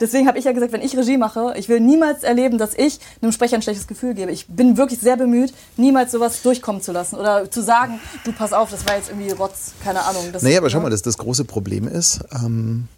Deswegen habe ich ja gesagt, wenn ich Regie mache, ich will niemals erleben, dass ich einem Sprecher ein schlechtes Gefühl gebe. Ich bin wirklich sehr bemüht, niemals sowas durchkommen zu lassen oder zu sagen, du pass auf, das war jetzt irgendwie Rotz, keine Ahnung. Das, naja, aber schau mal, das, das große Problem ist, ähm,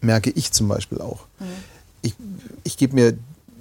merke ich zum Beispiel auch. Mhm. Ich, ich gebe mir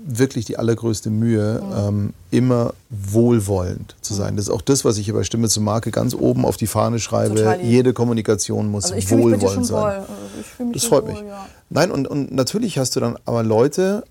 wirklich die allergrößte Mühe, mhm. ähm, immer wohlwollend zu sein. Das ist auch das, was ich hier bei Stimme zur Marke ganz oben auf die Fahne schreibe. Jede Kommunikation muss also wohlwollend sein. Wohl. Also das freut wohl, mich. Ja. Nein, und, und natürlich hast du dann aber Leute,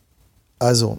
also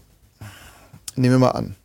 nehmen wir mal an,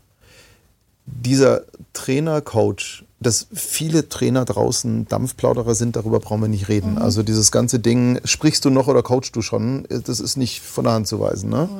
dieser Trainer, Coach, dass viele Trainer draußen Dampfplauderer sind, darüber brauchen wir nicht reden. Mhm. Also dieses ganze Ding, sprichst du noch oder coachst du schon, das ist nicht von der Hand zu weisen. Ne? Mhm.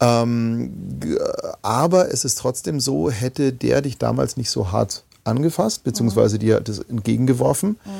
Ähm, aber es ist trotzdem so, hätte der dich damals nicht so hart angefasst, beziehungsweise mhm. dir das entgegengeworfen, mhm.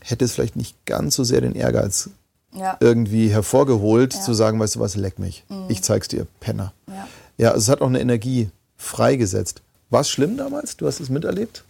hätte es vielleicht nicht ganz so sehr den Ehrgeiz ja. irgendwie hervorgeholt, ja. zu sagen, weißt du was, leck mich. Mhm. Ich zeig's dir, Penner. Ja. ja, also es hat auch eine Energie freigesetzt. War es schlimm damals? Du hast es miterlebt?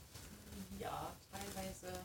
Ja, teilweise.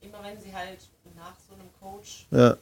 Immer wenn sie halt nach so einem Coach ja.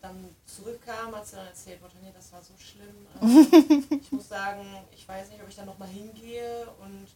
dann zurückkam, hat sie dann erzählt, boah, nee, das war so schlimm. Also, ich muss sagen, ich weiß nicht, ob ich da nochmal hingehe. Und,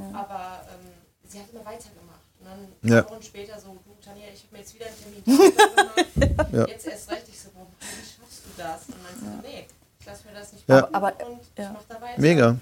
ja. Aber ähm, sie hat immer weitergemacht. Und dann ja. Wochen später so, du Tanja, ich habe mir jetzt wieder einen Termin gemacht. ja. Jetzt erst recht. Ich so, boah, wie schaffst du das? Und dann so, nee, ich lasse mir das nicht ja. aber, und ich mach da weiter. Mega.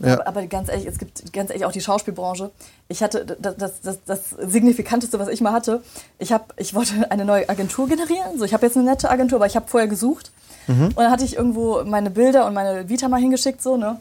Ja. Aber, aber, ganz ehrlich, es gibt ganz ehrlich auch die Schauspielbranche. Ich hatte das, das, das, das Signifikanteste, was ich mal hatte. Ich, hab, ich wollte eine neue Agentur generieren. So, ich habe jetzt eine nette Agentur, aber ich habe vorher gesucht. Mhm. Und dann hatte ich irgendwo meine Bilder und meine Vita mal hingeschickt. So, ne?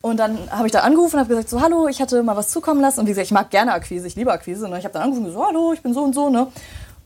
Und dann habe ich da angerufen und habe gesagt, so, hallo, ich hatte mal was zukommen lassen. Und wie gesagt, ich mag gerne Akquise, ich liebe Akquise. Ne? Ich habe dann angerufen und so, hallo, ich bin so und so. Ne?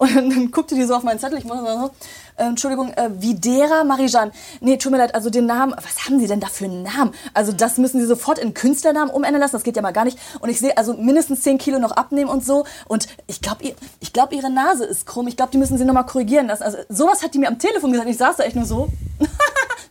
Und dann guckte die so auf meinen Zettel, ich muss so, äh, Entschuldigung, äh, Videra Marijan. Nee, tut mir leid, also den Namen, was haben Sie denn da für einen Namen? Also das müssen Sie sofort in Künstlernamen umändern lassen, das geht ja mal gar nicht. Und ich sehe also mindestens 10 Kilo noch abnehmen und so. Und ich glaube, ich glaub, Ihre Nase ist krumm. Ich glaube, die müssen Sie nochmal korrigieren lassen. Also sowas hat die mir am Telefon gesagt. Ich saß da echt nur so.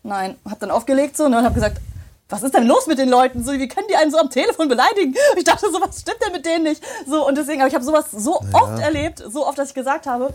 Nein, hab dann aufgelegt so ne, und hab gesagt, was ist denn los mit den Leuten? So, wie können die einen so am Telefon beleidigen? Ich dachte so, was stimmt denn mit denen nicht? So, und deswegen, aber ich habe sowas so ja. oft erlebt, so oft, dass ich gesagt habe,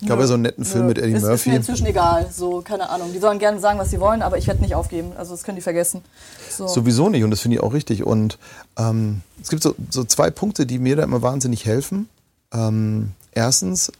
ich habe ja so einen netten Film mit Eddie ist, Murphy. Ist mir inzwischen egal, so, keine Ahnung. Die sollen gerne sagen, was sie wollen, aber ich werde nicht aufgeben. Also das können die vergessen. So. Sowieso nicht und das finde ich auch richtig. Und ähm, es gibt so, so zwei Punkte, die mir da immer wahnsinnig helfen. Ähm, erstens,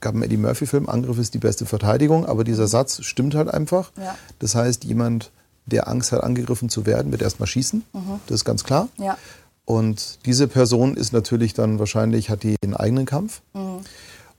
gab einen Eddie Murphy-Film, Angriff ist die beste Verteidigung, aber dieser Satz stimmt halt einfach. Ja. Das heißt, jemand der Angst hat, angegriffen zu werden, wird erstmal schießen. Mhm. Das ist ganz klar. Ja. Und diese Person ist natürlich dann wahrscheinlich, hat die einen eigenen Kampf. Mhm.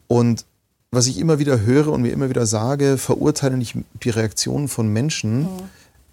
Und was ich immer wieder höre und mir immer wieder sage, verurteile nicht die Reaktionen von Menschen, mhm.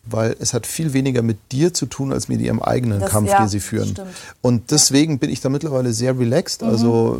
weil es hat viel weniger mit dir zu tun, als mit ihrem eigenen das, Kampf, ja, den sie führen. Und deswegen ja. bin ich da mittlerweile sehr relaxed. Mhm. Also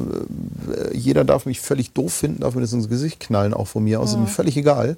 äh, jeder darf mich völlig doof finden, darf mir das ins Gesicht knallen, auch von mir aus, mhm. ist mir völlig egal.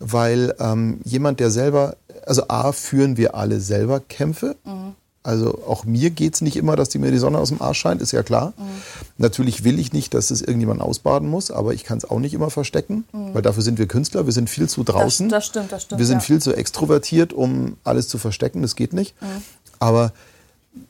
Weil ähm, jemand, der selber also A, führen wir alle selber Kämpfe. Mhm. Also auch mir geht es nicht immer, dass die mir die Sonne aus dem Arsch scheint, ist ja klar. Mhm. Natürlich will ich nicht, dass es irgendjemand ausbaden muss, aber ich kann es auch nicht immer verstecken, mhm. weil dafür sind wir Künstler, wir sind viel zu draußen. Das, das stimmt, das stimmt. Wir sind ja. viel zu extrovertiert, um alles zu verstecken, das geht nicht. Mhm. Aber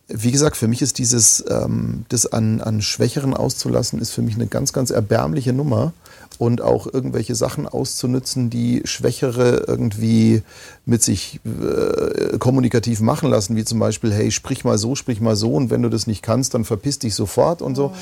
wie gesagt, für mich ist dieses, ähm, das an, an Schwächeren auszulassen, ist für mich eine ganz, ganz erbärmliche Nummer. Und auch irgendwelche Sachen auszunützen, die Schwächere irgendwie mit sich äh, kommunikativ machen lassen, wie zum Beispiel, hey, sprich mal so, sprich mal so und wenn du das nicht kannst, dann verpiss dich sofort und so. Mhm.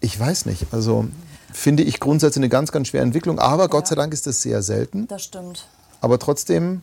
Ich weiß nicht. Also finde ich grundsätzlich eine ganz, ganz schwere Entwicklung. Aber ja. Gott sei Dank ist das sehr selten. Das stimmt. Aber trotzdem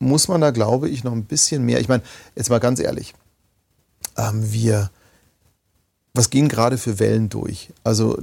muss man da, glaube ich, noch ein bisschen mehr. Ich meine, jetzt mal ganz ehrlich ähm, wir, was ging gerade für Wellen durch? Also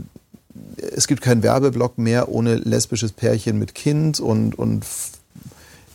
es gibt keinen Werbeblock mehr ohne lesbisches Pärchen mit Kind und, und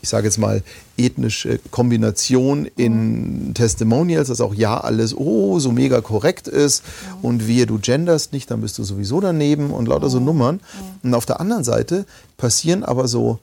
ich sage jetzt mal, ethnische Kombination in mhm. Testimonials, dass auch ja alles oh so mega korrekt ist mhm. und wie du genderst nicht, dann bist du sowieso daneben und lauter so mhm. Nummern. Mhm. Und auf der anderen Seite passieren aber so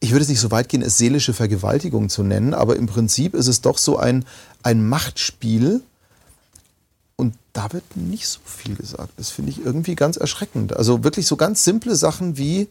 ich würde es nicht so weit gehen, es seelische Vergewaltigung zu nennen, aber im Prinzip ist es doch so ein, ein Machtspiel. Und da wird nicht so viel gesagt. Das finde ich irgendwie ganz erschreckend. Also wirklich so ganz simple Sachen wie,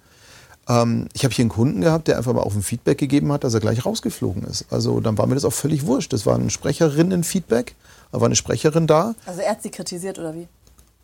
ähm, ich habe hier einen Kunden gehabt, der einfach mal auf ein Feedback gegeben hat, dass er gleich rausgeflogen ist. Also dann war mir das auch völlig wurscht. Das war ein Sprecherinnen-Feedback, da war eine Sprecherin da. Also er hat sie kritisiert oder wie?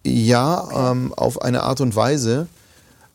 Ja, okay. ähm, auf eine Art und Weise,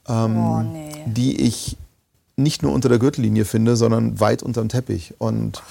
ähm, oh, nee. die ich nicht nur unter der Gürtellinie finde, sondern weit unterm Teppich. Und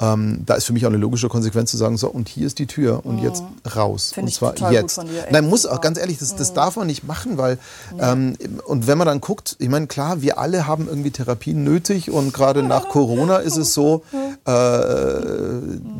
ähm, da ist für mich auch eine logische Konsequenz zu sagen, so, und hier ist die Tür und mhm. jetzt raus. Find und zwar jetzt. Dir. Nein, muss auch, ganz ehrlich, das, das mhm. darf man nicht machen, weil, ähm, und wenn man dann guckt, ich meine, klar, wir alle haben irgendwie Therapien nötig und gerade nach Corona ist es so, äh,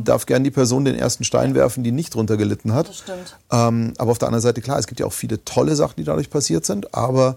darf gern die Person den ersten Stein werfen, die nicht drunter gelitten hat. Das stimmt. Ähm, aber auf der anderen Seite, klar, es gibt ja auch viele tolle Sachen, die dadurch passiert sind, aber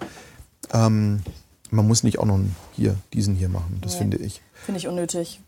ähm, man muss nicht auch noch hier, diesen hier machen, das Nee. finde ich. Finde ich unnötig.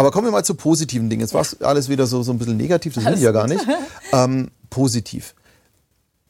Aber kommen wir mal zu positiven Dingen. Jetzt war es alles wieder so, so ein bisschen negativ, das will ich ja gar nicht. Ähm, positiv.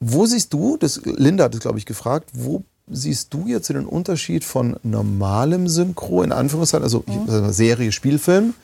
Wo siehst du, das, Linda hat es, glaube ich, gefragt, wo siehst du jetzt den Unterschied von normalem Synchro, in Anführungszeichen, also mal Serie, Spielfilm,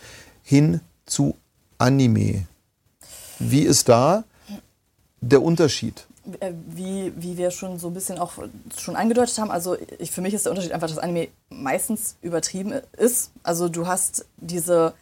hin zu Anime? Wie ist da der Unterschied? Äh, Wie, wie wir schon so ein bisschen auch schon angedeutet haben, also ich, für mich ist der Unterschied einfach, dass Anime meistens übertrieben ist. Also du hast diese,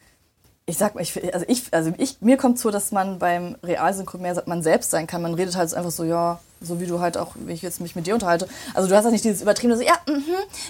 ich sag mal, ich, also ich, also ich, mir kommt so, dass man beim Realsynchron mehr man selbst sein kann. Man redet halt einfach so, ja, so wie du halt auch, wie ich jetzt mich mit dir unterhalte. Also du hast halt nicht dieses übertriebene, so, ja, mhm,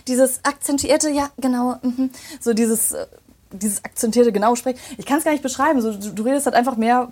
dieses akzentuierte, ja, genau, mhm, so dieses, äh, dieses akzentierte, genau sprechen. Ich kann es gar nicht beschreiben. So, du, du redest halt einfach mehr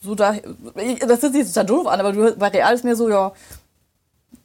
so da, das hört sich total doof an, aber du, bei Real ist mir so, ja,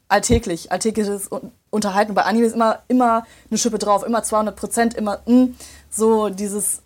alltäglich, alltägliches Un- Unterhalten. Bei Anime ist immer, immer eine Schippe drauf, immer 200 Prozent, immer, mm, so dieses,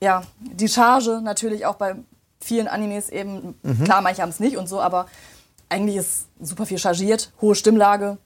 ja, die Charge natürlich auch bei vielen Animes eben, klar, manche haben es nicht und so, aber eigentlich ist super viel chargiert, hohe Stimmlage.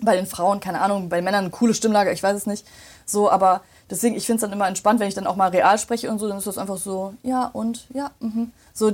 Bei den Frauen, keine Ahnung, bei den Männern eine coole Stimmlage, ich weiß es nicht. So, aber deswegen, ich finde es dann immer entspannt, wenn ich dann auch mal real spreche und so, dann ist das einfach so, ja und, ja, mhm. So,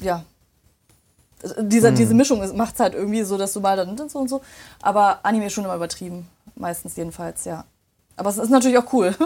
ja. Diese, diese Mischung macht es halt irgendwie so, dass du mal dann so und so. Aber Anime ist schon immer übertrieben. Meistens jedenfalls, ja. Aber es ist natürlich auch cool.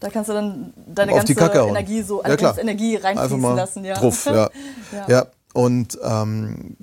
Da kannst du dann deine Auf ganze. Energie so, Ja, ganze Energie reinfließen mal lassen, ja. drauf, ja. Ja. ja. und ähm,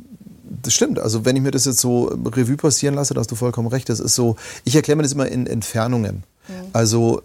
das stimmt. Also wenn ich mir das jetzt so Revue passieren lasse, da hast du vollkommen recht. Das ist so, ich erkläre mir das immer in Entfernungen. Mhm. Also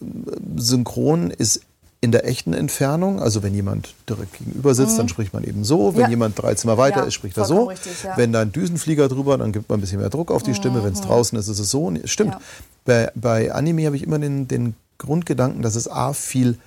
synchron ist in der echten Entfernung, also wenn jemand direkt gegenüber sitzt, dann spricht man eben so. Wenn Mhm. Ja. jemand drei Zimmer weiter Ja, ist, spricht er so. richtig, ja. Mhm. Wenn da ein Düsenflieger drüber, dann gibt man ein bisschen mehr Druck auf die Stimme. Wenn es draußen ist, ist es so. Stimmt. Bei, bei Anime habe ich immer den, den Grundgedanken, dass es A viel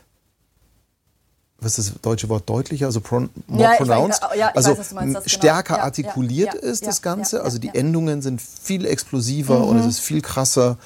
was ist das deutsche Wort deutlicher, also pron more weiß, pronounced, ich also weiß, meinst, genau. stärker ja, artikuliert ist das Ganze. also die. Mhm. Endungen sind viel explosiver und es ist viel krasser.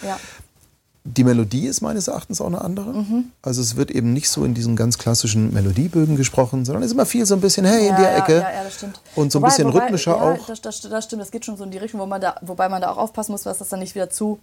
Ja. Die Melodie ist meines Erachtens auch eine andere. Mhm. Also es wird eben nicht so in diesen ganz klassischen Melodiebögen gesprochen, sondern es ist immer viel so ein bisschen, hey, in der ja, Ecke. Ja, ja, das stimmt. Und so ein bisschen rhythmischer ja, auch. Das, das, das stimmt, das geht schon so in die Richtung, wo man da, wobei man da auch aufpassen muss, dass das dann nicht wieder zu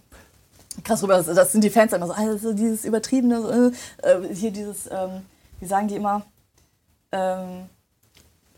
krass rüber ist. Das sind die Fans immer so, also dieses übertriebene, äh, äh, hier dieses, ähm, wie sagen die immer, ähm,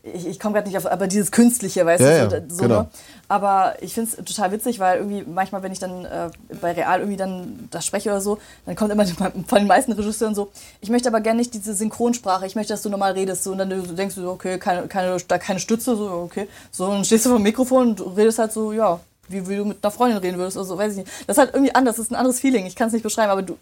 ich, ich komme gerade nicht auf, aber dieses Künstliche, weißt Ja, du, so, genau. ne? Aber ich finde es total witzig, weil irgendwie manchmal, wenn ich dann äh, bei Real irgendwie dann das spreche oder so, dann kommt immer von den meisten Regisseuren so, ich möchte aber gerne nicht diese Synchronsprache, ich möchte, dass du normal redest. So, und dann denkst du so, okay, keine, keine, da keine Stütze, so, okay. So, und dann stehst du vor dem Mikrofon und redest halt so, ja, wie, wie du mit einer Freundin reden würdest oder so, weiß ich nicht. Das ist halt irgendwie anders, das ist ein anderes Feeling, ich kann es nicht beschreiben, aber du,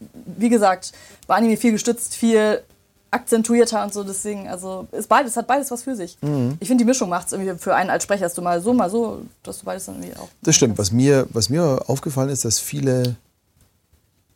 wie gesagt, bei Anime viel gestützt, viel akzentuierter und so, deswegen, also ist beides, hat beides was für sich. Mhm. Ich finde, die Mischung macht es irgendwie für einen als Sprecher, dass du mal so, mal so, dass du beides dann irgendwie auch. Das stimmt. Was mir, was mir aufgefallen ist, dass viele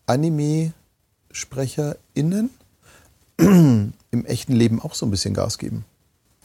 Anime-SprecherInnen im echten Leben auch so ein bisschen Gas geben.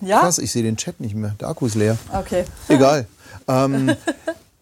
Ja? Krass, ich sehe den Chat nicht mehr. Der Akku ist leer. Okay. Egal. ähm,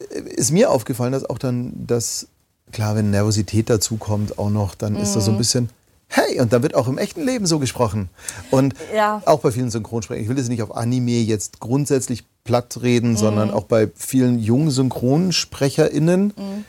ist mir aufgefallen, dass auch dann das, klar, wenn Nervosität dazu kommt, auch noch, dann ist da Mhm. so ein bisschen, hey, und da wird auch im echten Leben so gesprochen. Und Ja. auch bei vielen Synchronsprechern, ich will jetzt nicht auf Anime jetzt grundsätzlich platt Mhm. reden, sondern auch bei vielen jungen SynchronsprecherInnen Mhm.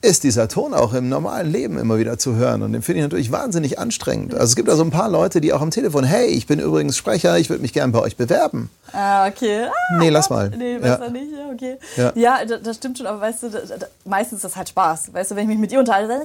Ist dieser Ton auch im normalen Leben immer wieder zu hören. Und den finde ich natürlich wahnsinnig anstrengend. Also es gibt da so ein paar Leute, die auch am Telefon, hey, ich bin übrigens Sprecher, ich würde mich gern bei euch bewerben. Ah, okay. Ah, Nee, lass mal. Nee, Ja. besser nicht, ja, okay. Ja. Ja, da- das stimmt schon, aber weißt du, da, da, meistens ist das halt Spaß. Weißt du, wenn ich mich mit ihr unterhalte, dann!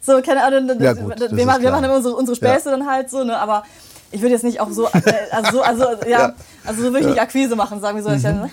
So, keine Ahnung, dann- Ja, gut, das wir, machen, wir machen immer unsere, unsere Späße dann halt so, ne, aber ich würde jetzt nicht auch so, äh, also, so, also, ja, Ja. also so würde ich Ja. nicht Akquise machen, sagen wir so, dass ich Mhm. dann, hallo,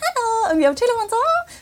irgendwie am Telefon so.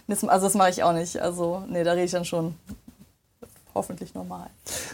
Das, also das mache ich auch nicht. Also, nee, da rede ich dann schon hoffentlich normal.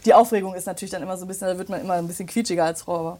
Die Aufregung ist natürlich dann immer so ein bisschen, da wird man immer ein bisschen quietschiger als Frau, aber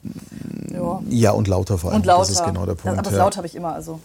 ja. Ja, und lauter vor allem. Und lauter. Das ist genau der Das, Punkt. aber das ja. laut habe ich immer, also.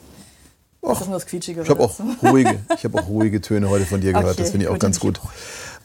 Das ist nur das Quietschige. Ich habe auch ruhige, ich habe auch ruhige Töne heute von dir gehört. Okay, das finde ich auch ganz gut.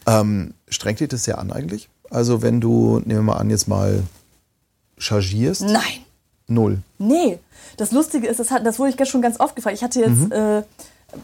Ähm, strengt dich das sehr an eigentlich? Also wenn du, nehmen wir mal an, jetzt mal chargierst? Nein. Null. Nee, das Lustige ist, das, hat, das wurde ich schon ganz oft gefragt. Ich hatte jetzt äh,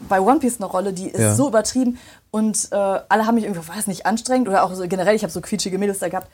bei One Piece eine Rolle, die ist Mhm. Ja. so übertrieben und äh, alle haben mich irgendwie, war es nicht anstrengend oder auch so generell, ich habe so quietschige Mädels da gehabt.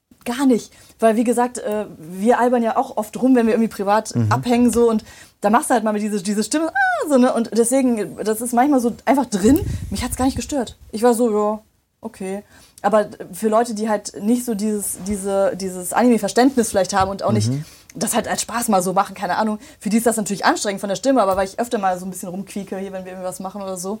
Gar nicht, weil wie gesagt, äh, wir albern ja auch oft rum, wenn wir irgendwie privat Mhm. abhängen so und da machst du halt mal mit diese, diese Stimme ah, so ne und deswegen, das ist manchmal so einfach drin. Mich hat's gar nicht gestört. Ich war so, ja, okay. Aber für Leute, die halt nicht so dieses, diese, dieses Anime-Verständnis vielleicht haben und auch nicht das halt als Spaß mal so machen, keine Ahnung, für die ist das natürlich anstrengend von der Stimme, aber weil ich öfter mal so ein bisschen rumquieke hier, wenn wir irgendwas machen oder so,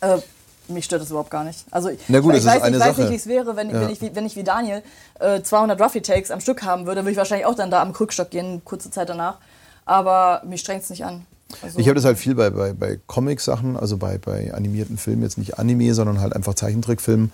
äh, mich stört das überhaupt gar nicht. Also ich, gut, ich, ist weiß, eine ich weiß nicht, wie es wäre, wenn, Ja. wenn, ich, wie- wenn ich wie Daniel äh, 200 Ruffy-Takes am Stück haben würde, würde ich wahrscheinlich auch dann da am Krückstock gehen, kurze Zeit danach. Aber mich strengt es nicht an. Also, Ich habe das halt viel bei, bei, bei Comic-Sachen, also bei, bei animierten Filmen, jetzt nicht Anime, sondern halt einfach Zeichentrickfilmen,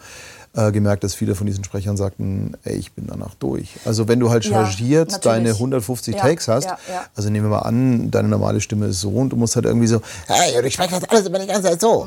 äh, gemerkt, dass viele von diesen Sprechern sagten, ey, ich bin danach durch. Also wenn du halt Ja, chargiert natürlich. deine 150 Ja, Takes hast, ja, ja. also nehmen wir mal an, deine normale Stimme ist so und du musst halt irgendwie so, hey, ich spreche das alles immer die ganze Zeit so.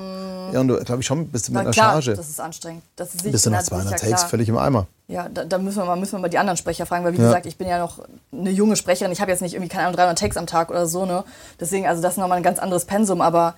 Ja, und du, glaube ich, schon bist du mit einer klar, Charge. das ist anstrengend. Das ist Bist du nach na, 200 sicher, Takes klar. völlig im Eimer. Ja, da, da müssen, wir mal, müssen wir mal die anderen Sprecher fragen, weil wie Ja. gesagt, ich bin ja noch eine junge Sprecherin. Ich habe jetzt nicht irgendwie, keine Ahnung, 300 Takes am Tag oder so, ne? Deswegen, also das ist nochmal ein ganz anderes Pensum, aber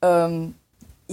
ähm,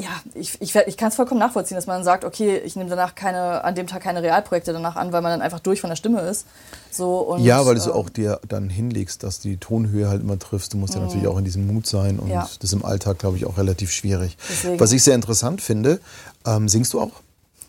ja, ich, ich, ich kann es vollkommen nachvollziehen, dass man sagt, okay, ich nehme danach keine, an dem Tag keine Realprojekte danach an, weil man dann einfach durch von der Stimme ist. So, und, Ja, weil du ähm, auch dir dann hinlegst, dass du die Tonhöhe halt immer triffst. Du musst ja natürlich auch in diesem Mut sein und Mhm. Ja. das ist im Alltag, glaube ich, auch relativ schwierig. Deswegen. Was ich sehr interessant finde, ähm, singst du auch?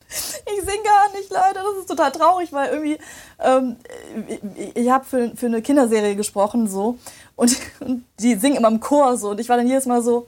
Ich sing gar nicht, leider. Das ist total traurig, weil irgendwie, ähm, ich, ich habe für, für eine Kinderserie gesprochen so und, und die singen immer im Chor so und ich war dann jedes Mal so,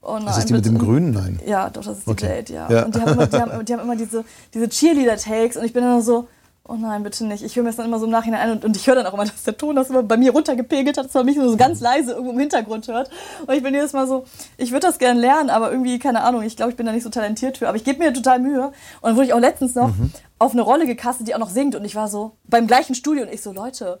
oh nein. Das ist die mit dem. Grünen? Nein. Ja, doch, das ist die Okay. Jade, ja. Ja. Und die haben immer, die haben, die haben immer diese, diese Cheerleader-Takes und ich bin dann so, oh nein, bitte nicht. Ich höre mir das dann immer so im Nachhinein an und, und ich höre dann auch immer, dass der Ton das immer bei mir runtergepegelt hat, dass man mich nur so ganz leise irgendwo im Hintergrund hört. Und ich bin jedes Mal so, ich würde das gerne lernen, aber irgendwie, keine Ahnung, ich glaube, ich bin da nicht so talentiert für. Aber ich gebe mir total Mühe. Und dann wurde ich auch letztens noch Mhm. auf eine Rolle gecastet, die auch noch singt. Und ich war so, beim gleichen Studio und ich so, Leute,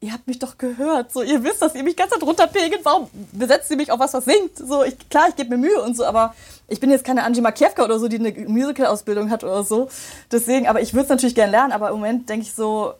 ihr habt mich doch gehört. So, ihr wisst, dass ihr mich ganz Zeit runterpegelt. Warum besetzt ihr mich auf was, was singt? So, ich, klar, ich gebe mir Mühe und so, aber ich bin jetzt keine Angie Makiewka oder so, die eine Musical-Ausbildung hat oder so. Deswegen, aber ich würde es natürlich gerne lernen, aber im Moment denke ich so,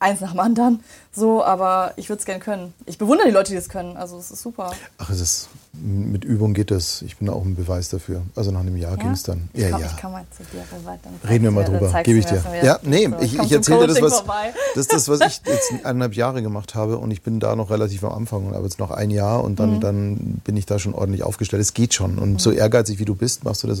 eins nach dem anderen. So, aber ich würde es gerne können. Ich bewundere die Leute, die es können. Also, es ist super. Ach, es ist, mit Übung geht das. Ich bin da auch ein Beweis dafür. Also nach einem Jahr ging es dann. Ich Ja, komm, ja. Ich komme mal zu dir. Dann Reden wir mal drüber, dann gebe ich dir. Ja, dann nee. So, ich, ich erzähle dir das, was, vorbei. das ist das, was ich jetzt eineinhalb Jahre gemacht habe und ich bin da noch relativ am Anfang, aber jetzt noch ein Jahr und Mhm. dann, dann bin ich da schon ordentlich aufgestellt. Es geht schon und so ehrgeizig wie du bist, machst du das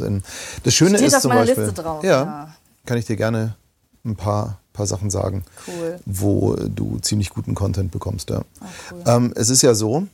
in. Das Schöne Steht ist auf zum meiner Beispiel, Liste drauf, ja, ja. kann ich dir gerne ein paar, paar Sachen sagen, Cool. wo du ziemlich guten Content bekommst. Ja. Ah, cool. Ähm, es ist ja so,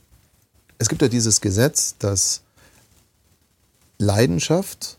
es gibt ja dieses Gesetz, dass Leidenschaft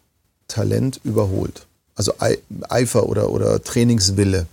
Talent überholt. Also Ei- Eifer oder, oder Trainingswille.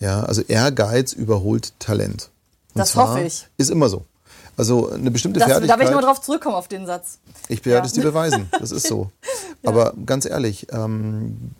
Ja, also Ehrgeiz überholt Talent. Und Mhm. Das hoffe ich. Ist immer so. Also eine bestimmte Das, da Fertigkeit. werde ich nochmal drauf zurückkommen, auf den Satz. Ich werde Ja. es dir beweisen. Das ist so. Aber ganz ehrlich, ähm,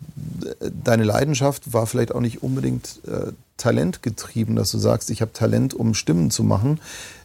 deine Leidenschaft war vielleicht auch nicht unbedingt äh, talentgetrieben, dass du sagst, ich habe Talent, um Stimmen zu machen.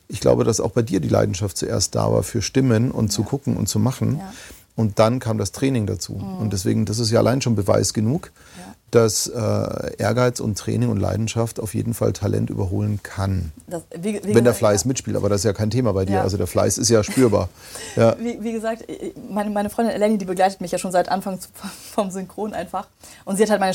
Ich glaube, dass auch bei dir die Leidenschaft zuerst da war für Stimmen und zu gucken und zu machen. Ja. Mhm. Und dann kam das Training dazu. Und deswegen, das ist ja allein schon Beweis genug, Ja. Dass äh, Ehrgeiz und Training und Leidenschaft auf jeden Fall Talent überholen kann. Das, wie, wie Wenn der Fleiß ja. mitspielt, aber das ist ja kein Thema bei dir. Ja. Also der Fleiß ist ja spürbar. Ja. Wie, wie gesagt, meine, meine Freundin Eleni, die begleitet mich ja schon seit Anfang zu- vom Synchron einfach. Und sie hat halt meine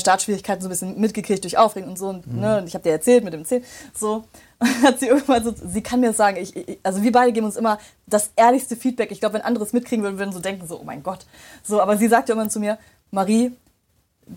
Startschwierigkeiten so ein bisschen mitgekriegt durch Aufregung und so. Und, ne, und ich habe dir erzählt mit dem Zehn. So. Und hat sie irgendwann so, sie kann mir sagen, ich, ich, also wir beide geben uns immer das ehrlichste Feedback. Ich glaube, wenn andere es mitkriegen würden, würden so denken, so, oh mein Gott. So, aber sie sagt ja immer zu mir, Marie,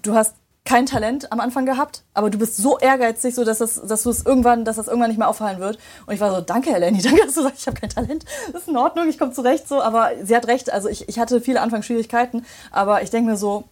du hast kein Talent am Anfang gehabt, aber du bist so ehrgeizig, so dass das, dass du es irgendwann, dass das irgendwann nicht mehr auffallen wird. Und ich war so, danke, Eleni, danke, dass du sagst, ich habe kein Talent. Das ist in Ordnung, ich komme zurecht so. Aber sie hat recht. Also ich, ich hatte viele Anfangsschwierigkeiten, aber ich denke mir so,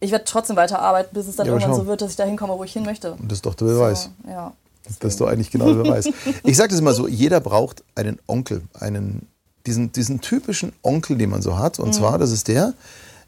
ich werde trotzdem weiterarbeiten, bis es dann Ja, irgendwann schau. so wird, dass ich da hinkomme, wo ich hin möchte. Und das ist doch der Beweis. So, ja. Das ist doch eigentlich genau der Beweis. Ich sage das immer so, jeder braucht einen Onkel, einen, diesen, diesen typischen Onkel, den man so hat. Und mhm. zwar, das ist der,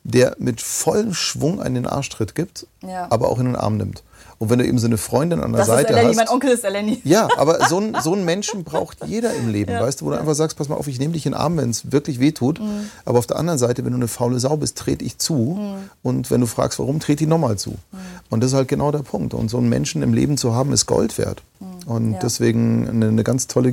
der mit vollem Schwung einen Arschtritt gibt, ja. aber auch in den Arm nimmt. Und wenn du eben so eine Freundin an der das Seite ist Eleni, hast. Mein Onkel ist Eleni. Ja, aber so, ein, so einen Menschen braucht jeder im Leben, ja. weißt du, wo du einfach sagst, pass mal auf, ich nehme dich in den Arm, wenn es wirklich weh tut. Mhm. Aber auf der anderen Seite, wenn du eine faule Sau bist, trete ich zu. Mhm. Und wenn du fragst, warum, trete ich nochmal zu. Mhm. Und das ist halt genau der Punkt. Und so einen Menschen im Leben zu haben, ist Gold wert. Mhm. Und ja. deswegen eine, eine, ganz tolle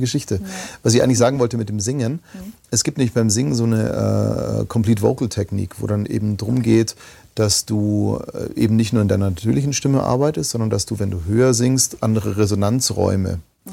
Geschichte. Ja. Was ich eigentlich sagen wollte mit dem Singen, mhm. es gibt nicht beim Singen so eine äh, Complete Vocal Technik, wo dann eben drum geht, dass du äh, eben nicht nur in deiner natürlichen Stimme arbeitest, sondern dass du, wenn du höher singst, andere Resonanzräume mhm.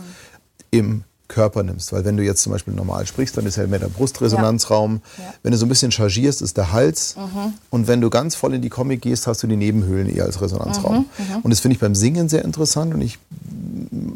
im Körper nimmst. Weil wenn du jetzt zum Beispiel normal sprichst, dann ist ja mehr der Brustresonanzraum. Ja. Ja. Wenn du so ein bisschen chargierst, ist der Hals. Mhm. Und wenn du ganz voll in die Comic gehst, hast du die Nebenhöhlen eher als Resonanzraum. Mhm. mhm. Und das finde ich beim Singen sehr interessant. Und ich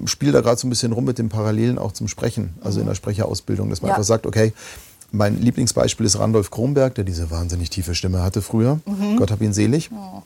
spiele da gerade so ein bisschen rum mit den Parallelen auch zum Sprechen, also in mhm. der Sprecherausbildung, dass man ja. einfach sagt, okay, mein Lieblingsbeispiel ist Randolph Kronberg, der diese wahnsinnig tiefe Stimme hatte früher. Mhm. Gott hab ihn selig. Oh.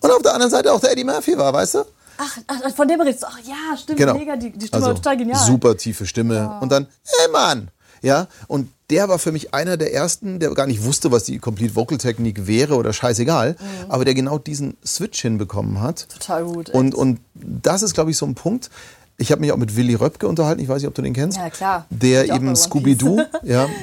Und auf der anderen Seite auch der Eddie Murphy war, weißt du? Ach, ach von dem redest du. Ach ja, stimmt, genau. mega, die, die Stimme also, war total genial. Super tiefe Stimme. Ja. Und dann, hey Mann! Ja, und der war für mich einer der ersten, der gar nicht wusste, was die Complete Vocal Technik wäre oder scheißegal, mhm. aber der genau diesen Switch hinbekommen hat. Total gut. Und, und das ist, glaube ich, so ein Punkt. Ich habe mich auch mit Willy Röpke unterhalten, ich weiß nicht, ob du den kennst. Ja, klar. Der eben Scooby-Doo, ja,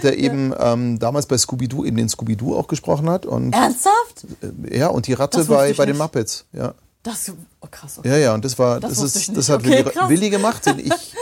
der eben ähm, damals bei Scooby-Doo eben den Scooby-Doo auch gesprochen hat. Und, Ernsthaft? Äh, ja, und die Ratte bei, bei den Muppets, ja. Das, oh krass. Okay. Ja, ja, und das war, das, das ist, das hat okay, Willy, Willy gemacht, den ich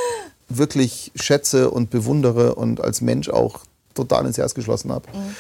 wirklich schätze und bewundere und als Mensch auch total ins Herz geschlossen habe. Mhm.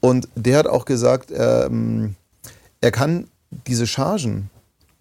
Und der hat auch gesagt, ähm, er kann diese Chargen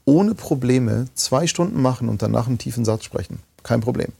ohne Probleme zwei Stunden machen und danach einen tiefen Satz sprechen. Kein Problem.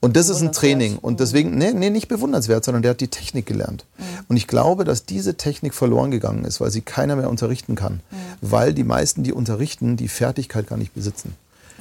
Und das ist ein Training. Und deswegen, nee, nee, nicht bewundernswert, sondern der hat die Technik gelernt. Mhm. Und ich glaube, dass diese Technik verloren gegangen ist, weil sie keiner mehr unterrichten kann. Mhm. Weil die meisten, die unterrichten, die Fertigkeit gar nicht besitzen.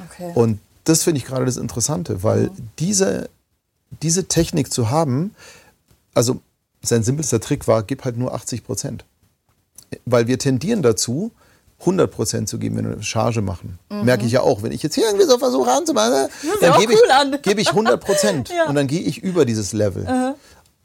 Okay. Und das finde ich gerade das Interessante, weil mhm. diese, diese Technik zu haben, also sein simpelster Trick war, gib halt nur 80 Prozent. Weil wir tendieren dazu, 100 Prozent zu geben, wenn wir eine Charge machen. Mhm. Merke ich ja auch. Wenn ich jetzt hier irgendwie so versuche anzumachen, dann gebe cool ich, geb ich 100 Prozent ja. und dann gehe ich über dieses Level. Mhm.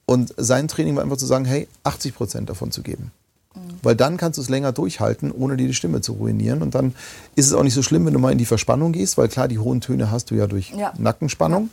Und sein Training war einfach zu sagen, hey, 80 Prozent davon zu geben. Mhm. Weil dann kannst du es länger durchhalten, ohne dir die Stimme zu ruinieren. Und dann ist es auch nicht so schlimm, wenn du mal in die Verspannung gehst, weil klar, die hohen Töne hast du ja durch ja. Nackenspannung.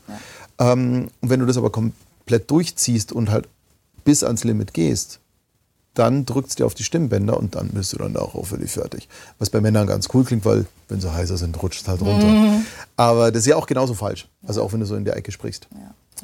Ja. Ähm, und wenn du das aber komplett durchziehst und halt bis ans Limit gehst, dann drückt es dir auf die Stimmbänder und dann bist du dann auch völlig fertig. Was bei Männern ganz cool klingt, weil wenn sie heißer sind, rutscht es halt runter. Mhm. Aber das ist ja auch genauso falsch. Also auch wenn du so in der Ecke sprichst.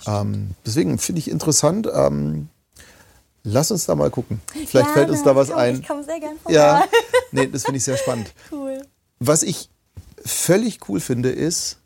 Ja, ähm, deswegen finde ich interessant. Ähm, lass uns da mal gucken. Vielleicht ja, fällt uns da was komm, ein. Ich komme sehr gerne vorbei. Ja, nee, das finde ich sehr spannend. Cool. Was ich völlig cool finde, ist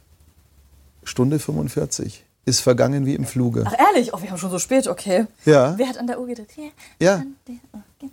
Stunde 45 ist vergangen wie im Fluge. Ach ehrlich? Oh, wir haben schon so spät, okay. Ja. Wer hat an der Uhr gedrückt? Ja.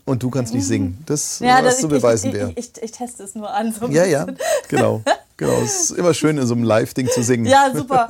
Und du kannst nicht singen. Das ja, was zu beweisen wäre. Ich, ich, ich, teste es nur an. So ja, ja, genau. genau. Es ist immer schön, in so einem Live-Ding zu singen. Ja, super.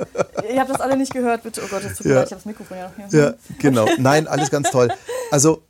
Ihr habt das alle nicht gehört, bitte. Oh Gott, es tut mir leid, ich habe das Mikrofon ja noch hier. Ja, genau. Nein, alles ganz toll. Also,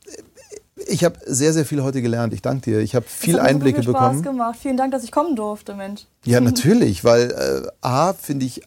ich habe sehr, sehr viel heute gelernt. Ich danke dir. Ich habe viel Einblicke so viel Spaß bekommen. gemacht. Vielen Dank, dass ich kommen durfte, Mensch. Ja, natürlich, weil äh, A, finde ich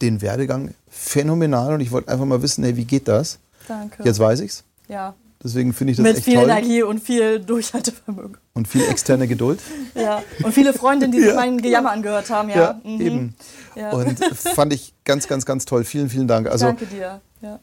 den Werdegang phänomenal und ich wollte einfach mal wissen, hey, wie geht das? Danke. Jetzt weiß ich's. Ja. Deswegen finde ich das Mit echt viel toll. Energie und viel Durchhaltevermögen. Und viel externe Geduld. ja. Und viele Freundinnen, die sich mein Gejammer angehört haben, ja. Ja, mhm. eben. Ja. Und fand ich ganz, ganz, ganz toll. Vielen, vielen Dank. Also, Danke dir. Ja.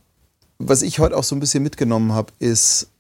Was ich heute auch so ein bisschen mitgenommen habe, ist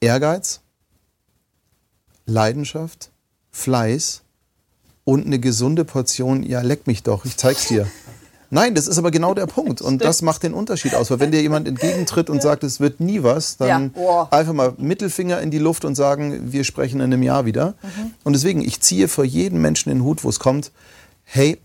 Ehrgeiz, Leidenschaft, Fleiß und eine gesunde Portion, ja, leck mich doch, ich zeig's dir. Nein, das ist aber genau der Punkt. Und das macht den Unterschied aus. Weil wenn dir jemand entgegentritt und sagt, es wird nie was, dann ja. einfach mal Mittelfinger in die Luft und sagen, wir sprechen in einem Jahr wieder. Mhm. Und deswegen, ich ziehe vor jedem Menschen den Hut, wo es kommt, hey,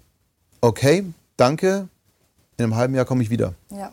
okay, danke, in einem halben Jahr komme ich wieder. Ja.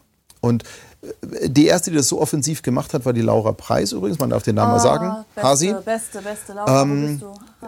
Und äh, die erste, die das so offensiv gemacht hat, war die Laura Preis übrigens. Man darf den Namen ah, mal sagen. Beste, Hasi. Beste, beste Laura. Ähm.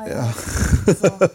Ja. So.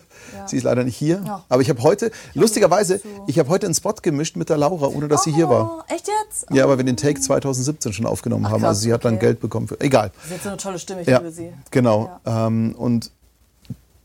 Sie ist leider nicht hier. Ja. Aber ich habe heute, lustigerweise, ich habe heute einen Spot gemischt mit der Laura, ohne dass oh, sie hier war. Oh, echt jetzt? Ja, weil wir den Take 2017 schon aufgenommen Ach, haben. also sie hat dann Geld bekommen. Für, egal. Sie hat so eine tolle Stimme, ich ja, liebe sie. Genau. Ja. Ähm, und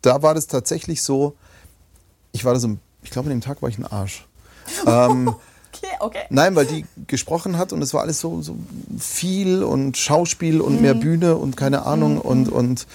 da war das tatsächlich so, ich war da so ich glaube, an dem Tag war ich ein Arsch. ähm, Okay, okay. Nein, weil die gesprochen hat und es war alles so, so viel und Schauspiel und mehr Bühne und keine Ahnung. Und, und,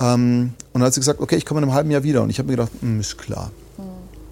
ähm, und dann hat sie gesagt, okay, ich komme in einem halben Jahr wieder. Und ich habe mir gedacht, "Hm, ist klar.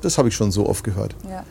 Das habe ich schon so oft gehört. Ja.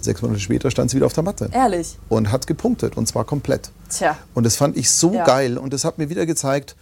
Sechs Monate später stand sie wieder auf der Matte Ehrlich. und hat gepunktet und zwar komplett. Tja. Und das fand ich so Ja. geil und das hat mir wieder gezeigt,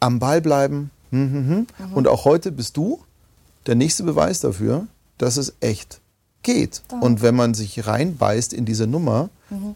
am Ball bleiben. hm, hm. Mhm. Und auch heute bist du der nächste Beweis dafür, dass es echt geht. Und wenn man sich reinbeißt in diese Nummer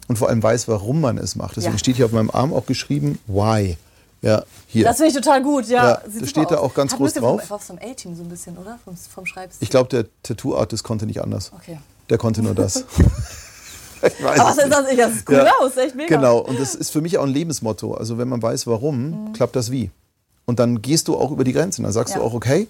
und vor allem weiß, warum man es macht. Deswegen Mhm. Ja. steht hier auf meinem Arm auch geschrieben, why. Ja, hier. Das finde ich total gut, ja. Ja, das steht da aus. auch ganz Hat groß drauf. Vom, vom A-Team so ein bisschen, oder? Vom, vom Schreibstil. ich glaube, der Tattoo-Artist konnte nicht anders. Okay. Der konnte nur das. ich weiß Aber was ist nicht. das? Ich- Das sieht cool Ja. aus, echt mega. Genau, und das ist für mich auch ein Lebensmotto. Also wenn man weiß, warum, klappt das wie. Und dann gehst du auch über die Grenzen. Dann sagst Ja. du auch, okay,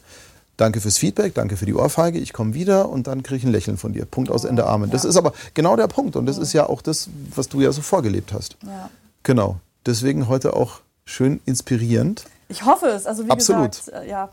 danke fürs Feedback, danke für die Ohrfeige, ich komme wieder und dann kriege ich ein Lächeln von dir. Punkt aus Ende Amen. Das ist aber genau der Punkt und das ist ja auch das, was du ja so vorgelebt hast. Ja. Genau. Deswegen heute auch schön inspirierend. Ich hoffe es. Also wie Absolut. gesagt, äh, ja.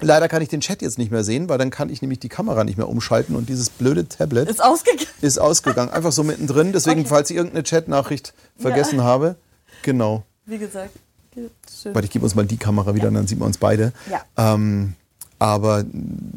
Leider kann ich den Chat jetzt nicht mehr sehen, weil dann kann ich nämlich die Kamera nicht mehr umschalten und dieses blöde Tablet Ist ausgegangen. ist ausgegangen. Einfach so mittendrin. Deswegen, Okay. falls ich irgendeine Chatnachricht vergessen habe, genau. Wie gesagt. Schön. Warte, ich gebe uns mal die Kamera wieder und dann sieht man uns beide. Ja. Ähm, aber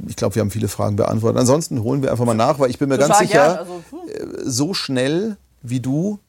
ich glaube, wir haben viele Fragen beantwortet. Ansonsten holen wir einfach mal nach, weil ich bin mir ganz Total sicher, also, hm. äh, so schnell wie du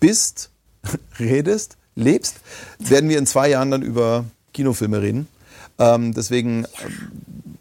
bist, redest, lebst, werden wir in zwei Jahren dann über Kinofilme reden. Ähm, deswegen ähm,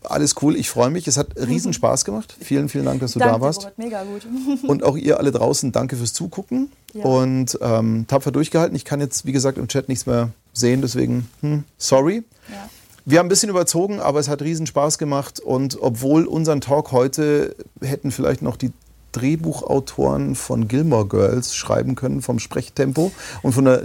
alles cool, ich freue mich. Es hat riesen Spaß gemacht. Vielen, vielen Dank, dass du Danke, da warst. Robert, mega gut. Und auch ihr alle draußen, danke fürs Zugucken Ja. und ähm, tapfer durchgehalten. Ich kann jetzt, wie gesagt, im Chat nichts mehr sehen, deswegen hm, sorry. Ja. Wir haben ein bisschen überzogen, aber es hat riesen Spaß gemacht. Und obwohl unseren Talk heute hätten vielleicht noch die Drehbuchautoren von Gilmore Girls schreiben können vom Sprechtempo und von der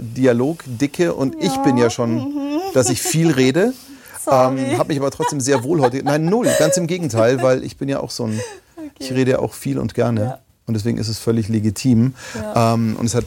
Dialogdicke. Und ich bin ja schon, dass ich viel rede. Ähm, habe mich aber trotzdem sehr wohl heute. Nein, null, ganz im Gegenteil, weil ich bin ja auch so ein, ich rede ja auch viel und gerne. Ja. Und deswegen ist es völlig legitim. Ja. Ähm, und es hat,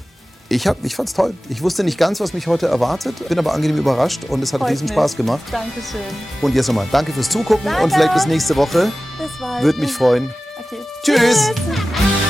ich, hab, ich fand es toll. Ich wusste nicht ganz, was mich heute erwartet, bin aber angenehm überrascht und es hat Freut riesen mich. Spaß gemacht. Dankeschön. Und jetzt nochmal, danke fürs Zugucken Danke. und vielleicht bis nächste Woche. Bis bald. Würde mich freuen. Okay. Tschüss. Tschüss.